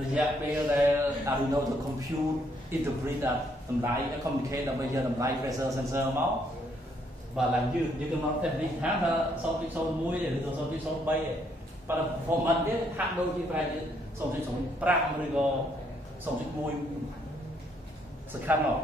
រយៈពេលដែល Arduino ទៅ compute interpret តម្លៃ communicate ដើម្បីយកតម្លៃ pressure sensor មកបាទឡើងយឺតយើងកំណត់ technique ថាថា0.01ទេឬក៏0.03ទេប៉ុន្តែ performance នេះហាក់ដូចជាប្រហែលជា0.05ឬក៏0.1សក្តិមក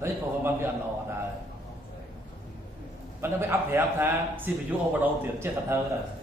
ហើយ performance វាអត់ល្អដែរប៉ុន្តែវាអត់ប្រាប់ថា CPU overload ទៀតចិត្តតែធ្វើទៅ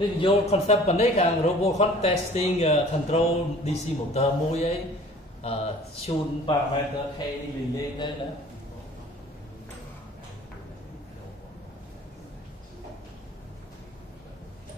នេះយក concept ប៉ុណ្ណេះខាង Robocon testing control DC motor មួយអីអឺ tune parameter K នេះនិយាយទៅណា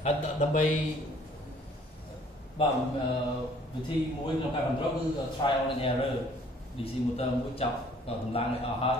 អត់ដើម្បីបាទវិធីមួយក្នុងការ control គឺ trial and error DC motor មួយចាប់កម្លាំងឲ្យអស់ហើយ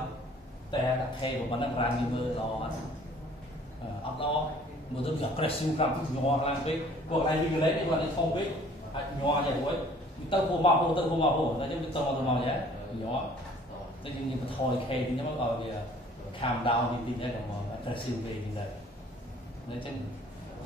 តែដាក់ K ប៉ុណ្ណឹងប្រាំវាមើលល្អអត់អត់ល្អ មើលទៅវា aggressive ខ្លាំងញ័រខ្លាំងពេកពួកឯង regulate នេះគាត់នេះធំពេកអាចញ័រយ៉ាងមួយទៅពោមកពោទៅពោមកពោតែយើងទៅមកទៅមកយ៉ាងញ័រតែយើងយើងបន្ថយ K វិញមកឲ្យវា calm down ទីទីដែរមក aggressive ពេកហ្នឹងដែរអញ្ចឹង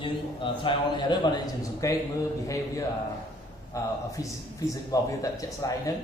យើង trial and error បានយើងសង្កេតមើល behavior អា physics របស់វាតែជាក់ស្ដែងហ្នឹង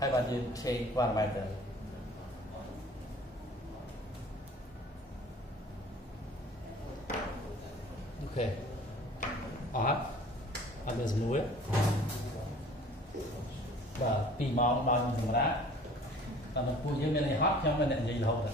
ហើយបានយើង change parameter អូខេអស់អត់មានសំណួរបាទ2ម៉ោងដល់សម្រាប់តែពួកយើងមាននេះហត់ខ្ញុំមានអ្នកនិយាយរហូតតែ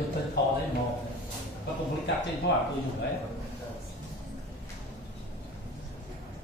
យកទៅថតទេមកក៏ពុំកាត់ចេញផងអាពួកយូរហើយ